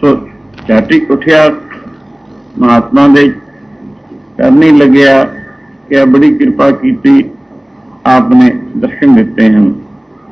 ਸੋ ਚਾਟੀ ਉੱਠਿਆ, ਮਹਾਤਮਾ ਦੇ ਕਰਨੀ ਲੱਗਿਆ ਕਿ ਬੜੀ ਕਿਰਪਾ ਕੀਤੀ ਆਪਨੇ ਦਰਸ਼ਨ ਦਿੱਤੇ ਹਨ।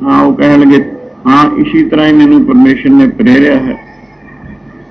ਹਾਂ, ਉਹ ਕਹਿਣ ਲੱਗੇ, ਹਾਂ, ਇਸੇ ਤਰ੍ਹਾਂ ਹੀ ਮੈਨੂੰ ਪਰਮੇਸ਼ਰ ਨੇ ਪ੍ਰੇਰਿਆ ਹੈ।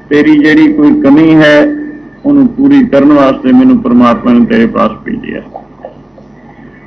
ਤੇਰੀ ਜਿਹੜੀ ਕੋਈ ਕਮੀ ਹੈ ਉਹਨੂੰ ਪੂਰੀ ਕਰਨ ਵਾਸਤੇ ਮੈਨੂੰ ਪਰਮਾਤਮਾ ਨੇ ਤੇਰੇ ਪਾਸ ਭੇਜਿਆ।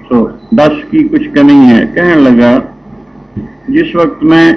ਸੋ ਦੱਸ ਕੀ ਕੁਝ ਕਮੀ ਹੈ? ਕਹਿਣ ਲੱਗਾ, ਜਿਸ ਵਕਤ ਮੈਂ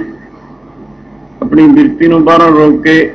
ਆਪਣੀ ਬਿਰਤੀ ਨੂੰ ਬਾਹਰੋਂ ਰੋਕ ਕੇ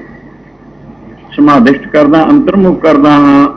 ਸਮਾਧਿਸ਼ਟ ਕਰਦਾ, ਅੰਤਰਮੁਖ ਕਰਦਾ ਹਾਂ,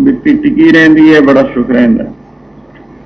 ਬਿਰਤੀ ਟਿਕੀ ਰਹਿੰਦੀ ਹੈ, ਬੜਾ ਸੁਖ ਰਹਿੰਦਾ।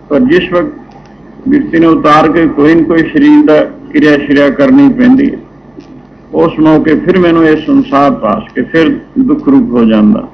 ਪਰ ਜਿਸ ਵਕਤ ਬਿਰਤੀ ਨੂੰ ਉਤਾਰ ਕੇ ਕੋਈ ਨਾ ਕੋਈ ਸਰੀਰ ਦਾ ਕਿਰਿਆ ਸ਼ਿਰਿਆ ਕਰਨੀ ਪੈਂਦੀ ਹੈ, ਉਸ ਮੌਕੇ ਫਿਰ ਮੈਨੂੰ ਇਹ ਸੰਸਾਰ ਪਾਸ ਕੇ ਫਿਰ ਦੁੱਖ ਰੂਪ ਹੋ ਜਾਂਦਾ।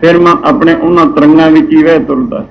ਫਿਰ ਮੈਂ ਆਪਣੇ ਉਹਨਾਂ ਤਰੰਗਾਂ ਵਿੱਚ ਹੀ ਵਹਿ ਤੁਰਦਾ।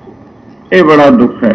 ਇਹ ਬੜਾ ਦੁੱਖ ਹੈ।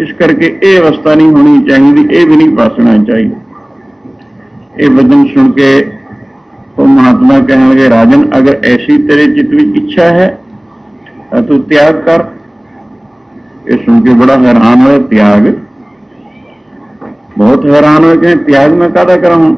ਇਸ ਕਰਕੇ ਇਹ ਅਵਸਥਾ ਨਹੀਂ ਹੋਣੀ ਚਾਹੀਦੀ, ਇਹ ਵੀ ਨਹੀਂ ਪਾਸਣਾ ਚਾਹੀਦਾ। ਇਹ ਵਚਨ ਸੁਣ ਕੇ ਉਹ ਮਹਾਤਮਾ ਕਹਿਣ ਲੱਗੇ, ਰਾਜਨ, ਅਗਰ ਐਸੀ ਤੇਰੇ ਚਿੱਤ ਵਿੱਚ ਇੱਛਾ ਹੈ, ਤੂੰ ਤਿਆਗ ਕਰ। ਇਹ ਸੁਣ ਕੇ ਬੜਾ ਹੈਰਾਨ ਹੋਇਆ, ਤਿਆਗ? ਬਹੁਤ ਹੈਰਾਨ ਹੋਇਆ ਕਿ ਤਿਆਗ ਮੈਂ ਕਾਹਦਾ ਕਰਾਂ ਹੁਣ?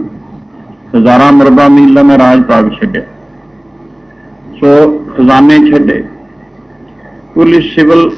ਹਜ਼ਾਰਾਂ ਮਰਬਾ ਮੀਲ ਦਾ ਮੈਂ ਰਾਜ ਪਾਗ ਛੱਡਿਆ। ਸੋ ਖਜ਼ਾਨੇ ਛੱਡੇ ਪੁਲਿਸ ਸਿਵਲ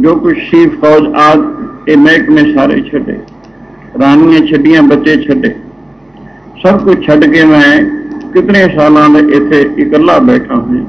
ਜੋ ਕੁਛ ਸੀ ਫੌਜ ਆਦ ਇਹ ਮਹਿਕਮੇ ਸਾਰੇ ਛੱਡੇ ਰਾਣੀਆਂ ਛੱਡੀਆਂ ਬੱਚੇ ਛੱਡੇ ਸਭ ਕੁਝ ਛੱਡ ਕੇ ਮੈਂ ਕਿਤਨੇ ਸਾਲਾਂ ਦੇ ਇੱਥੇ ਇਕੱਲਾ ਬੈਠਾ ਹਾਂ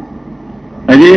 ਅਜੇ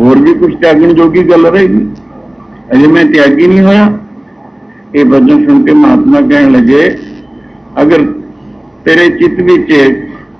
ਹੋਰ ਵੀ ਕੁਝ ਤਿਆਗਣ ਜੋਗੀ ਗੱਲ ਰਹੇਗੀ ਅਜੇ ਮੈਂ ਤਿਆਗੀ ਨਹੀਂ ਹੋਇਆ ਇਹ ਵਚਨ ਸੁਣ ਕੇ ਮਹਾਤਮਾ ਕਹਿਣ ਲੱਗੇ ਅਗਰ ਤੇਰੇ ਚਿੱਤ ਵਿੱਚ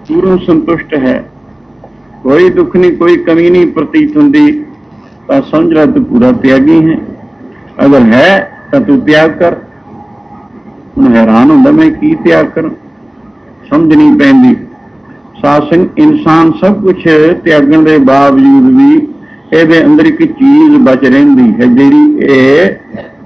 ਪੂਰਨ ਸੰਤੁਸ਼ਟ ਹੈ ਕੋਈ ਦੁੱਖ ਨਹੀਂ, ਕੋਈ ਕਮੀ ਨਹੀਂ ਪ੍ਰਤੀਤ ਹੁੰਦੀ, ਤਾਂ ਸਮਝ ਲੈ ਤੂੰ ਪੂਰਾ ਤਿਆਗੀ ਹੈ। ਅਗਰ ਹੈ, ਤਾਂ ਤੂੰ ਤਿਆਗ ਕਰ। ਹੁਣ ਹੈਰਾਨ ਹੁੰਦਾ ਮੈਂ ਕੀ ਤਿਆਗ ਕਰਾਂ? ਸਮਝ ਨਹੀਂ ਪੈਂਦੀ। ਸ਼ਾਸਨ ਇਨਸਾਨ ਸਭ ਕੁਝ ਤਿਆਗਣ ਦੇ ਬਾਵਜੂਦ ਵੀ ਇਹਦੇ ਅੰਦਰ ਇੱਕ ਚੀਜ਼ ਬਚ ਰਹਿੰਦੀ ਹੈ, ਜਿਹੜੀ ਇਹ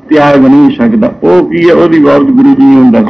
تيار بني ات گرو جي هوندا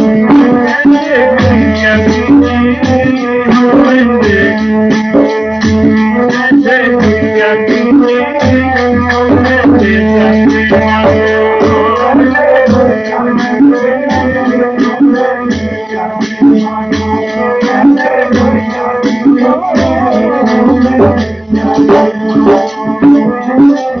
Thank you.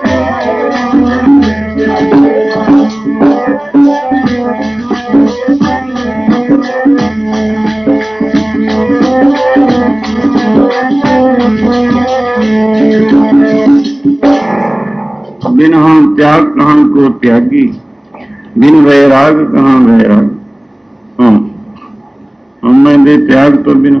त्याग तो बिना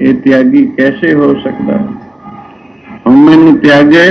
ये त्यागी कैसे हो सकता है? मैंने त्यागे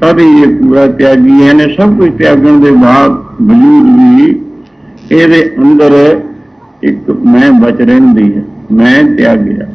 तब ये पूरा त्यागी है। ने सब कुछ त्यागण के बाद वजूद भी ये अंदर एक मैं बच रही है, मैं त्याग गया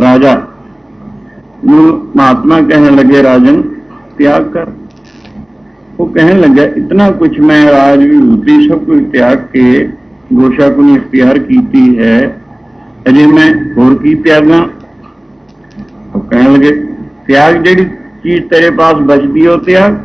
राजा महात्मा कहने लगे, राजन, त्याग कर। वो कहने लगे, इतना कुछ मैं राजविभूति सब कुछ त्याग के ਗੋਸ਼ਾ ਕੋ ਨੇ ਇਖਤਿਆਰ ਕੀਤੀ ਹੈ। ਅਜੇ ਮੈਂ ਹੋਰ ਕੀ ਤਿਆਗਾਂ? ਉਹ ਕਹਿਣ ਲੱਗੇ, ਤਿਆਗ ਜਿਹੜੀ ਚੀਜ਼ ਤੇਰੇ ਪਾਸ ਬਚਦੀ ਹੋ ਤਿਆਗ।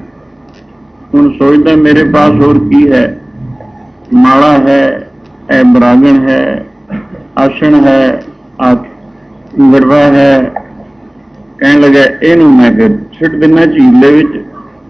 ਹੁਣ ਸੋਚਦਾ ਮੇਰੇ ਪਾਸ ਹੋਰ ਕੀ ਹੈ? ਮਾਲਾ ਹੈ ਐ ਬਰਾਗਣ ਹੈ, ਆਸ਼ਣ ਹੈ ਆ ਗੜਵਾ ਹੈ। ਕਹਿਣ ਲੱਗਾ, ਇਹਨੂੰ ਮੈਂ ਫਿਰ ਛੱਡ ਦਿੰਨਾ ਝੀਲ ਦੇ ਵਿੱਚ।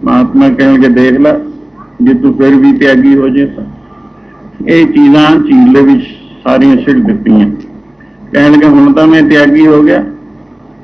ਮਹਾਤਮਾ ਕਹਿਣ ਲੱਗੇ, ਦੇਖ ਲੈ, ਜੇ ਤੂੰ ਫਿਰ ਵੀ ਤਿਆਗੀ ਹੋ ਜੇ ਤਾਂ। ਇਹ ਚੀਜ਼ਾਂ ਝੀਲ ਦੇ ਵਿੱਚ ਸਾਰੀਆਂ ਛਿੜ ਦਿੱਤੀਆਂ। ਕਹਿਣ ਲੱਗੇ ਹੁਣ ਤਾਂ ਮੈਂ ਤਿਆਗੀ ਹੋ ਗਿਆ।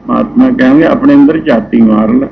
ਮਹਾਤਮਾ ਕਹਿੰਗੇ ਆਪਣੇ ਅੰਦਰ ਝਾਤੀ ਮਾਰ ਲੈ।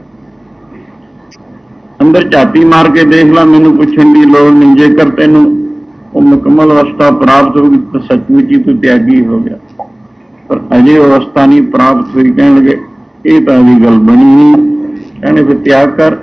ਅੰਦਰ ਝਾਤੀ ਮਾਰ ਕੇ ਦੇਖ ਲੈ, ਮੈਨੂੰ ਪੁੱਛਣ ਦੀ ਲੋੜ ਨਹੀਂ। ਜੇਕਰ ਤੈਨੂੰ ਉਹ ਮੁਕੰਮਲ ਅਵਸਥਾ ਪ੍ਰਾਪਤ ਹੋ ਗਈ, ਤਾਂ ਸੱਚਮੁੱਚ ਹੀ ਤੂੰ ਤਿਆਗੀ ਹੋ ਗਿਆ। ਪਰ ਅਜੇ ਉਹ ਅਵਸਥਾ ਨਹੀਂ ਪ੍ਰਾਪਤ ਹੋਈ। ਕਹਿਣ ਲੱਗੇ ਇਹ ਤਾਂ ਦੀ ਗੱਲ ਬਣੀ ਨਹੀਂ। ਕਹਿੰਦੇ ਫਿਰ ਤਿਆਗ ਕਰ।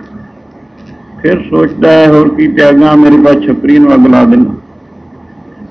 ਫਿਰ ਸੋਚਦਾ ਹੈ, ਹੋਰ ਕੀ ਤਿਆਗਾਂ, ਮੇਰੇ ਪਾਸ ਛਪਰੀ ਨੂੰ ਅੱਗ ਲਾ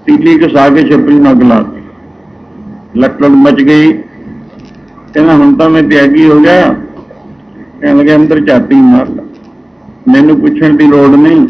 ਦੇਣਾ ਤੀਲੀ ਘਸਾ ਕੇ ਛਪਰੀ ਨੂੰ ਅੱਗ ਲਾ ਦਿੱਤੀ। ਲੱਕੜ ਮਚ ਗਈ। ਕਹਿੰਦਾ, ਹੁਣ ਤਾਂ ਮੈਂ ਤਿਆਗੀ ਹੋ ਗਿਆ। ਕਹਿਣ ਲੱਗੇ, ਅੰਦਰ ਝਾਤੀ ਮਾਰ ਲੈ। ਮੈਨੂੰ ਪੁੱਛਣ ਦੀ ਲੋੜ ਨਹੀਂ।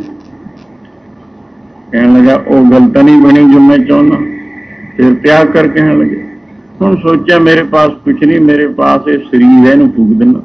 ਕਹਿਣ ਲੱਗਾ, ਉਹ ਗੱਲ ਨਹੀਂ ਬਣੀ ਜੋ ਮੈਂ ਚਾਹੁੰਦਾ। ਫਿਰ ਤਿਆਗ ਕਰ ਕਹਿਣ ਲੱਗੇ, ਹੁਣ ਸੋਚਿਆ ਮੇਰੇ ਪਾਸ ਕੁਛ ਨਹੀਂ, ਮੇਰੇ ਪਾਸ ਇਹ ਸਰੀਰ ਹੈ, ਇਹਨੂੰ ਫੂਕ ਦੇਣਾ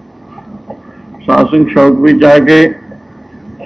ਸ਼ਾਸਨ ਸ਼ੌਕ ਵਿੱਚ ਆ ਕੇ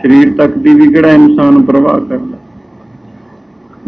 ਸਰੀਰ ਤੱਕ ਦੀ ਵੀ ਕਿਹੜਾ ਇਨਸਾਨ ਪ੍ਰਵਾਹ ਕਰਦਾ।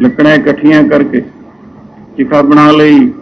ਲੱਕੜਾਂ ਇਕੱਠੀਆਂ ਕਰਕੇ ਚਿਖਾ ਬਣਾ ਲਈ।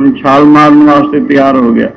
ਹੁਣ ਛਾਲ ਮਾਰਨ ਵਾਸਤੇ ਤਿਆਰ ਹੋ ਗਿਆ।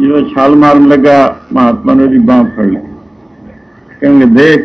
ਜਦੋਂ ਛਾਲ ਮਾਰਨ ਲੱਗਾ, ਮਹਾਤਮਾ ਨੇ ਉਹਦੀ ਬਾਹ ਫੜ ਲਈ। ਕਹਿੰਦੇ, ਦੇਖ,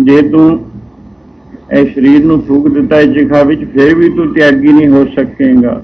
ਜੇ ਤੂੰ ਇਹ ਸਰੀਰ ਨੂੰ ਫੂਕ ਦਿੱਤਾ ਹੈ ਚਿਖਾ ਵਿੱਚ, ਫਿਰ ਵੀ ਤੂੰ ਤਿਆਗੀ ਨਹੀਂ ਹੋ ਸਕੇਗਾ।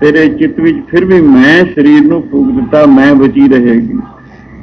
ਤੇਰੇ ਚਿੱਤ ਵਿੱਚ ਫਿਰ ਵੀ ਮੈਂ ਸਰੀਰ ਨੂੰ ਫੂਕ ਦਿੱਤਾ, ਮੈਂ ਬਚੀ ਰਹੇਗੀ।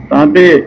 ਤਾਂ ਤੇ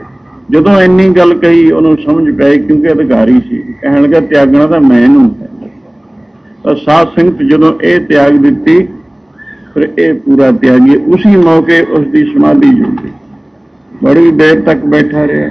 ਜਦੋਂ ਇੰਨੀ ਗੱਲ ਕਹੀ, ਉਹਨੂੰ ਸਮਝ ਪਈ ਕਿਉਂਕਿ ਅਧਿਕਾਰੀ ਸੀ। ਕਹਿਣ ਲੱਗਾ, ਤਿਆਗਣਾ ਤਾਂ ਮੈਂ ਨੂੰ ਹੈ। ਤਾਂ ਸਾਧ ਸੰਗਤ ਜਦੋਂ ਇਹ ਤਿਆਗ ਦਿੱਤੀ, ਫਿਰ ਇਹ ਪੂਰਾ ਤਿਆਗੀ। ਉਸੇ ਮੌਕੇ ਉਸ ਦੀ ਸਮਾਧੀ ਜੁੜ ਗਈ। ਬੜੀ ਦੇਰ ਤੱਕ ਬੈਠਾ ਰਿਹਾ।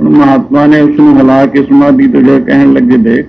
ਹੁਣ ਮਹਾਤਮਾ ਨੇ ਉਸ ਨੂੰ ਹਿਲਾ ਕੇ ਸਮਾਧੀ ਤੋਂ ਜੋ ਕਹਿਣ ਲੱਗੇ ਦੇ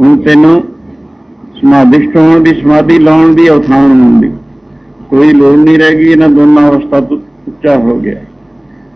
ਹੁਣ ਤੈਨੂੰ ਸਮਾਧਿਸ਼ਟ ਹੋਣ ਦੀ ਸਮਾਧੀ ਲਾਉਣ ਦੀ ਉਥਾਨ ਹੋਣ ਦੀ ਕੋਈ ਲੋੜ ਨਹੀਂ ਰਹਿ ਗਈ। ਇਹਨਾਂ ਦੋਨਾਂ ਅਵਸਥਾ ਤੋਂ ਉੱਚਾ ਹੋ ਗਿਆ।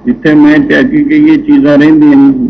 ਜਿੱਥੇ ਮੈਂ ਤਿਆਗੀ ਗਈ ਇਹ ਚੀਜ਼ਾਂ ਰਹਿੰਦੀਆਂ ਨਹੀਂ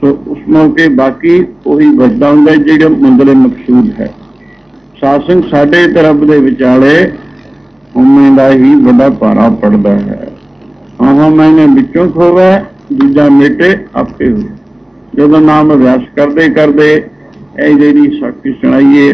ਸੋ ਉਸ ਮੌਕੇ ਬਾਕੀ ਉਹੀ ਵੱਜਦਾ ਹੁੰਦਾ ਜਿਹੜਾ ਮੁੰਦਲੇ ਮਕਸੂਦ ਹੈ। ਸਾਸੰਗ ਸਾਡੇ ਤੇ ਦੇ ਵਿਚਾਲੇ ਉਮੇ ਦਾ ਹੀ ਵੱਡਾ ਭਾਰਾ ਪੜਦਾ ਹੈ। ਆਹਾਂ ਮੈਨੇ ਵਿੱਚੋਂ ਖੋਵਾ ਦੂਜਾ ਮੇਟੇ ਆਪੇ ਹੋ ਜਦੋਂ ਨਾਮ ਅਭਿਆਸ ਕਰਦੇ ਕਰਦੇ ਇਹ ਜਿਹੜੀ ਸ਼ਕਤੀ ਸੁਣਾਈਏ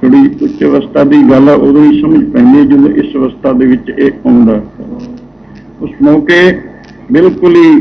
ਥੋੜੀ ਉੱਚ ਅਵਸਥਾ ਦੀ ਗੱਲ ਉਦੋਂ ਹੀ ਸਮਝ ਪੈਂਦੀ ਜਦੋਂ ਇਸ ਅਵਸਥਾ ਦੇ ਵਿੱਚ ਇਹ ਆਉਂਦਾ ਉਸ ਮੌਕੇ ਬਿਲਕੁਲ ਹੀ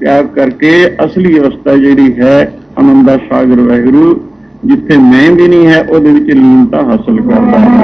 ਤਿਆਗ ਕਰਕੇ ਅਸਲੀ ਅਵਸਥਾ ਜਿਹੜੀ ਹੈ ਆਨੰਦ ਦਾ ਸਾਗਰ ਵਹਿਗੁਰੂ, ਜਿੱਥੇ ਮੈਂ ਵੀ ਨਹੀਂ ਹੈ, ਉਹਦੇ ਵਿੱਚ ਲੀਨਤਾ ਹਾਸਲ ਕਰਦਾ ਹੈ।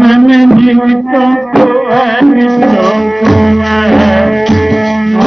ਮੈਨੇ ਜੀਵਿਤੋਂ ਕੋ ਹੈ ਵਿਸ਼ੋਂ ਕੋ ਹੈ।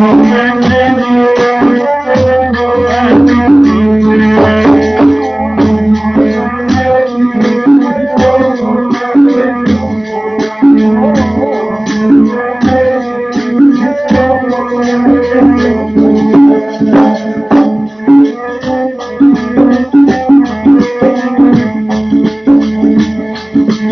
ਆਹਾਂ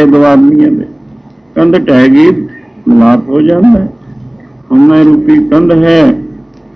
ਦੇ ਦੋ ਆਦਮੀਆਂ ਦੇ ਕੰਧ ਟਹਿ ਗਈ, ਮਿਲਾਪ ਹੋ ਜਾਂਦਾ ਹਮੇ ਰੂਪੀ ਕੰਧ ਹੈ,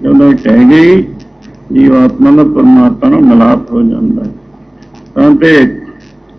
ਜਦੋਂ ਟਹਿ ਗਈ, ਜੀਵਾਤਮਾ ਦਾ ਪਰਮਾਤਮਾ ਨਾਲ ਮਿਲਾਪ ਹੋ ਜਾਂਦਾ ਹੈ। ਤਾਂ ਤੇ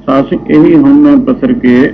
ਸਾਸ ਇਹੀ ਹਮੇ ਪਸਰ ਕੇ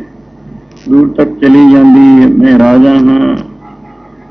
ਦੂਰ ਤੱਕ ਚਲੀ ਜਾਂਦੀ ਹੈ। ਮੈਂ ਰਾਜਾ ਹਾਂ,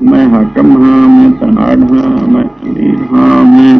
ਮੈਂ ਹਾਕਮ ਹਾਂ, ਮੈਂ ਤਨਾੜ ਹਾਂ, ਮੈਂ ਅਮੀਰ ਹਾਂ, ਮੈਂ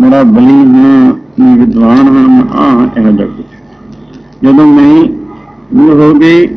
ਮੇਰਾ ਬਲੀ ਹਾਂ, ਮੈਂ ਵਿਦਵਾਨ ਹਾਂ, ਮੈਂ ਆ ਹਾਂ ਇਹ ਜਿਹਾ ਜਦੋਂ ਮੈਂ ਦੂਰ ਹੋ ਗਈ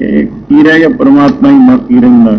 ਇਹ ਕੀ ਰਹਿ ਗਿਆ ਪਰਮਾਤਮਾ ਹੀ ਬਾਕੀ ਰਹਿੰਦਾ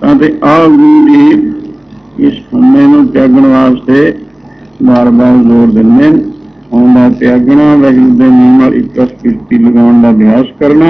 ਤਾਂ ਤੇ ਆਹ ਗੁਰੂ ਜੀ ਇਸ ਹਉਮੈ ਨੂੰ ਤਿਆਗਣ ਵਾਸਤੇ ਬਾਰ-ਬਾਰ ਜ਼ੋਰ ਦਿੰਦੇ ਨੇ ਆਉਂਦਾ ਤਿਆਗਣਾ ਵੈਗੁਰੂ ਦੇ ਨਾਮ ਨਾਲ ਇੱਕ ਕਿਰਤੀ ਲਗਾਉਣ ਦਾ ਅਭਿਆਸ ਕਰਨਾ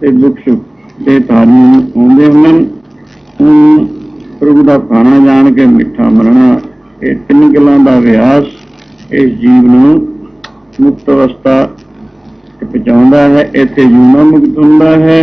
ਤੇ ਦੁੱਖ ਸੁੱਖ ਦੇ ਧਾਰਨੀ ਆਉਂਦੇ ਹਨ ਉਹ ਪ੍ਰਭੂ ਦਾ ਖਾਣਾ ਜਾਣ ਕੇ ਮਿੱਠਾ ਮਰਨਾ, ਇਹ ਤਿੰਨ ਗੱਲਾਂ ਦਾ ਅਭਿਆਸ ਇਸ ਜੀਵ ਨੂੰ ਮੁਕਤ ਅਵਸਥਾ ਪਹੁੰਚਾਉਂਦਾ ਹੈ, ਇੱਥੇ ਯੂਨਾ ਮੁਕਤ ਹੁੰਦਾ ਹੈ।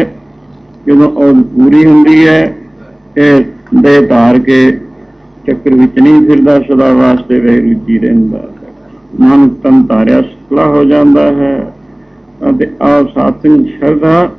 ਜਦੋਂ ਉਹ ਪੂਰੀ ਹੁੰਦੀ ਹੈ ਇਹ ਦੇ ਧਾਰ ਕੇ ਚੱਕਰ ਵਿੱਚ ਨਹੀਂ ਫਿਰਦਾ, ਸਦਾ ਵਾਸਤੇ ਵੇ ਰੁਚੀ ਰਹਿੰਦਾ ਮਨ ਤਨ ਧਾਰਿਆ ਸੁਖਲਾ ਹੋ ਜਾਂਦਾ ਹੈ, ਅਤੇ ਆਪ ਸਾਤਿੰ ਸ਼ਰਧਾ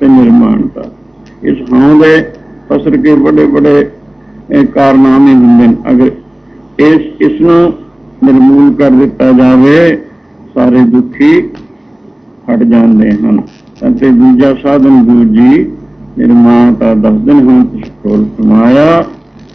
ਤੇ ਨਿਰਮਾਣਤਾ। ਇਸ ਹਾਂ ਦੇ ਪਸਰ ਕੇ ਵੱਡੇ ਵੱਡੇ ਕਾਰਨਾਮੇ ਹੁੰਦੇ ਨੇ। ਅਗਰ ਇਸ ਇਸ ਨੂੰ ਨਿਰਮੂਲ ਕਰ ਦਿੱਤਾ ਜਾਵੇ ਸਾਰੇ ਦੁਖੀ ਹਟ ਜਾਂਦੇ ਹਨ। ਅਤੇ ਦੂਜਾ ਸਾਧਨ ਗੁਰੂ ਜੀ ਨਿਰਮਾਣ ਤਾਂ ਦਸ ਹੁਣ ਕੁਛ ਕੋਲ ਸਮਾਇਆ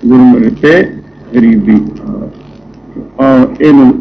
ਗੁਰਮੁਖ ਤੇ ਗਰੀਬੀ ਔਰ ਇਹਨੂੰ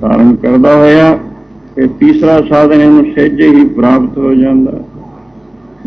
ਧਾਰਨ ਕਰਦਾ ਹੋਇਆ, ਤੇ ਤੀਸਰਾ ਸਾਧਨ ਇਹਨੂੰ ਸਹਿਜੇ ਹੀ ਪ੍ਰਾਪਤ ਹੋ ਜਾਂਦਾ।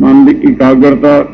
ਮਨ ਦੀ ਇਕਾਗਰਤਾ,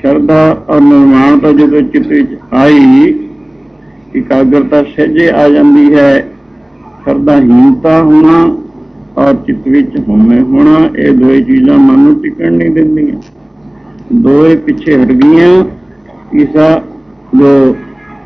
ਸ਼ਰਧਾ ਔਰ ਨਿਰਮਾਣਤਾ ਜਦੋਂ ਚਿੱਤ ਵਿੱਚ ਆਈ, ਇਕਾਗਰਤਾ ਸਹਿਜੇ ਆ ਜਾਂਦੀ ਹੈ। ਸ਼ਰਧਾਹੀਨਤਾ ਹੋਣਾ ਔਰ ਚਿੱਤ ਵਿੱਚ ਹਉਮੈ ਹੋਣਾ, ਇਹ ਦੋਏ ਚੀਜ਼ਾਂ ਮਨ ਨੂੰ ਟਿਕਣ ਨਹੀਂ ਦਿੰਦੀਆਂ। ਦੋਏ ਪਿੱਛੇ ਹਟ ਗਈਆਂ ਤੀਸਰਾ ਜੋ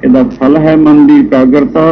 ਇਹਦਾ ਫਲ ਹੈ, ਮਨ ਦੀ ਇਕਾਗਰਤਾ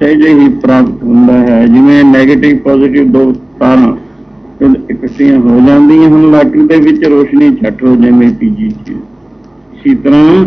ਸਹਿਜੇ ਹੀ ਪ੍ਰਾਪਤ ਹੁੰਦਾ ਹੈ। ਜਿਵੇਂ 네ਗੇਟਿਵ ਪੋਜ਼ਿਟਿਵ ਦੋ ਤਾਰਾਂ ਇਕੱਠੀਆਂ ਹੋ ਜਾਂਦੀਆਂ ਹਨ, ਲਾਟਰੀ ਦੇ ਵਿੱਚ ਰੋਸ਼ਨੀ ਛੱਟ ਹੋ ਜਾਵੇ ਤੀਜੀ ਚੀਜ਼। ਇਸੀ ਤਰ੍ਹਾਂ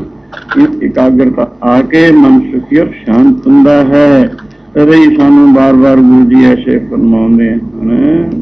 ਇਹ ਇਕਾਗਰਤਾ ਆ ਕੇ ਮਨ ਸੁਖੀ ਔਰ ਸ਼ਾਂਤ ਹੁੰਦਾ ਹੈ। ਤਦੇ ਹੀ ਸਾਨੂੰ ਬਾਰ-ਬਾਰ ਗੁਰੂ ਜੀ ਐਸੇ ਫਰਮਾਉਂਦੇ ਹਨ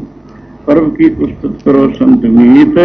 ਪਰਵ ਕੀ ਉਸਤਤ ਕਰੋ ਸੰਤ ਮੀਤ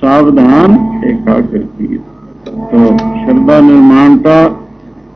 ਸਾਵਧਾਨ ਇਕਾਗਰ ਕੀਤ ਤੋ ਸ਼ਰਧਾ ਨਿਰਮਾਣਤਾ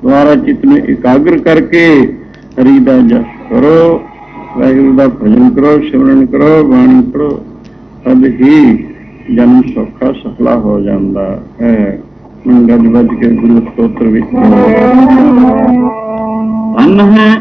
ਦੁਆਰਾ ਚਿੱਤ ਨੂੰ ਇਕਾਗਰ ਕਰਕੇ ਹਰੀ ਦਾ ਜਸ ਕਰੋ ਵਾਹਿਗੁਰੂ ਦਾ ਭਜਨ ਕਰੋ ਸਿਮਰਨ ਕਰੋ ਬਾਣੀ ਪੜੋ ਤਦ ਹੀ ਜਨਮ ਸੌਖਾ ਸਫਲਾ ਹੋ ਜਾਂਦਾ ਹੈ ਹੁਣ ਗੱਜ ਵੱਜ ਕੇ ਗੁਰੂ ਸਤੋਤਰ ਵਿੱਚ ਧਨ ਹੈ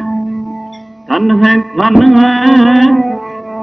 ਧਨ ਹੈ ਧਨ ਹੈ।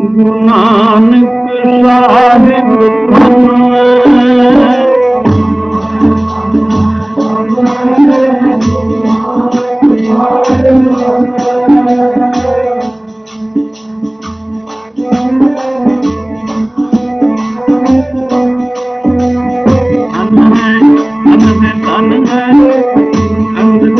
ਗੁਰੂ ਨਾਨਕ ਸਾਹਿਬ ਧਨ ਹੈ